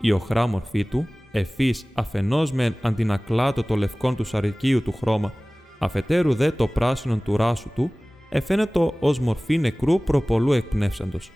Η οχρά μορφή του, ευφύ αφενός με αντινακλάτο το λευκόν του σαρικίου του χρώμα, αφετέρου δε το πράσινο του ράσου του, εφαίνεται ως μορφή νεκρού προπολού εκπνεύσαντος.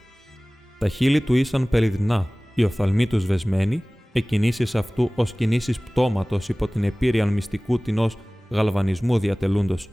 Τα χείλη του ήσαν περιδνά, οι οφθαλμοί τους σβεσμένοι, εκκινήσεις αυτού ως κινήσεις πτώματος υπό την επίρρεια μυστικού τεινό γαλβανισμού διατελούντος.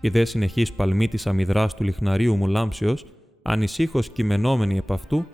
Η δε συνεχή παλμή της αμυδράς του λιχναρίου μου λάμψεως, ανησύχως κειμενόμενη επ' αυτού,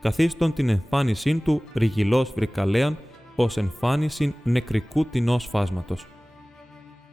καθίστον την εμφάνισή του ρηγυλό βρικαλέαν ως εμφάνιση νεκρικού τεινός φάσματος.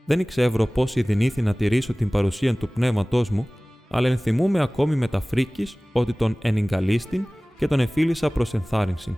Δεν ήξευρω πώς ειδηνήθη να τηρήσω την παρουσία του πνεύματός μου, αλλά ενθυμούμε ακόμη με τα φρίκης ότι τον ενυγκαλίστην και τον εφίλησα προς ενθάρρυνση.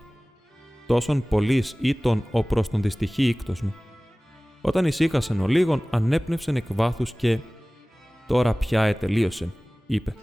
Τόσον πολλής ήταν ο προς τον δυστυχή ίκτο μου. Όταν ησύχασεν ο λίγον, ανέπνευσεν εκ βάθους και. Τώρα πια ετελείωσεν, είπε.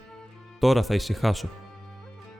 Τώρα θα ησυχάσω.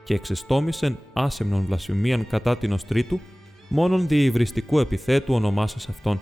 Και εξεστόμησεν άσεμνον βλασφημίαν κατά την οστρίτου, μόνον διυβριστικού επιθέτου ονομάσα αυτόν.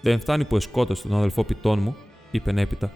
Δεν φτάνει που εσκότωσε τον αδελφό πιτών μου, είπε έπειτα.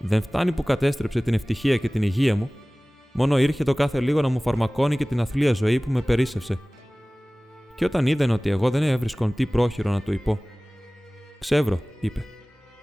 Δεν φτάνει που κατέστρεψε την ευτυχία και την υγεία μου, μόνο ήρθε το κάθε λίγο να μου φαρμακώνει και την αθλία ζωή που με περίσευσε. Και όταν είδαν ότι εγώ δεν έβρισκον τι πρόχειρο να του υπώ. Ξεύρω, είπε.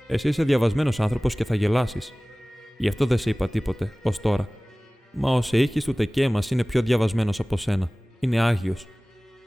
Εσύ είσαι διαβασμένος άνθρωπος και θα γελάσεις. Γι' αυτό δεν σε είπα τίποτε, ως τώρα. Μα ο Σεήχη του Τεκέμα είναι πιο διαβασμένος από σένα. Είναι άγιος.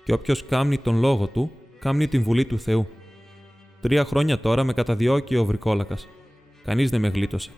Και όποιος κάμνει τον λόγο του, κάμνει την βουλή του Θεού. Τρία χρόνια τώρα με καταδιώκει ο βρικόλακα. Κανείς δεν με γλίτωσε.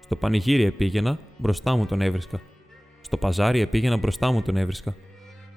Στο πανηγύρι επήγαινα, μπροστά μου τον έβρισκα. Στο παζάρι επήγαινα, μπροστά μου τον έβρισκα.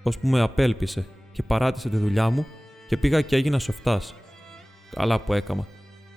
Ώσπου με απέλπισε και παράτησε τη δουλειά μου και πήγα και έγινα σοφτάς. Καλά που έκαμα.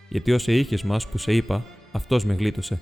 Γιατί ω είχες μας που σε είπα, αυτός με γλίτωσε.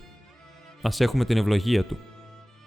Α έχουμε την ευλογία του.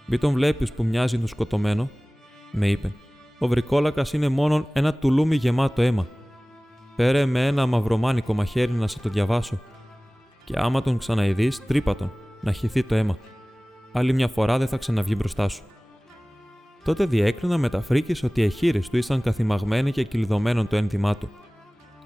Μη τον βλέπεις που μοιάζει το σκοτωμένο, με είπε. Ο βρικόλακας είναι μόνο ένα τουλούμι γεμάτο αίμα. Φέρε με ένα μαυρομάνικο μαχαίρι να σε το διαβάσω. Και άμα τον ξαναειδείς, τρύπα τον, να χυθεί το αίμα. Άλλη μια φορά δεν θα ξαναβγεί μπροστά σου. Τότε διέκρινα με τα φρίκη ότι οι εχείρες του ήσαν καθημαγμένοι και κυλιδωμένων το ένθυμά του.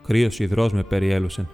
Κρύος υδρός με περιέλουσεν.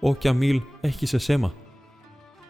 Ω Κιαμίλ, έχει σε αίμα.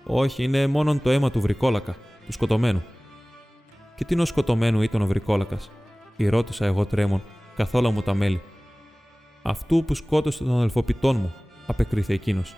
Όχι, είναι μόνο το αίμα του βρικόλακα, του σκοτωμένου. Και τι νος σκοτωμένου ήταν ο βρικόλακας, η ρώτησα εγώ τρέμον, καθόλου μου τα μέλη. Αυτού που σκότωσε τον αδελφοπιτών μου, απεκρίθη εκείνος.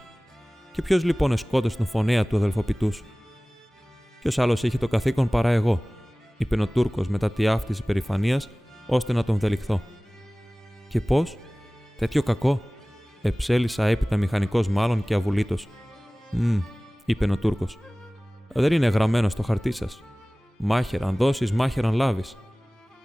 Και ποιος λοιπόν σκότωσε τον φωνέα του αδελφοπιτού. Ποιος άλλος είχε το καθήκον παρά εγώ, είπε ο Τούρκος μετά τη αυτή υπερηφανία, ώστε να τον δελιχθώ. Και πώς, τέτοιο κακό, εψέλισα έπειτα μηχανικός μάλλον και αβουλήτως. Μμ, είπε ο Τούρκος. Δεν είναι γραμμένο στο χαρτί σας. Μάχεραν δώσεις, μάχεραν λάβεις.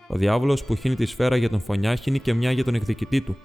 Ο διάβολος που χύνει τη σφαίρα για τον φωνιά χύνει και μια για τον εκδικητή του.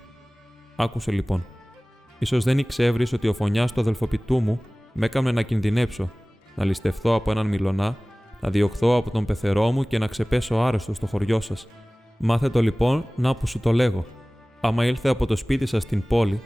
Άκουσε λοιπόν. σω δεν ήξευρει ότι ο φωνιάς του αδελφοπιτού μου με έκαμε να κινδυνέψω, να ληστευθώ από έναν μιλονά, να διωχθώ από τον πεθερό μου και να ξεπέσω άρρωστο στο χωριό σας. Μάθε το λοιπόν να που σου το λέγω. Άμα ήλθε από το σπίτι σας στην πόλη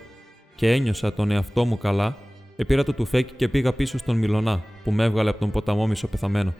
και ένιωσα τον εαυτό μου καλά, επήρα το τουφέκι και πήγα πίσω στον μιλονά που με έβγαλε από τον ποταμό μισοπεθαμένο.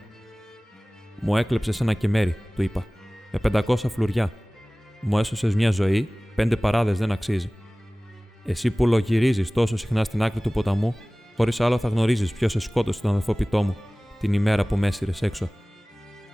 Μου έκλεψε ένα κεμέρι, του είπα, με 500 φλουριά. Μου έσωσες μια ζωή πέντε παράδες δεν αξίζει. Εσύ που λογυρίζεις τόσο συχνά στην άκρη του ποταμού, χωρίς άλλο θα γνωρίζεις ποιος σε σκότωσε τον αδελφό μου την ημέρα που με έσυρες έξω.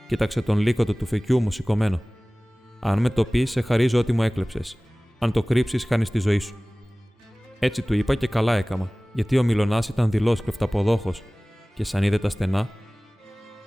Κοίταξε τον λύκο του φεκιού μου σηκωμένο. Αν με το πεις, σε χαρίζω ότι μου έκλεψες. Αν το κρύψεις, χάνεις τη ζωή σου. Έτσι του είπα και καλά έκαμα, γιατί ο Μιλονά ήταν δηλό κρεφταποδόχο, και σαν είδε τα στενά.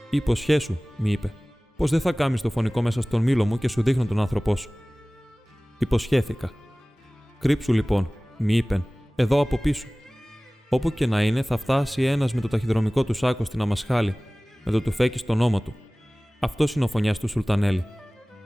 Υποσχέσου, μη είπε, πως δεν θα κάνει το φωνικό μέσα στον μήλο μου και σου δείχνω τον άνθρωπό σου. Υποσχέθηκα. Κρύψου λοιπόν, μη είπεν, εδώ από πίσω. Όπου και να είναι, θα φτάσει ένας με το ταχυδρομικό του σάκο στην Αμασχάλη, με το τουφέκι στον ώμο του. Αυτός είναι ο φωνιάς του Σουλτανέλη.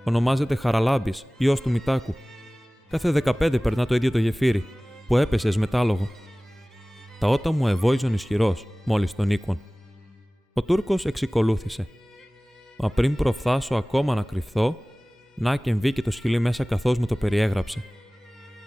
Ονομάζεται Χαραλάμπης, ιό του Μητάκου. Κάθε δεκαπέντε περνά το ίδιο το γεφύρι, που έπεσες μετάλογο. Τα ότα μου ευόηζον ισχυρός, μόλις τον οίκον. Ο Τούρκος εξικολούθησε. Μα πριν προφθάσω ακόμα να κρυφθώ, να και μπήκε το σκυλί μέσα καθώς μου το περιέγραψε.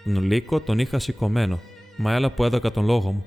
Τον Λύκο τον είχα σηκωμένο, μα έλα που έδωκα τον λόγο μου.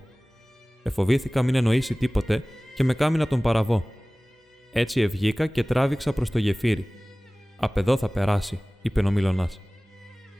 Εφοβήθηκα μην εννοήσει τίποτε και με κάμει να τον παραβώ. Έτσι ευγήκα και τράβηξα προς το γεφύρι. Απ' εδώ θα περάσει, είπε ο Μιλονά.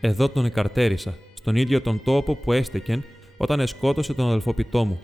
Εδώ τον εκαρτέρισα, στον ίδιο τον τόπο που έστεκεν όταν εσκότωσε τον αδελφοπιτό μου.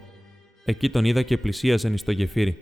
Εκεί τον είδα και πλησίαζεν στο γεφύρι.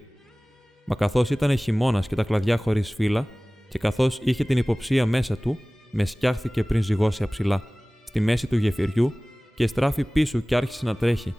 Μα καθώς ήταν χειμώνας και τα κλαδιά χωρίς φύλλα, και καθώς είχε την υποψία μέσα του, με σκιάχθηκε πριν ζυγώσει αψηλά, στη μέση του γεφυριού και στράφει πίσω και άρχισε να τρέχει.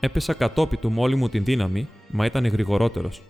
Έπεσα κατόπι του μόλι μου την δύναμη, μα ήταν γρηγορότερος.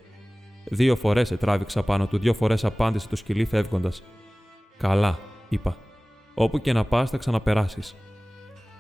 Δύο φορές ετράβηξα πάνω του, δύο φορές απάντησε το σκυλί φεύγοντας. Καλά, είπα. Όπου και να πας θα ξαναπεράσεις.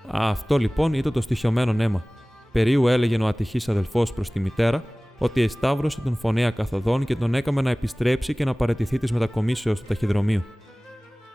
Αυτό λοιπόν ήταν το στοιχειωμένο νέμα. Περίου έλεγε ο ατυχής αδελφός προς τη μητέρα ότι εσταύρωσε τον φωνέα καθοδόν και τον έκαμε να επιστρέψει και να παρετηθεί της μετακομίσεως του ταχυδρομείου.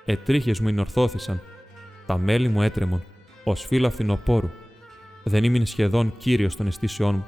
Ετρίχες μου ενορθώθησαν. Τα μέλη μου έτρεμον, ως φύλλα φθινοπόρου. Δεν ήμουν σχεδόν κύριος των αισθήσεών μου.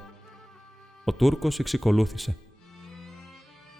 Ο Τούρκος εξικολούθησε.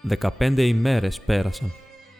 Δεκαπέντε ημέρες πέρασαν.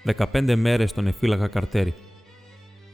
Δεκαπέντε μέρες τον εφύλαγα καρτέρι.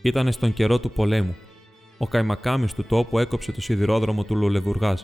Ήταν στον καιρό του πολέμου. Ο καημακάμι του τόπου έκοψε το σιδηρόδρομο του Λουλεβουργάζ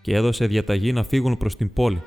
και έδωσε διαταγή να φύγουν προς την πόλη.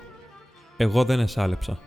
Εγώ δεν εσάλεψα.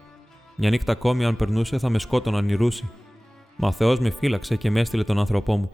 Μια νύχτα ακόμη, αν περνούσε, θα με σκότωναν νηρούσει. Μα ο Θεός με φύλαξε και με έστειλε τον άνθρωπό μου.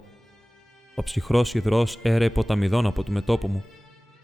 Ο ψυχρός υδρός έρεε ποταμιδών από το μετόπο μου.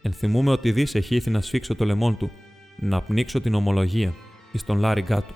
Ενθυμούμε ότι δις εχήθη να σφίξω το λαιμό του, να πνίξω την ομολογία, εις τον λάριγκά του.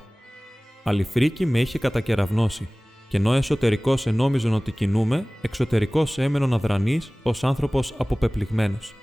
Αληθρίκη με είχε κατακεραυνώσει, και ενώ εσωτερικός ενόμιζον ότι κινούμε, εξωτερικός έμενον αδρανή ως άνθρωπος αποπεπληγμένος.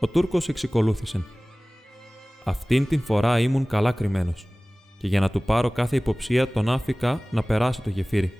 Ο Τούρκος εξικολούθησε. Αυτήν την φορά ήμουν καλά κρυμμένος, και για να του πάρω κάθε υποψία τον άφηκα να περάσει το γεφύρι.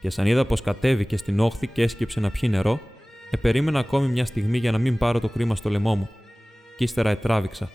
Και σαν είδα πως κατέβηκε στην όχθη και έσκυψε να πιει νερό, επερίμενα ακόμη μια στιγμή για να μην πάρω το κρίμα στο λαιμό μου. Κι ύστερα ετράβηξα.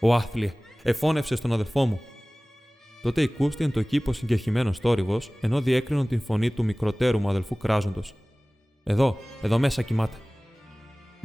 Ο άθλιε, εφώνευσε στον αδελφό μου. Τότε οικούστηκε το κήπο συγκεχημένος τόρυβο, ενώ διέκρινον την φωνή του μικροτέρου μου αδελφού κράζοντο. Εδώ, εδώ μέσα κοιμάται.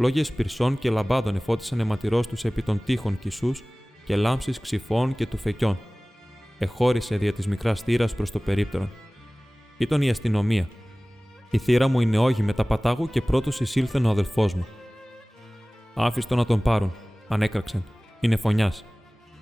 Λόγια πυρσών και λαμπάδων εφώτισαν αιματηρό τους επί των τείχων κυσού και λάμψη ξυφών και του φεκιών. Εχώρισε δια της μικράς θύρας προς το περίπτερον. Ήταν η αστυνομία. Η θύρα μου είναι όγι με τα πατάγου και πρώτος εισήλθε ο αδελφός μου. Άφηστο να τον πάρουν, ανέκραξεν. Είναι φωνιάς.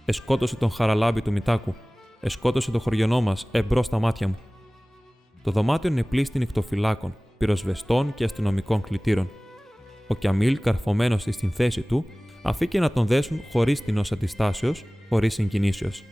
Εσκότωσε τον χαραλάμπι του Μητάκου. Εσκότωσε το χωριονό μας εμπρός στα μάτια μου. Το δωμάτιο είναι πλήστη νυχτοφυλάκων, πυροσβεστών και αστυνομικών κλητήρων. Ο Κιαμίλ, καρφωμένος στην θέση του, αφήκε να τον δέσουν χωρίς την αντιστάσεω, χωρίς συγκινήσεως.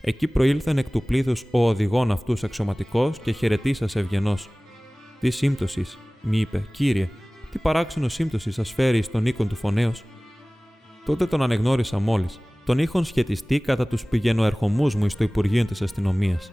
Εκεί προήλθαν εκ του πλήθους ο οδηγόν αυτούς αξιωματικός και χαιρετήσας ευγενώ. Τι σύμπτωσης, μη είπε, κύριε, τι παράξενος σύμπτωσης σας φέρει στον οίκον του φωνέως. Τότε τον ανεγνώρισα μόλις. Τον είχαν σχετιστεί κατά τους πηγαινοερχομούς μου στο Υπουργείο της Αστυνομίας.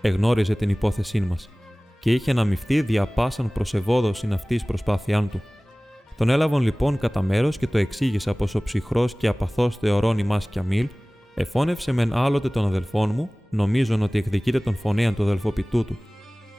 Εγνώριζε την υπόθεσή μας και είχε αναμειφθεί διαπάσαν προσεβόδο αυτή προσπάθειά του. Τον έλαβαν λοιπόν κατά μέρος και το εξήγησα πως ο ψυχρός και απαθός θεωρών ημά Κιαμίλ εφώνευσε μεν άλλοτε τον αδελφόν μου, νομίζον ότι εκδικείται τον φωνέαν του αδελφοπιτού του.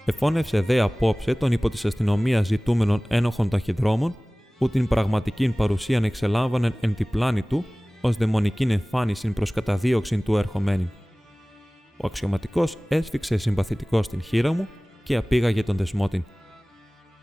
Εφώνευσε δε απόψε τον υπό της αστυνομίας ζητούμενων ένοχων ταχυδρόμων, που την πραγματική παρουσίαν εξελάμβανεν εν τη πλάνη του ως δαιμονική εμφάνιση προς καταδίωξη του ερχομένη. Ο αξιωματικός έσφιξε συμπαθητικό στην χείρα μου και απήγαγε τον δεσμότην.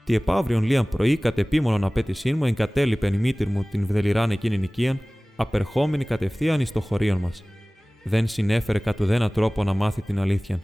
Τη επαύριον λίαν πρωί, κατ' επίμονον απέτησή μου, εγκατέλειπεν η μήτυρ μου την βδελιράν εκείνη οικίαν, απερχόμενη κατευθείαν εις το χωρίον μας. Δεν συνέφερε κατ' ουδένα τρόπο να μάθει την αλήθεια.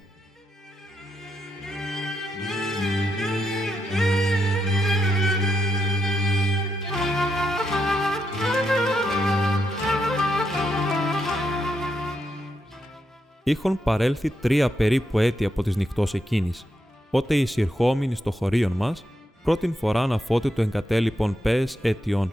Είχον παρέλθει τρία περίπου έτη από τις νυχτός εκείνης, ότε εισηρχόμενοι στο χωρίον μας, πρώτην φορά αναφώτη το εγκατέλειπον πες αιτιών.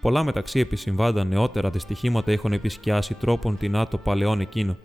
Πολλά μεταξύ επισυμβάντα νεότερα δυστυχήματα έχουν επισκιάσει τρόπον την άτο παλαιόν εκείνο.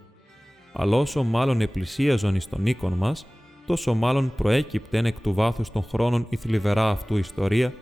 Αλλά όσο μάλλον επλησίαζον εις τον οίκον μας, τόσο μάλλον προέκυπτεν εκ του βάθους των χρόνων η θλιβερά αυτού ιστορία,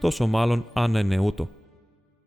τόσο μάλλον ανενεούτο.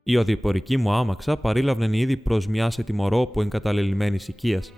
Η οδηπορική μου άμαξα παρήλαβνεν ήδη προς μιας ετοιμορόπου εγκαταλελειμμένης οικίας.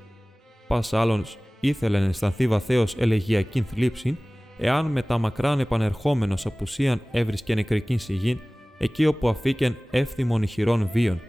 Πας άλλον ήθελε να αισθανθεί βαθέως ελεγιακή θλίψη, εάν μετά μακράν επανερχόμενος απουσίαν έβρισκε νεκρικήν σιγήν, εκεί όπου αφήκεν εύθυμον ηχηρών βίων,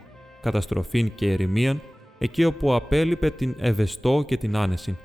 καταστροφήν και ερημίαν, εκεί όπου απέλειπε την ευεστό και την άνεση.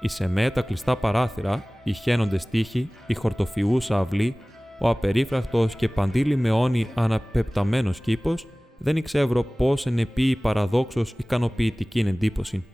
η σεμέ, τα κλειστά παράθυρα, οι χαίνοντες τείχοι, η χορτοφιούσα αυλή, ο απερίφραχτος και παντήλη με όνει αναπεπταμένος κήπος, δεν ήξευρω πώς ενεπεί παραδόξως ικανοποιητική εντύπωση.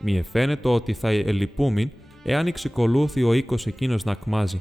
Μη εφαίνεται ότι θα ελυπούμην εάν εξικολούθη ο οίκος εκείνος να κμάζει,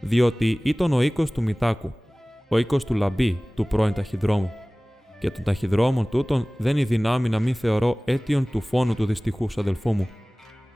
διότι ήταν ο οίκος του Μητάκου, ο οίκος του Λαμπή, του πρώην ταχυδρόμου. Και των ταχυδρόμων τούτων δεν η δυνάμει να μην θεωρώ αίτιον του φόνου του δυστυχού αδελφού μου.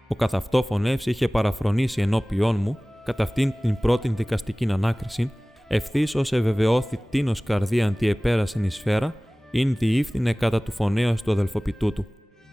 Ο καθ' αυτό φωνεύση είχε παραφρονήσει ενώπιόν μου, κατά αυτήν την πρώτη δικαστική ανάκριση, ευθύς ως ευεβαιώθη τίνος καρδία αντιεπέρασεν η σφαίρα, ειν διήφθηνε κατά του φωνέως του αδελφοπιτού του.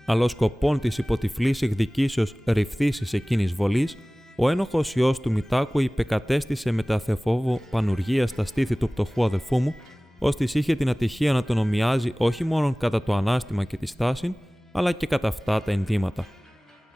Αλλά ο σκοπών της υποτυφλής εκδικήσεως ρηφθήσει εκείνης βολής, ο ένοχος ιό του Μητάκου υπεκατέστησε με τα θεφόβου πανουργία στα στήθη του πτωχού αδελφού μου, ώστε είχε την ατυχία να τον ομοιάζει όχι μόνο κατά το ανάστημα και τη στάση, αλλά και κατά αυτά τα ενδύματα.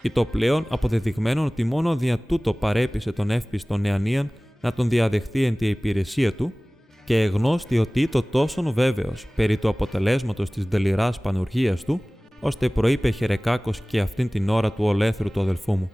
Και το πλέον αποδεδειγμένο ότι μόνο δια τούτο παρέπεισε τον εύπιστο νεανίαν να τον διαδεχθεί εν τη υπηρεσία του, και εγνώστη ότι το τόσο βέβαιος περί του αποτελέσματος της δελειρά πανουργίας του, ώστε προείπε χερεκάκος και αυτήν την ώρα του ολέθρου του αδελφού μου.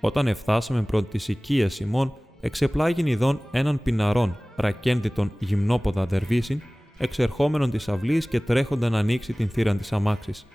Όταν εφτάσαμε προ τη οικία Σιμών, εξεπλάγην ειδών έναν πιναρόν, ρακένδυτον γυμνόποδα δερβίσιν, εξερχόμενον της αυλής και τρέχοντα να ανοίξει την θύρα της αμάξης.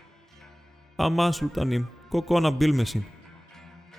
Αμά, Σουλτανίμ, κοκόνα μπίλμεσιν.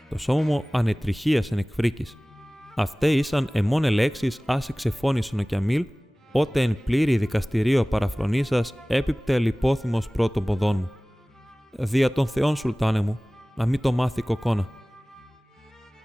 Το σώμα μου ανετριχίασεν εκφρίκης. Αυτέ ήσαν εμόνε λέξει α εξεφώνησον ο Κιαμίλ, ότε εν πλήρη δικαστηρίο παραφρονήσας έπιπτε λιπόθυμος πρώτων ποδών μου. Δια των Θεών, Σουλτάνε μου, να μην το μάθει κοκόνα.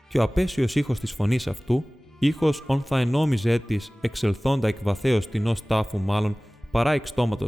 Και ο απέσιος ήχος της φωνής αυτού, ήχος ον θα ενόμιζε της εξελθόντα εκ βαθέως τεινό τάφου μάλλον παρά εκ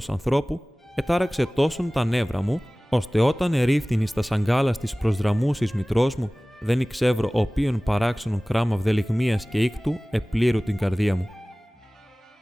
ανθρώπου, ετάραξε τόσον τα νεύρα μου, ώστε όταν ερήφθηνη στα σαγκάλας της προσδραμούση μητρός μου, δεν εξεύρω οποίον παράξενον κράμα βδελιγμίας και ήκτου επλήρου την καρδία μου.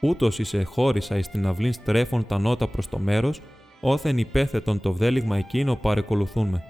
Ούτως ει χώρισα εις την αυλήν στρέφων τα νότα προς το μέρος, όθεν υπέθετον το βδέλιγμα εκείνο παρεκολουθούν με.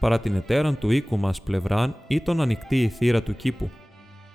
Παρά την ετέραν του οίκου μας πλευράν ήταν ανοιχτή η θύρα του κήπου.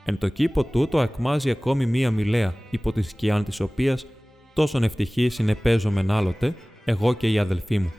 Εν το κήπο τούτο ακμάζει ακόμη μία μιλέα, υπό τη σκιάν της οποίας τόσον ευτυχή συνεπέζομεν άλλοτε, εγώ και οι αδελφοί μου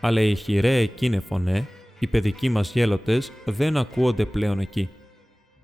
αλλά οι χειρέ εκείνε φωνέ, οι παιδικοί μας γέλοτες, δεν ακούονται πλέον εκεί.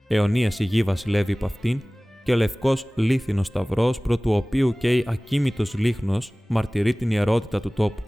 Αιωνίας η γη βασιλεύει υπ' αυτήν και ο λευκός λίθινος σταυρός, προ του οποίου καίει ακίμητο λίχνος, μαρτυρεί την ιερότητα του τόπου.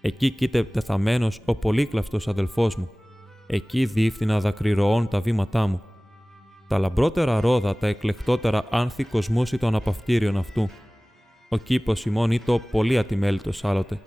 Εκεί κοίται τεθαμένο ο πολύκλαυτο αδελφός μου. Εκεί διεύθυνα δακρυρωών τα βήματά μου. Τα λαμπρότερα ρόδα, τα εκλεκτότερα άνθη κοσμούσι των απαυτήριων αυτού. Ο κήπος ημών ήτο πολύ ατιμέλητο άλλοτε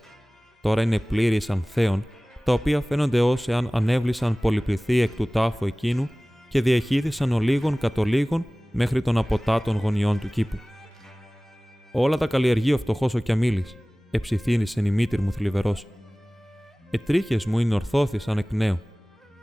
τώρα είναι πλήρης ανθέων, τα οποία φαίνονται ως εάν ανέβλησαν πολυπληθή εκ του τάφου εκείνου και διαχείρισαν ο λίγων κατ' λίγων μέχρι των αποτάτων γωνιών του κήπου. Όλα τα καλλιεργεί ο φτωχός ο Κιαμίλης, εψιθύνησε η μήτρη μου θλιβερός. Ετρίχες μου είναι ορθώθησαν εκ νέου,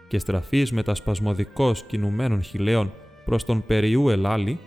και στραφείς με τα σπασμωδικώς κινουμένων χιλέων προς τον περιού Ελάλη,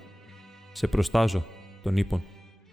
σε προστάζω, τον είπων,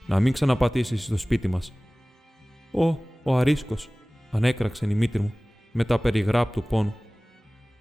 να μην ξαναπατήσεις στο σπίτι μας. Ω, ο Αρίσκος, ανέκραξε η μήτρη μου, με τα περιγράπτου πόνου.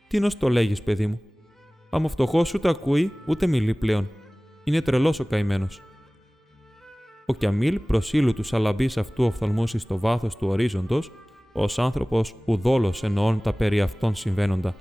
Τι νος το λέγεις, παιδί μου; Άμα φτωχός ούτε ακούει, ούτε μιλεί πλέον. Είναι τρελός ο καημένος. Ο Κιαμίλ προσήλου τους σαλαμπή αυτού οφθαλμούσει στο βάθος του ορίζοντος, ως άνθρωπος ουδόλο εννοών τα περί αυτών συμβαίνοντα.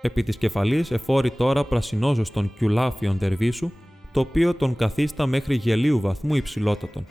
Επί της κεφαλής εφόρει τώρα πρασινόζως των κιουλάφιων δερβίσου, το οποίο τον καθίστα μέχρι γελίου βαθμού υψηλότατον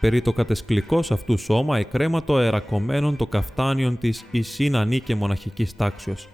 περί το κατεσκλικός αυτού σώμα εκρέματο αερακομμένων το καφτάνιον της ισίν και μοναχικής τάξεως.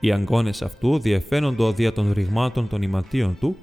Οι αγκώνες αυτού διεφαίνοντο δια των ρηγμάτων των ηματίων του,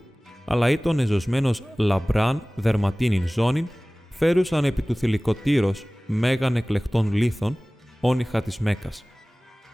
αλλά ήταν εζωσμένος λαμπράν δερματίνην ζώνην, φέρουσαν επί του θηλυκοτήρος μέγαν εκλεχτών λίθων, όνυχα της Μέκας.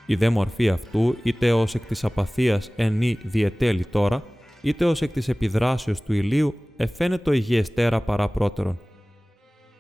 Η δε μορφή αυτού, είτε ως εκ της απαθίας ενή διετέλει τώρα, είτε ως εκ της επιδράσεως του ηλίου, εφαίνεται υγιεστέρα παρά πρώτερον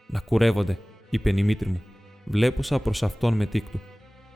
να κουρεύονται, είπε η μήτρη μου. Βλέπουσα προς αυτόν με τίκτου.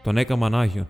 Τον έκαμαν Άγιον.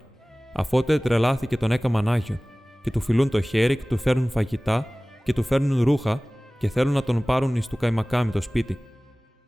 Αφότε τρελάθηκε τον έκαμαν Άγιον, και του φιλούν το χέρι και του φέρνουν φαγητά και του φέρνουν ρούχα και θέλουν να τον πάρουν εις του καημακάμι το σπίτι.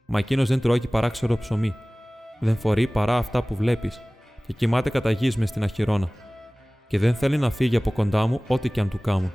Μα εκείνος δεν τρώγει παρά ξερό ψωμί. Δεν φορεί παρά αυτά που βλέπεις και κοιμάται κατά γη μες στην αχυρώνα. Και δεν θέλει να φύγει από κοντά μου ό,τι και αν του κάμουν.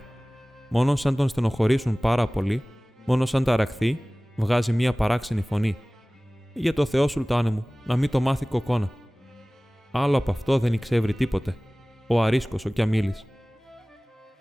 Μόνο σαν τον στενοχωρήσουν πάρα πολύ, μόνο σαν ταραχθεί, βγάζει μία παράξενη φωνή για το Θεό Σουλτάνε μου, να μην το μάθει κοκόνα. Άλλο από αυτό δεν ήξερε τίποτε. ο αρίσκος ο Κιαμίλης.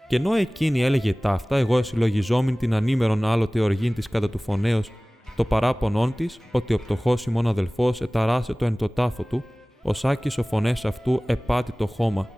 Και ενώ εκείνη έλεγε ταύτα, εγώ συλλογιζόμην την ανήμερον άλλοτε οργήν της κατά του φωνέως, το παράπονόν της ότι ο πτωχός ημών αδελφός εταράσε το εν το τάφο του, ο σάκης ο φωνές αυτού επάτη το χώμα,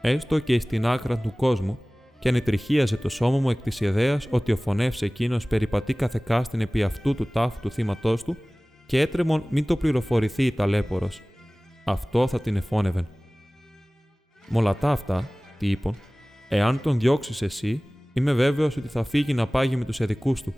έστω και στην άκρα του κόσμου, και ανετριχίαζε το σώμα μου εκ της ιδέας ότι ο φωνεύσε εκείνος περιπατεί καθεκάστην επί αυτού του τάφου του θύματός του, και έτρεμον μην το πληροφορηθεί η ταλέπορος. Αυτό θα την εφώνευεν. Μολατά αυτά, τι είπων, εάν τον διώξεις εσύ, είμαι βέβαιος ότι θα φύγει να πάγει με τους εδικού του.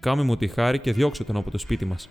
Κάμε μου τη χάρη και διώξε τον από το σπίτι μας.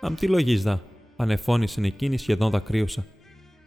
Αμ τι λογίζδα, ανεφώνησε εκείνη σχεδόν δακρύωσα.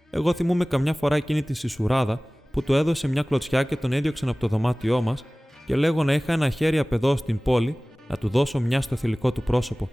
Εγώ θυμούμαι καμιά φορά εκείνη τη σισουράδα που του έδωσε μια κλωτσιά και τον έδιωξαν από το δωμάτιό μας και λέγω να είχα ένα χέρι απεδό στην πόλη να του δώσω μια στο θηλυκό του πρόσωπο.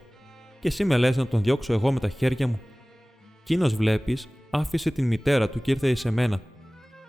Και εσύ με λες να τον διώξω εγώ με τα χέρια μου. Κίνο βλέπεις, άφησε την μητέρα του και ήρθε εις εμένα.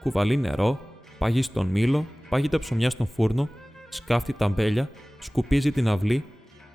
Κουβαλεί νερό, πάγει στον μήλο, πάγει τα ψωμιά στον φούρνο, σκάφτει τα μπέλια, σκουπίζει την αυλή,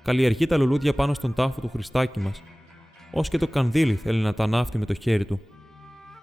καλλιεργεί τα λουλούδια πάνω στον τάφο του Χριστάκι μας. Ω και το κανδύλι θέλει να τα ανάφτει με το χέρι του.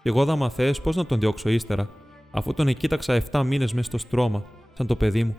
Και εγώ θα μαθέ πώς να τον διώξω ύστερα, αφού τον εκείταξα 7 μήνες μέσα στο στρώμα, σαν το παιδί μου.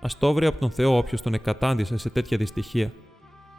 Α το βρει από τον Θεό όποιος τον εκατάντησε σε τέτοια δυστυχία.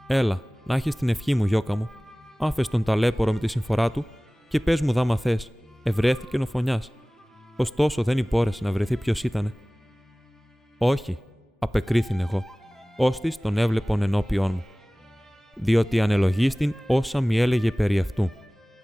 Έλα, να έχεις την ευχή μου, γιώκα μου. Άφες τον ταλέπορο με τη συμφορά του και πες μου δάμα θες, ευρέθηκε ο φωνιάς. Ωστόσο δεν υπόρεσε να βρεθεί ποιος ήταν. Όχι, απεκρίθην εγώ, ώστι τον έβλεπον ενώπιόν μου. Διότι ανελογίστην όσα μη έλεγε περί αυτού.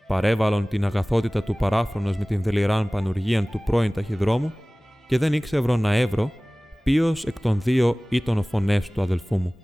Παρέβαλον την αγαθότητα του παράφρονος με την δελειράν πανουργίαν του πρώην ταχυδρόμου και δεν ήξευρω να έβρω ποιος εκ των δύο ήταν ο φωνεύς του αδελφού μου.